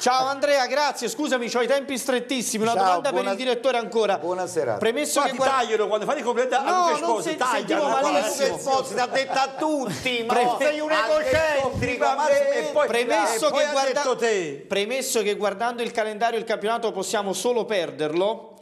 Ciao Andrea, grazie. Scusami, ho i tempi strettissimi. Una Ciao, domanda buona- per il direttore ancora. Buonasera. Premesso Qua che guarda- tagliano quando fai i complimenti a No, Luca non Esposito, se- tagliano. malissimo. Esposito l'ha detta a tutti, ma Pre- sei un egocentrico, ma e poi, premesso, poi che ha guarda- detto te. premesso che guardando il calendario il campionato possiamo solo perderlo.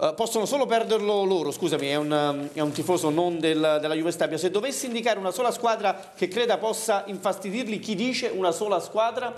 eh, possono solo perderlo loro, scusami, è un, um, è un tifoso non del- della Juve Stabia. Se dovessi indicare una sola squadra che creda possa infastidirli, chi dice una sola squadra?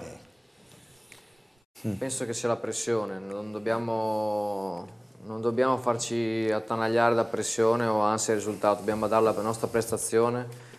Penso che sia la pressione, non dobbiamo, non dobbiamo farci attanagliare da pressione o ansia del risultato, dobbiamo dare la nostra prestazione.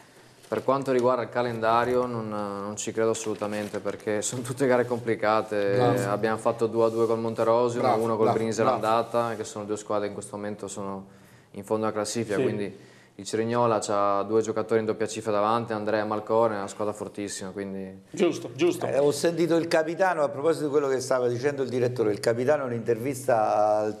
Per quanto riguarda il calendario non, non ci credo assolutamente perché sono tutte gare complicate, Bravo. abbiamo fatto 2-2 col Monterosio, Bravo, 1 col Brindisi bravo. all'andata, che sono due squadre che in questo momento sono in fondo alla classifica, Sì. quindi il Cerignola ha due giocatori in doppia cifra davanti, Andrea Malcore, è una squadra fortissima, quindi Giusto, giusto. Eh, ho sentito il capitano, a proposito di quello che stava dicendo il direttore, il capitano in un'intervista al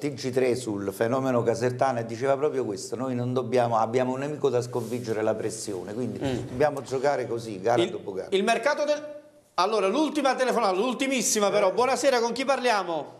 TG3 sul fenomeno casertano e diceva proprio questo, noi non dobbiamo, abbiamo un nemico da sconfiggere la pressione, quindi dobbiamo giocare così, gara dopo gara. Mm. Il mercato del... Allora, l'ultima telefonata, l'ultimissima però. Buonasera, con chi parliamo?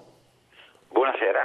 Buonasera,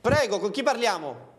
Prego, con chi parliamo?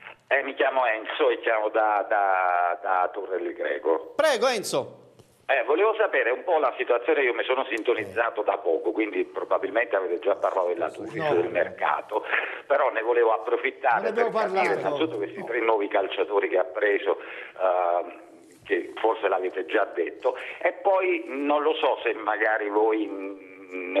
Eh, mi chiamo Enzo e chiamo da, da, da Torre del Greco. Prego, Enzo. Eh, volevo sapere un po' la situazione, io mi sono sintonizzato da poco, quindi probabilmente avete già parlato della Turris, No. del mercato, però ne volevo approfittare per capire innanzitutto questi tre nuovi calciatori che ha preso, ehm, che forse l'avete già detto, e poi non lo so se magari voi ne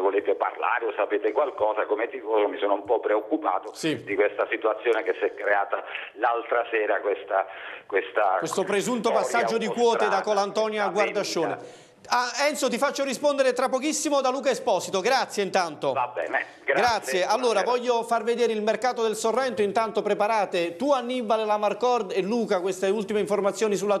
volete parlare o sapete qualcosa, come tifoso mi sono un po' preoccupato Sì. di questa situazione che si è creata l'altra sera, questa, questa Questo presunto passaggio di quote da Colantonio a Guardascione. vendita. Ah, Enzo, ti faccio rispondere tra pochissimo da Luca Esposito. Grazie intanto. Va bene, grazie. Allora, Buonasera. voglio far vedere il mercato del Sorrento. Intanto preparate tu, Annibale, la Marcord e Luca queste ultime informazioni sulla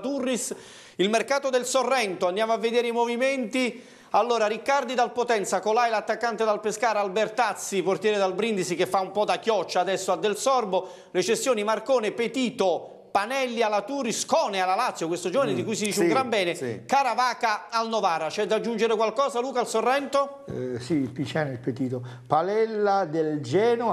Turris. Il mercato del Sorrento, andiamo a vedere i movimenti. Allora, Riccardi dal Potenza, Colai l'attaccante dal Pescara, Albertazzi, portiere dal Brindisi che fa un po' da chioccia adesso a Del Sorbo, le cessioni Marcone, Petito, Panelli alla Turis, Cone alla Lazio, questo giovane mm, di cui si dice sì, un gran bene, sì. Caravaca al Novara. C'è da aggiungere qualcosa Luca al Sorrento? Eh, sì, il Piceno il Petito. Palella del Geno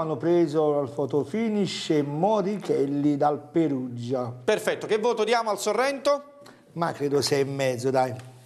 hanno preso al fotofinish e Morichelli dal Perugia. Perfetto, che voto diamo al Sorrento? Ma credo sei e mezzo, dai.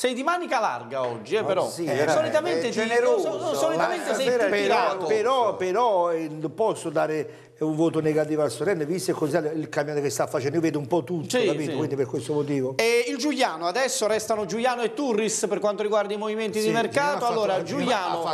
Sei di manica larga oggi, eh, però. Sì, eh, solitamente, generoso, ti, no, solitamente sei però, però, però eh, posso dare un voto negativo al Sorrento, visto così il cambione che sta facendo, io vedo un po' tutto, sì, capito? Sì. Quindi per questo motivo. E il Giuliano, adesso restano Giuliano e Turris per quanto riguarda i movimenti sì, di mercato. Allora, Giuliano,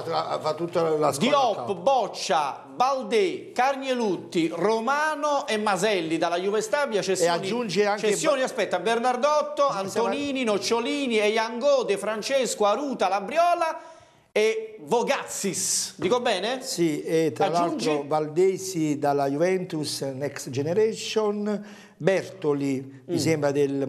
tutta la Diop, Boccia, Baldè, Carnielutti, Romano e Maselli dalla Juve Stabia. Cessioni, e aggiunge anche cessioni, aspetta, Bernardotto, Antonini, Nocciolini, Eiango, De Francesco, Aruta, Labriola e Vogazzis, dico bene? Sì, e tra l'altro Valdesi dalla Juventus Next Generation, Bertoli mm. mi sembra del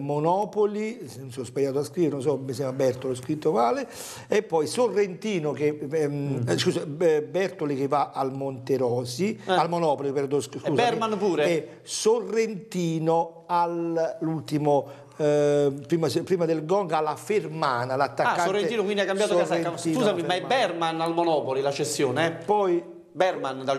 Monopoli, non so sbagliato a scrivere, non so, mi sembra Bertoli scritto male, e poi Sorrentino che, ehm, mm. eh, scusa, Bertoli che va al Monterosi, eh. al Monopoli, perdono, scusa. E Berman pure. E Sorrentino all'ultimo eh, prima, prima, del gong alla Fermana, l'attaccante. Ah, Sorrentino quindi ha cambiato casacca. Scusami, ma è Berman al Monopoli la cessione? Eh? Poi Berman dal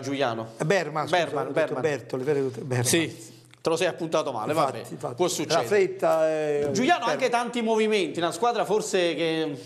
Giuliano. Berman, scusa, Berman, Berman. Bertoli, Berman. Sì. Te lo sei appuntato male, infatti, vabbè, infatti. può succedere. La fretta è... Giuliano ha anche tanti movimenti, una squadra forse che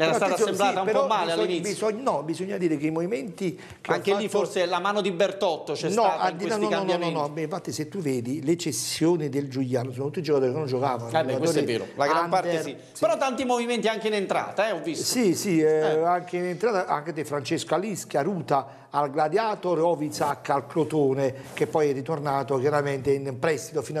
era stata assemblata sì, un po' male all'inizio. no, bisogna dire che i movimenti... Che Anche lì fatto... forse la mano di Bertotto c'è no, stata in questi no, no, cambiamenti. No, no, no, infatti se tu vedi le cessioni del Giuliano sono tutti giocatori che non giocavano. Eh beh, questo è vero, la gran under, parte sì. sì. Però tanti movimenti anche in entrata, eh, ho visto. Sì, sì, eh, eh. anche in entrata, anche di Francesco Alischi, Ruta al Gladiator, Ovizac al Crotone, che poi è ritornato chiaramente in prestito fino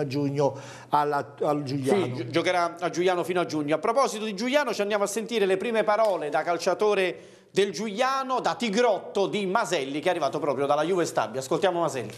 a giugno alla, al Giuliano. Sì, giocherà a Giuliano fino a giugno. A proposito di Giuliano ci andiamo a sentire le prime parole da calciatore del Giuliano, da Tigrotto di Maselli, che è arrivato proprio dalla Juve Stabia. Ascoltiamo Maselli.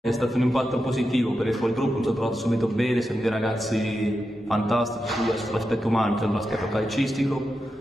È stato un impatto positivo per il gruppo, ci ho trovato subito bene, siamo dei ragazzi fantastici sull'aspetto umano, sull'aspetto calcistico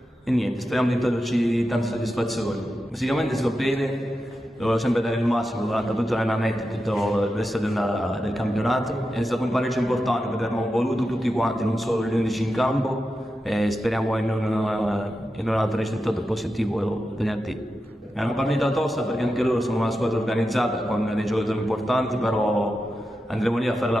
e niente, speriamo di toglierci tante soddisfazioni. Fisicamente sto bene, dovevo sempre dare il massimo durante tutto l'allenamento e tutto il resto della, del campionato. È stato un pareggio importante perché abbiamo voluto tutti quanti, non solo gli unici in campo e speriamo in un, in un altro risultato positivo venerdì. È una partita tosta perché anche loro sono una squadra organizzata con dei giocatori importanti, però andremo lì a fare la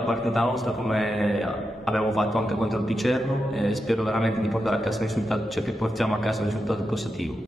partita nostra come abbiamo fatto anche contro il Picerno e spero veramente di portare a casa il risultato, cioè che portiamo a casa un risultato positivo.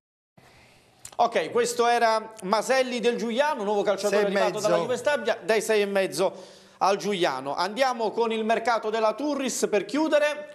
Ok, questo era Maselli del Giuliano, nuovo calciatore arrivato dalla Juve Stabia, dai 6,5 al Giuliano. Andiamo con il mercato della Turris per chiudere,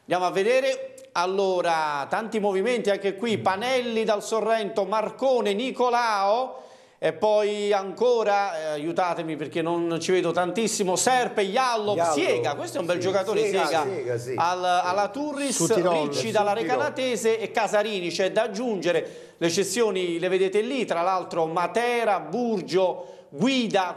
andiamo a vedere. Allora, tanti movimenti anche qui, Panelli dal Sorrento, Marcone, Nicolao, e poi ancora, eh, aiutatemi perché non ci vedo tantissimo, Serpe, Iallo, Siega, questo è un bel sì, giocatore Siega, Siega, Siega sì, al, alla Turris, Tirol, Ricci dalla Recanatese e Casarini, c'è da aggiungere, le cessioni le vedete lì, tra l'altro Matera, Burgio, Guida,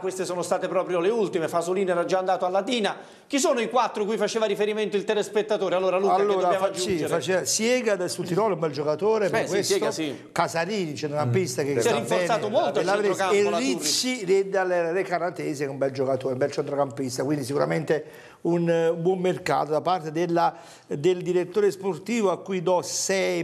queste sono state proprio le ultime, Fasolini era già andato a Latina. Chi sono i quattro cui faceva riferimento il telespettatore? Allora Luca, allora, che dobbiamo aggiungere? Sì, faceva, Siega del Sud Tirolo, un bel giocatore, Beh, sì, Siega, sì. Casarini, c'è una pista che si è rinforzato bene, molto il centrocampo, e Ricci dalle Canatese, che è un bel giocatore, un bel centrocampista, quindi sicuramente un, un buon mercato da parte della, del direttore sportivo a cui do sei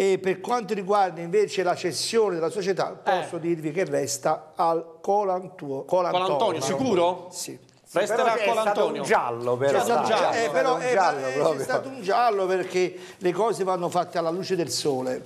e per quanto riguarda invece la cessione della società, posso eh. dirvi che resta al Colantuo. Colantonio. Colantonio, sicuro? Sì. Resterà sì, Colantonio. un giallo però. C'è stato, eh, però, è, giallo è stato un giallo perché le cose vanno fatte alla luce del sole.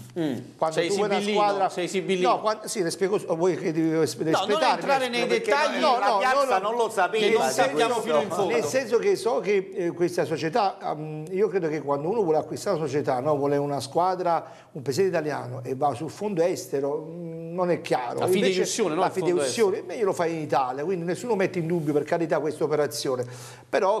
Mm. Quando sei tu una squadra sei sibillino. No, quando, sì, le spiego voi che devi, no, non entrare nei dettagli, no, no, la no, non lo sapeva, non sappiamo fino in fondo. Nel senso che so che eh, questa società, um, io credo che quando uno vuole acquistare una società, no, vuole una squadra, un presidente italiano e va sul fondo estero, mh, non è chiaro. La fideiussione, no? La fideiussione, meglio lo fai in Italia, quindi nessuno mette in dubbio per carità questa operazione, però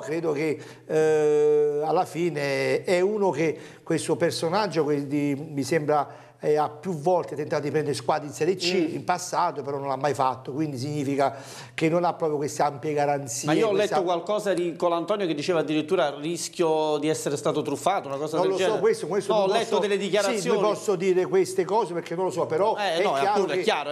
credo che eh, alla fine è uno che questo personaggio, di, mi sembra eh, ha più volte tentato di prendere squadre in Serie C Mm. in passato, però non l'ha mai fatto, quindi significa che non ha proprio queste ampie garanzie. Ma io ho letto qualcosa di Colantonio che diceva addirittura rischio di essere stato truffato, una cosa non del lo genere. so questo, questo no, ho non letto posso- delle Sì, dichiarazioni. non posso dire queste cose perché non lo so, però Eh, è, no, chiaro appunto, è chiaro,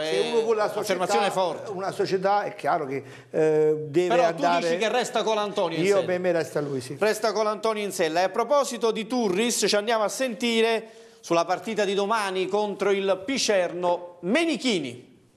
se uno vuole la società, forte. una società è chiaro che eh, deve Però tu andare... dici che resta Colantonio in Io sella. per me resta lui, sì. Resta Colantonio in sella. E a proposito di Turris, ci andiamo a sentire sulla partita di domani contro il Picerno Menichini.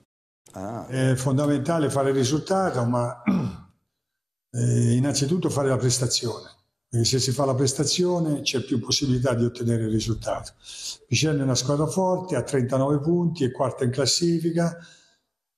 È fondamentale fare il risultato, ma eh, innanzitutto fare la prestazione. Perché se si fa la prestazione c'è più possibilità di ottenere il risultato. Picerno è una squadra forte, ha 39 punti, è quarta in classifica,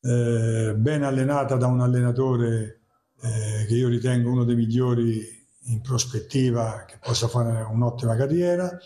eh, ben allenata da un allenatore eh, che io ritengo uno dei migliori in prospettiva, che possa fare un'ottima carriera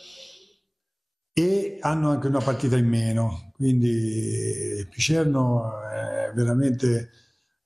e hanno anche una partita in meno, quindi Picerno è veramente...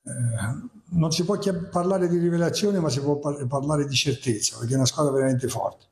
eh, non si può parlare di rivelazione, ma si può par- parlare di certezza, perché è una squadra veramente forte.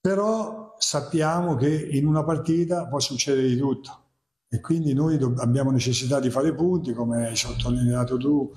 Però sappiamo che in una partita può succedere di tutto e quindi noi abbiamo necessità di fare punti, come hai sottolineato tu.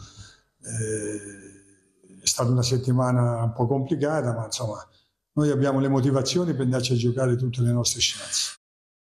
eh, è stata una settimana un po' complicata, ma insomma noi abbiamo le motivazioni per andarci a giocare tutte le nostre chance.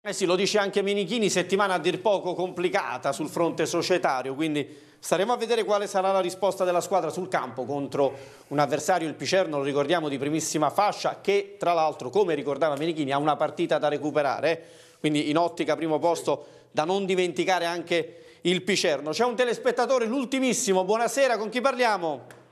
Eh sì, lo dice anche Menichini, settimana a dir poco complicata sul fronte societario, quindi staremo a vedere quale sarà la risposta della squadra sul campo contro un avversario, il Picerno, lo ricordiamo, di primissima fascia, che tra l'altro, come ricordava Menichini, ha una partita da recuperare, eh. quindi in ottica primo posto da non dimenticare anche il Picerno. C'è un telespettatore, l'ultimissimo, buonasera, con chi parliamo?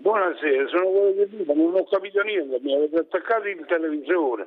Buonasera, sono quello che dico, non ho capito niente, mi avete attaccato il televisore.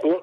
Bu-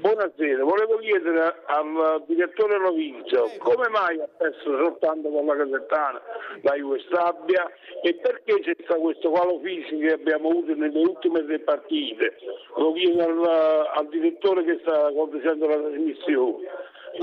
Buonasera, volevo chiedere al direttore Lovinzo come mai ha perso soltanto con la Casertana la Juve Stabia e perché c'è stato questo qualo fisico che abbiamo avuto nelle ultime tre partite. Lo chiedo al, al direttore che sta conducendo la trasmissione.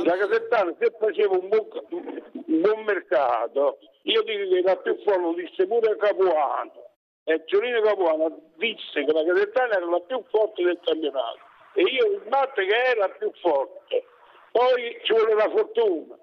La Casertana se faceva un buon, un buon mercato, io che era più forte, lo disse pure Capuano. E Giorino Capuano disse che la Casertana era la più forte del campionato e io ribatto che era più forte. Poi ci vuole la fortuna.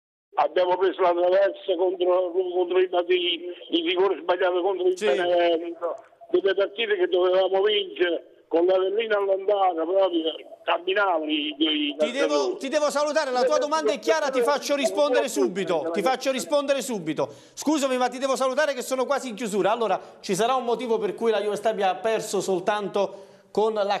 Abbiamo preso la traversa contro, contro i Matini, il rigore sbagliato contro il Benevento, delle partite che dovevamo vincere con la Avellina all'andata, proprio camminavano i, i Ti devo, ti devo salutare, la tua domanda è chiara, ti faccio rispondere subito. Ti faccio rispondere subito. Scusami, ma ti devo salutare che sono quasi in chiusura. Allora, ci sarà un motivo per cui la Juve Stabia ha perso soltanto con la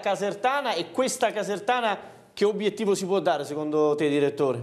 Casertana e questa Casertana che obiettivo si può dare secondo te, direttore?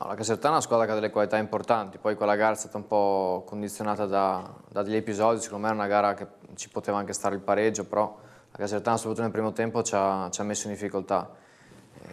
No, la Casertana è una squadra che ha delle qualità importanti, poi quella gara è stata un po' condizionata da, da degli episodi, secondo me era una gara che ci poteva anche stare il pareggio, però la Casertana soprattutto nel primo tempo ci ha, ci ha messo in difficoltà. Eh,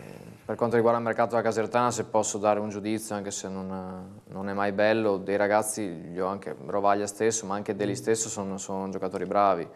per quanto riguarda il mercato della Casertana, se posso dare un giudizio, anche se non, non è mai bello, dei ragazzi, gli ho anche Rovaglia stesso, ma anche Deli stesso, sono, sono giocatori bravi.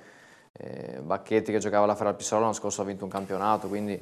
Eh, Bacchetti che giocava alla Ferrara Pistola l'anno scorso ha vinto un campionato, quindi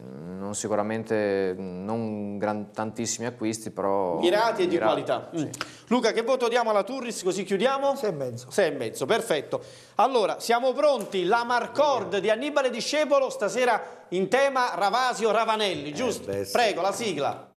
non sicuramente non gran- tantissimi acquisti, però Mirati e di mirati, qualità. sì. Mm. Luca, che voto diamo alla Turris così chiudiamo? 6 e mezzo. 6 e mezzo, perfetto. Allora, siamo pronti, la Marcord di Annibale Discepolo, stasera in tema Ravasio Ravanelli, giusto? beh, sì. Prego, la sigla.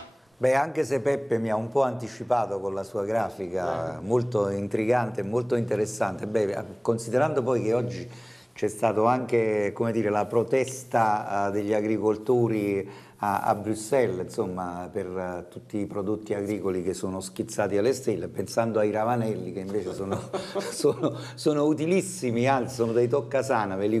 Beh, anche se Peppe mi ha un po' anticipato con la sua grafica molto intrigante e molto interessante, beh, considerando poi che oggi c'è stata anche come dire, la protesta eh, degli agricoltori a, a Bruxelles insomma, per eh, tutti i prodotti agricoli che sono schizzati alle stelle, pensando ai ravanelli che invece sono, sono, sono utilissimi, anzi sono dei toccasana, ve li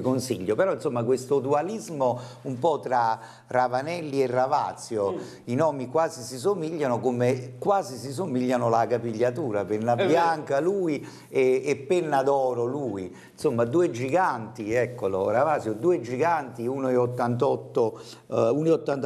consiglio, però insomma questo dualismo un po' tra Ravanelli e Ravazio, i nomi quasi si somigliano come quasi si somigliano la capigliatura, penna bianca lui e, e penna d'oro lui, insomma due giganti, eccolo Ravasio, due giganti, 1,88, eh,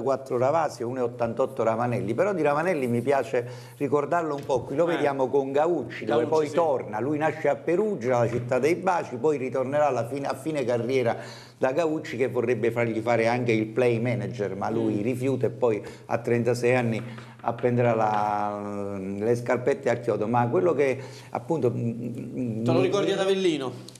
1,84 Ravasio, 1,88 Ravanelli, però di Ravanelli mi piace ricordarlo un po', qui lo Eh. vediamo con Gaucci, dove Gaucci, poi sì. torna, lui nasce a Perugia, la città dei baci, poi ritornerà alla fine, a fine carriera da Gaucci che vorrebbe fargli fare anche il play manager, ma Mm. lui rifiuta e poi a 36 anni a prendere la, le scarpette a chiodo, ma quello che appunto... Te lo ricordi ad Avellino?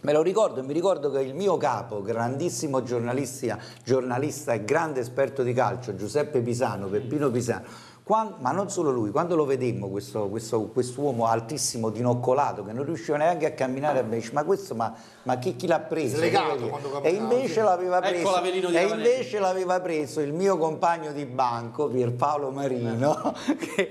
Me lo ricordo, mi ricordo che il mio capo, grandissimo giornalista, giornalista e grande esperto di calcio, Giuseppe Pisano, Peppino Pisano, quando, ma non solo lui, quando lo vedemmo, questo, questo quest'uomo altissimo, dinoccolato, che non riusciva neanche a camminare, a dice, ma questo, ma, ma chi, chi l'ha preso? E invece l'aveva preso, ecco e invece l'aveva preso il mio compagno di banco, Pierpaolo Marino, che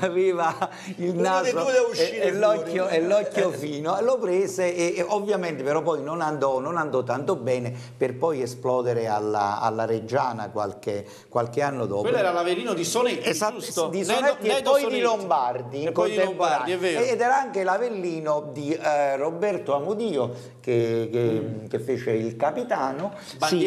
aveva il naso e, e l'occhio, e l'occhio fino, lo prese e, e, ovviamente però poi non andò, non andò tanto bene per poi esplodere alla, alla Reggiana qualche, qualche anno dopo. Quello era l'Avelino di Sonetti, esatto, di Sonetti e poi di Lombardi, e poi di Lombardi è vero. ed era anche l'Avellino di eh, Roberto Amudio che, che, mm. che, fece il capitano sì,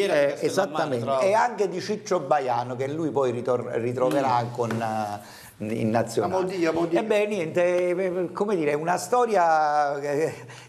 eh, esattamente e anche di Ciccio Baiano che lui poi ritroverà mm. con uh, in nazionale. Amodio, Amodio. Ebbene, niente, eh, come dire, una storia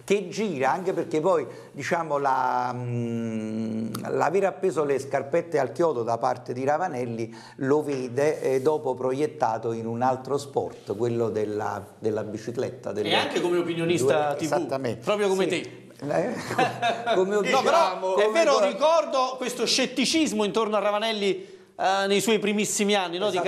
che gira, anche perché poi, diciamo, la, mm, l'aver appeso le scarpette al chiodo da parte di Ravanelli lo vede eh, dopo proiettato in un altro sport, quello della, della bicicletta. Delle, e anche come opinionista due, TV, esattamente. proprio come sì. te. Eh, come, no, però è vero, ricordo questo scetticismo intorno a Ravanelli Uh, nei suoi primissimi anni no, esatto, di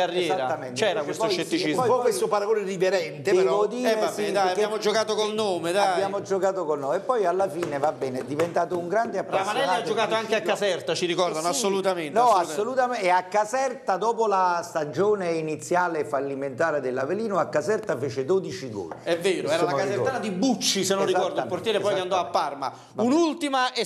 carriera c'era questo scetticismo. un po' questo paragone riverente però. dire, eh, vabbè, sì, dai, abbiamo giocato col nome dai. abbiamo giocato col nome. E poi alla fine va bene è diventato un grande appassionato Ravanelli ha giocato anche a Caserta ci ricordano? Sì, assolutamente no assolutamente. assolutamente. E a Caserta dopo la stagione iniziale fallimentare dell'Avelino a Caserta fece 12 gol. È vero era la casertana di Bucci se non ricordo il portiere poi che andò a Parma. Un'ultima e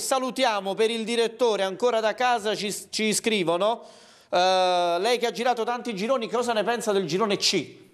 salutiamo per il direttore ancora da casa ci, ci scrivono Uh, lei che ha girato tanti gironi, cosa ne pensa del girone C?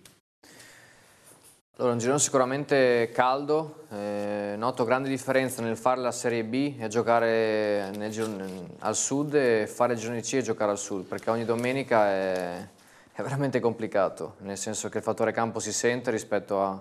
Allora, un girone sicuramente caldo, eh, noto grande differenza nel fare la Serie B e giocare nel, al sud e fare il girone C e giocare al sud, perché ogni domenica è, è veramente complicato, nel senso che il fattore campo si sente rispetto a,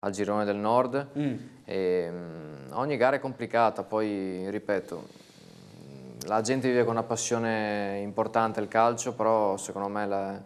al girone del nord mm. e um, ogni gara è complicata, poi ripeto, la gente vive con una passione importante il calcio, però secondo me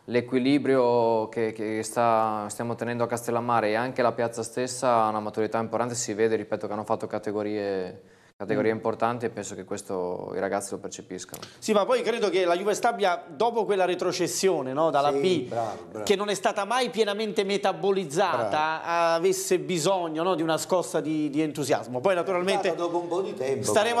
l'equilibrio che, che sta, stiamo tenendo a Castellammare e anche la piazza stessa ha una maturità importante, si vede, ripeto, che hanno fatto categorie categoria mm. importante e penso che questo i ragazzi lo percepiscano. Sì, ma poi credo che la Juve Stabia, dopo quella retrocessione no, dalla sì, B, bravo, bravo. che non è stata mai pienamente metabolizzata, bravo. avesse bisogno no, di una scossa di, di, entusiasmo. Poi naturalmente dopo un po' di tempo, staremo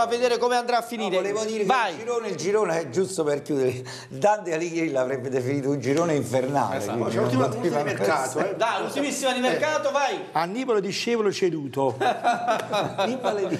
a vedere come andrà a finire. No, volevo dire Vai. il girone, il girone è giusto per chiudere. Dante Alighieri l'avrebbe definito un girone infernale. Esatto. C'è l'ultima di mercato. Eh. Dai, l'ultimissima di mercato, eh. vai. Annibale di Scevolo ceduto. Annibale di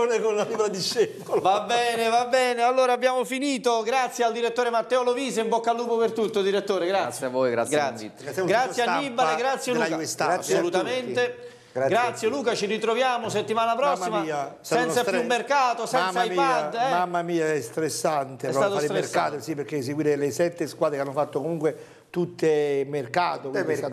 Rescissione con Annibale di discepolo. Va bene, va bene. Allora abbiamo finito. Grazie al direttore Matteo Lovise. In bocca al lupo per tutto, direttore. Grazie. Grazie a voi, grazie. Grazie, grazie, grazie Annibale, grazie Luca. Grazie Assolutamente. Grazie, grazie Luca, ci ritroviamo settimana prossima. Mia, senza più mercato, senza mamma iPad. Mia, eh. Mamma mia, è stressante è fare stressante. mercato, sì, perché seguire le sette squadre che hanno fatto comunque tutte mercato. Tutte mercato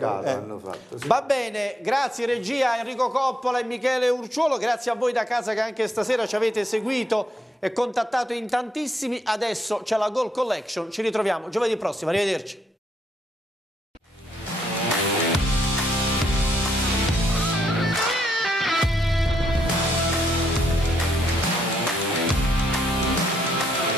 stato, eh. hanno fatto. Sì. Va bene, grazie regia Enrico Coppola e Michele Urciuolo, grazie a voi da casa che anche stasera ci avete seguito e contattato in tantissimi. Adesso c'è la Goal Collection, ci ritroviamo giovedì prossimo, arrivederci.